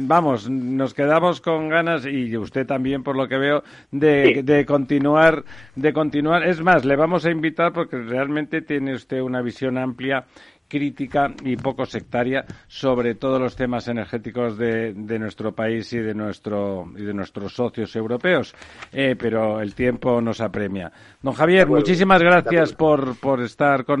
vamos, nos quedamos con ganas y usted también, por lo que veo, de, de, continuar, de continuar. Es más, le vamos a invitar porque realmente tiene usted una visión amplia crítica y poco sectaria sobre todos los temas energéticos de, nuestro país y de nuestro y de nuestros socios europeos. Eh, pero el tiempo nos apremia. Don Javier muchísimas gracias por, por estar con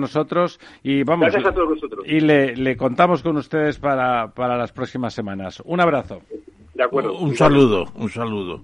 nosotros y vamos y le, le contamos con ustedes para, para las próximas semanas. Un abrazo. De acuerdo. Un saludo un saludo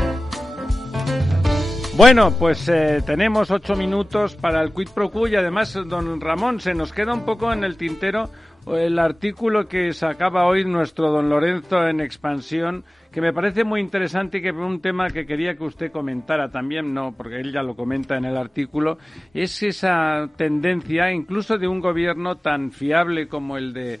Bueno, pues eh, tenemos ocho minutos para el quid pro quo y además, don Ramón, se nos queda un poco en el tintero el artículo que sacaba hoy nuestro don Lorenzo en expansión, que me parece muy interesante y que un tema que quería que usted comentara también, no, porque él ya lo comenta en el artículo, es esa tendencia, incluso de un gobierno tan fiable como el de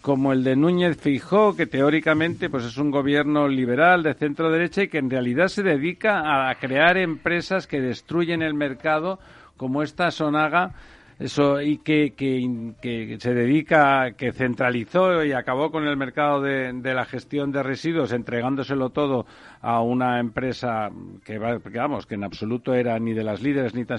como el de Núñez Fijó, que teóricamente pues es un gobierno liberal de centro derecha y que en realidad se dedica a crear empresas que destruyen el mercado, como esta Sonaga, eso y que, que, se dedica, que centralizó y acabó con el mercado de, la gestión de residuos, entregándoselo todo a una empresa que, vamos, que en absoluto era ni de las líderes ni tan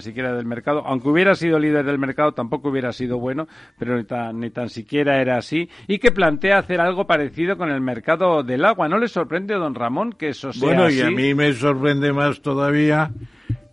siquiera del mercado. Aunque hubiera sido líder del mercado, tampoco hubiera sido bueno, pero ni tan, ni tan siquiera era así. Y que plantea hacer algo parecido con el mercado del agua. ¿No le sorprende, don Ramón, que eso sea Bueno, y a mí me sorprende más todavía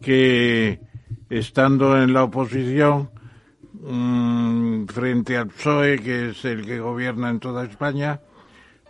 que estando en la oposición Mm, frente al PSOE, que es el que gobierna en toda España,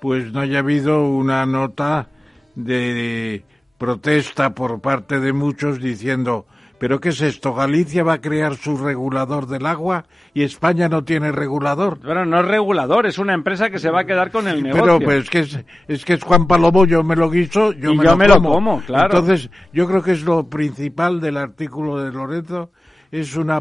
pues no haya habido una nota de protesta por parte de muchos diciendo ¿Pero qué es esto? ¿Galicia va a crear su regulador del agua y España no tiene regulador? Bueno, no es regulador, es una empresa que se va a quedar con el negocio. Pero pues que es, es que es Juan Palomo, yo me lo guiso, yo, Y me, yo lo, me lo como. como, claro. Entonces, yo creo que es lo principal del artículo de Lorenzo, es una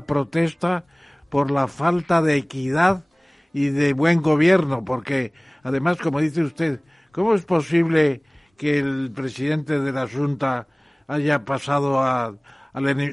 protesta por la falta de equidad y de buen gobierno, porque además, como dice usted, ¿cómo es posible que el presidente de la Junta haya pasado a,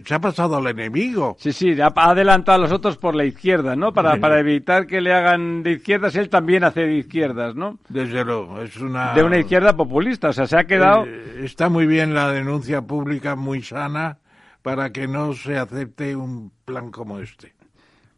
se ha pasado al enemigo? Sí, sí, ha ha adelantado a los otros por la izquierda, ¿no? Para, para evitar que le hagan de izquierdas, él también hace de izquierdas, ¿no? Desde luego, es una... De una izquierda populista, o sea, se ha quedado... Eh, está muy bien la denuncia pública, muy sana, para que no se acepte un plan como este.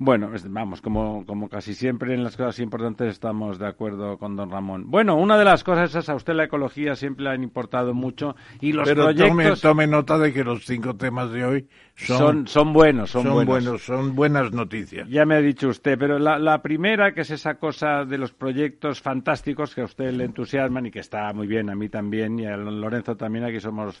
Bueno, es- vamos, como, como casi siempre en las cosas importantes estamos de acuerdo con don Ramón. Bueno, una de las cosas esas, a usted la ecología siempre le han importado mucho y los Pero tome, proyectos tome nota de que los cinco temas de hoy son, son, son buenos, son, son buenos. buenos, son buenas noticias. Ya me ha dicho usted, pero la, la primera, que es esa cosa de los proyectos fantásticos que a usted le entusiasman y que está muy bien, a mí también y a Lorenzo también, aquí somos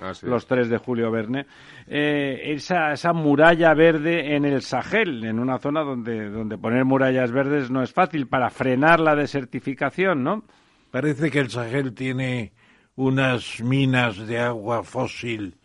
Ah, sí. los tres de Julio Verne, eh, esa, esa muralla verde en el Sahel, en una zona donde, donde poner murallas verdes no es fácil para frenar la desertificación, ¿no? Parece que el Sahel tiene unas minas de agua fósil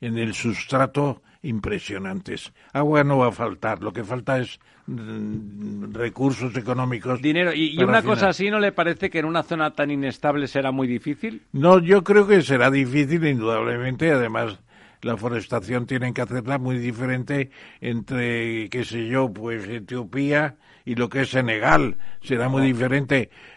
en el sustrato impresionantes. Agua no va a faltar, lo que falta es mm, recursos económicos. Dinero. Y, y una cosa así, ¿no le parece que en una zona tan inestable será muy difícil? No, yo creo que será difícil, indudablemente. Además, la forestación tienen que hacerla muy diferente entre, qué sé yo, pues Etiopía y lo que es Senegal. Será muy diferente.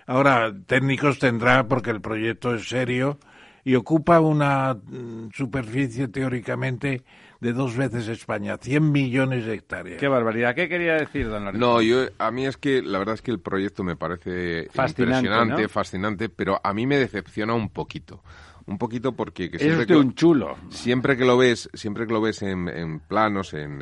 Ahora, técnicos tendrá porque el proyecto es serio y ocupa una mm, superficie teóricamente de dos veces España, 100 millones de hectáreas. Qué barbaridad. ¿Qué quería decir, don Lorenzo? No, yo a mí es que la verdad es que el proyecto me parece Fascinante, impresionante, ¿no? fascinante, pero a mí me decepciona un poquito. Un poquito porque que Es siempre que, un chulo. siempre que lo ves, siempre que lo ves en, en planos, en,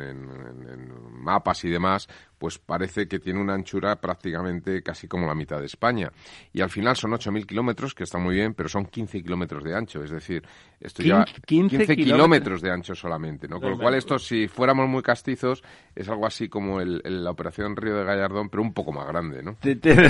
en- en- en mapas y demás, pues parece que tiene una anchura prácticamente casi como la mitad de España. Y al final son 8.000 kilómetros, que está muy bien, pero son 15 kilómetros de ancho. Es decir, esto ya 15 15 kilómetros. de ancho solamente, ¿no? Con lo cual esto, si fuéramos muy castizos, es algo así como el- el- la operación Río de Gallardón, pero un poco más grande, ¿no?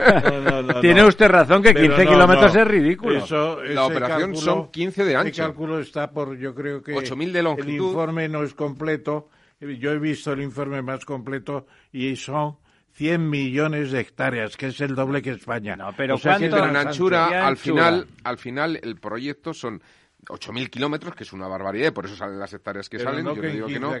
No, no, no, Tiene usted razón que Pero 15 no, kilómetros no. es ridículo. Eso- La operación son 15 de ancho. cálculo está por, yo creo que 8.000 de el longitud. informe no es completo. Yo he visto el informe más completo y son 100 millones de hectáreas, que es el doble que España. No, pero O sea en anchura, ¿qué al final, al final el proyecto son 8.000 kilómetros, que es una barbaridad, y por eso salen las hectáreas que Pero salen, no yo que no digo que 15 no. a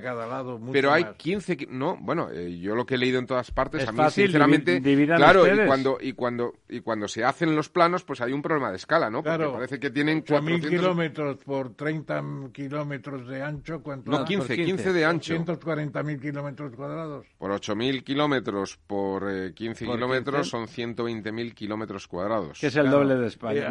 cada lado, mucho Pero hay más. 15, ki- no, bueno, eh, yo lo que he leído en todas partes, Es a mí fácil, sinceramente, claro, y cuando y cuando y cuando se hacen los planos, pues hay un problema de escala, ¿no? Porque Claro, parece que tienen 8.000 400 kilómetros por 30 kilómetros de ancho, ¿cuánto? No, da? 15, 15. 15 de ancho. 140.000 kilómetros cuadrados. Por 8.000 kilómetros por eh, 15 Por kilómetros 15. son 120.000 kilómetros cuadrados. Que es el Claro. doble de España. Eh,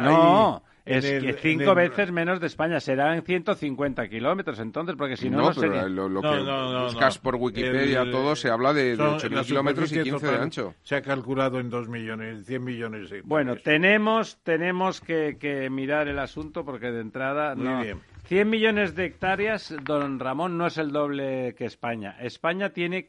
no, es el- que cinco el- veces menos de España. Serán 150 kilómetros entonces, porque si no, no, pero sería... lo, lo No, que no, no, buscas no. por Wikipedia, El- todo, se habla de, de Son- 8.000 la kilómetros y superficie 15 de total ancho. Se ha calculado en 2 millones, 100 millones de hectáreas. Bueno, tenemos, tenemos que, que mirar el asunto porque de entrada Muy no. bien. 100 millones de hectáreas, don Ramón, no es el doble que España. España tiene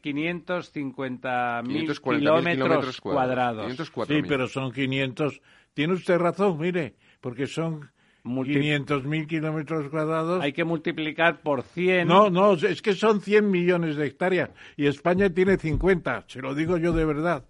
550.000 540.000 kilómetros cuadrados. 504.000. Sí, pero son 500. Tiene usted razón, mire, porque son Multi- 500.000 kilómetros cuadrados. Hay que multiplicar por 100. No, no, es que son 100 millones de hectáreas y España tiene 50, se lo digo yo de verdad.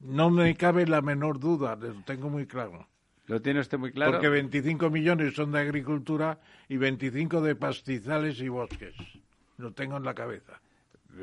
No me cabe la menor duda, lo tengo muy claro. Lo tiene usted muy claro. Porque 25 millones son de agricultura y 25 de pastizales y bosques. Lo tengo en la cabeza.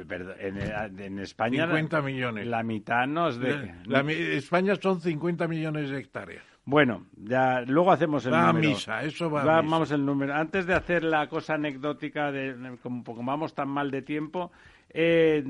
Perdón, en, en España 50 millones. la mitad no es de... La- la- España son 50 millones de hectáreas. Bueno, ya luego hacemos el Va a número. misa, eso va a misa. Vamos el número. Antes de hacer la cosa anecdótica, de, como, como vamos tan mal de tiempo, eh,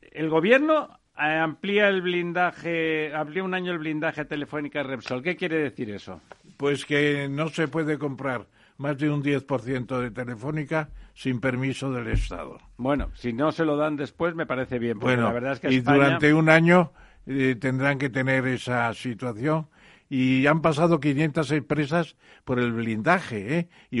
el gobierno eh, amplía el blindaje, amplía un año el blindaje telefónica Repsol. ¿Qué quiere decir eso? Pues que no se puede comprar más de un 10% de Telefónica sin permiso del Estado. Bueno, si no se lo dan después, me parece bien. Porque Bueno, la verdad es que y España... durante un año eh, tendrán que tener esa situación y han pasado 500 empresas por el blindaje, ¿eh? y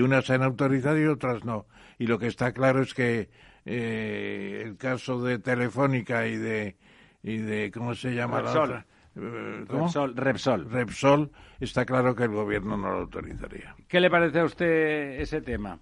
unas se han autorizado y otras no. Y lo que está claro es que eh, el caso de Telefónica y de, y de ¿cómo se llama la otra? Eh, Repsol, Repsol. Repsol, está claro que el gobierno no lo autorizaría. ¿Qué le parece a usted ese tema?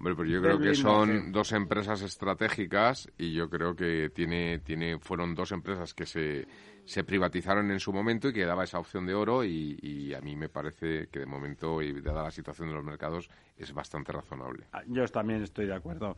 Hombre, pues yo creo que son dos empresas estratégicas y yo creo que tiene, tiene, fueron dos empresas que se, se privatizaron en su momento y que daba esa opción de oro y, y, a mí me parece que de momento y dada la situación de los mercados es bastante razonable. Ah, yo también estoy de acuerdo.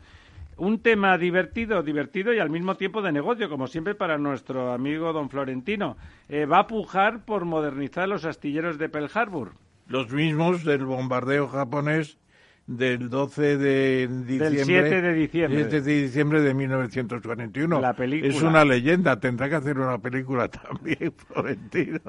Un tema divertido, divertido y al mismo tiempo de negocio, como siempre para nuestro amigo don Florentino. Eh, va a pujar por modernizar los astilleros de Pearl Harbor. Los mismos del bombardeo japonés del 12 de diciembre. Del 7 de diciembre. 7 de diciembre de 1941. La película. Es una leyenda, tendrá que hacer una película también, Florentino.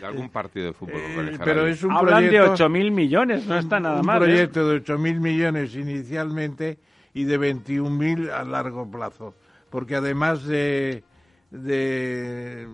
De algún partido de fútbol. Eh, pero es un Hablan proyecto, de 8.000 millones, no está nada un mal. ¿eh? proyecto de 8.000 millones inicialmente y de 21.000 a largo plazo. Porque además de, de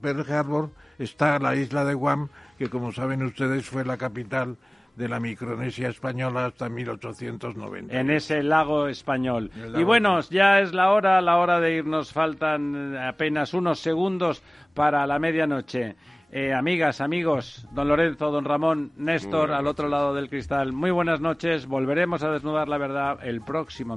Pearl Harbor está la isla de Guam, que como saben ustedes fue la capital de la Micronesia española hasta 1890. En ese lago español. Lago y bueno, ya es la hora, la hora de irnos. Faltan apenas unos segundos para la medianoche. Eh, amigas, amigos, don Lorenzo, don Ramón, Néstor, al otro lado del cristal. Muy buenas noches. Volveremos a desnudar la verdad el próximo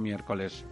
miércoles.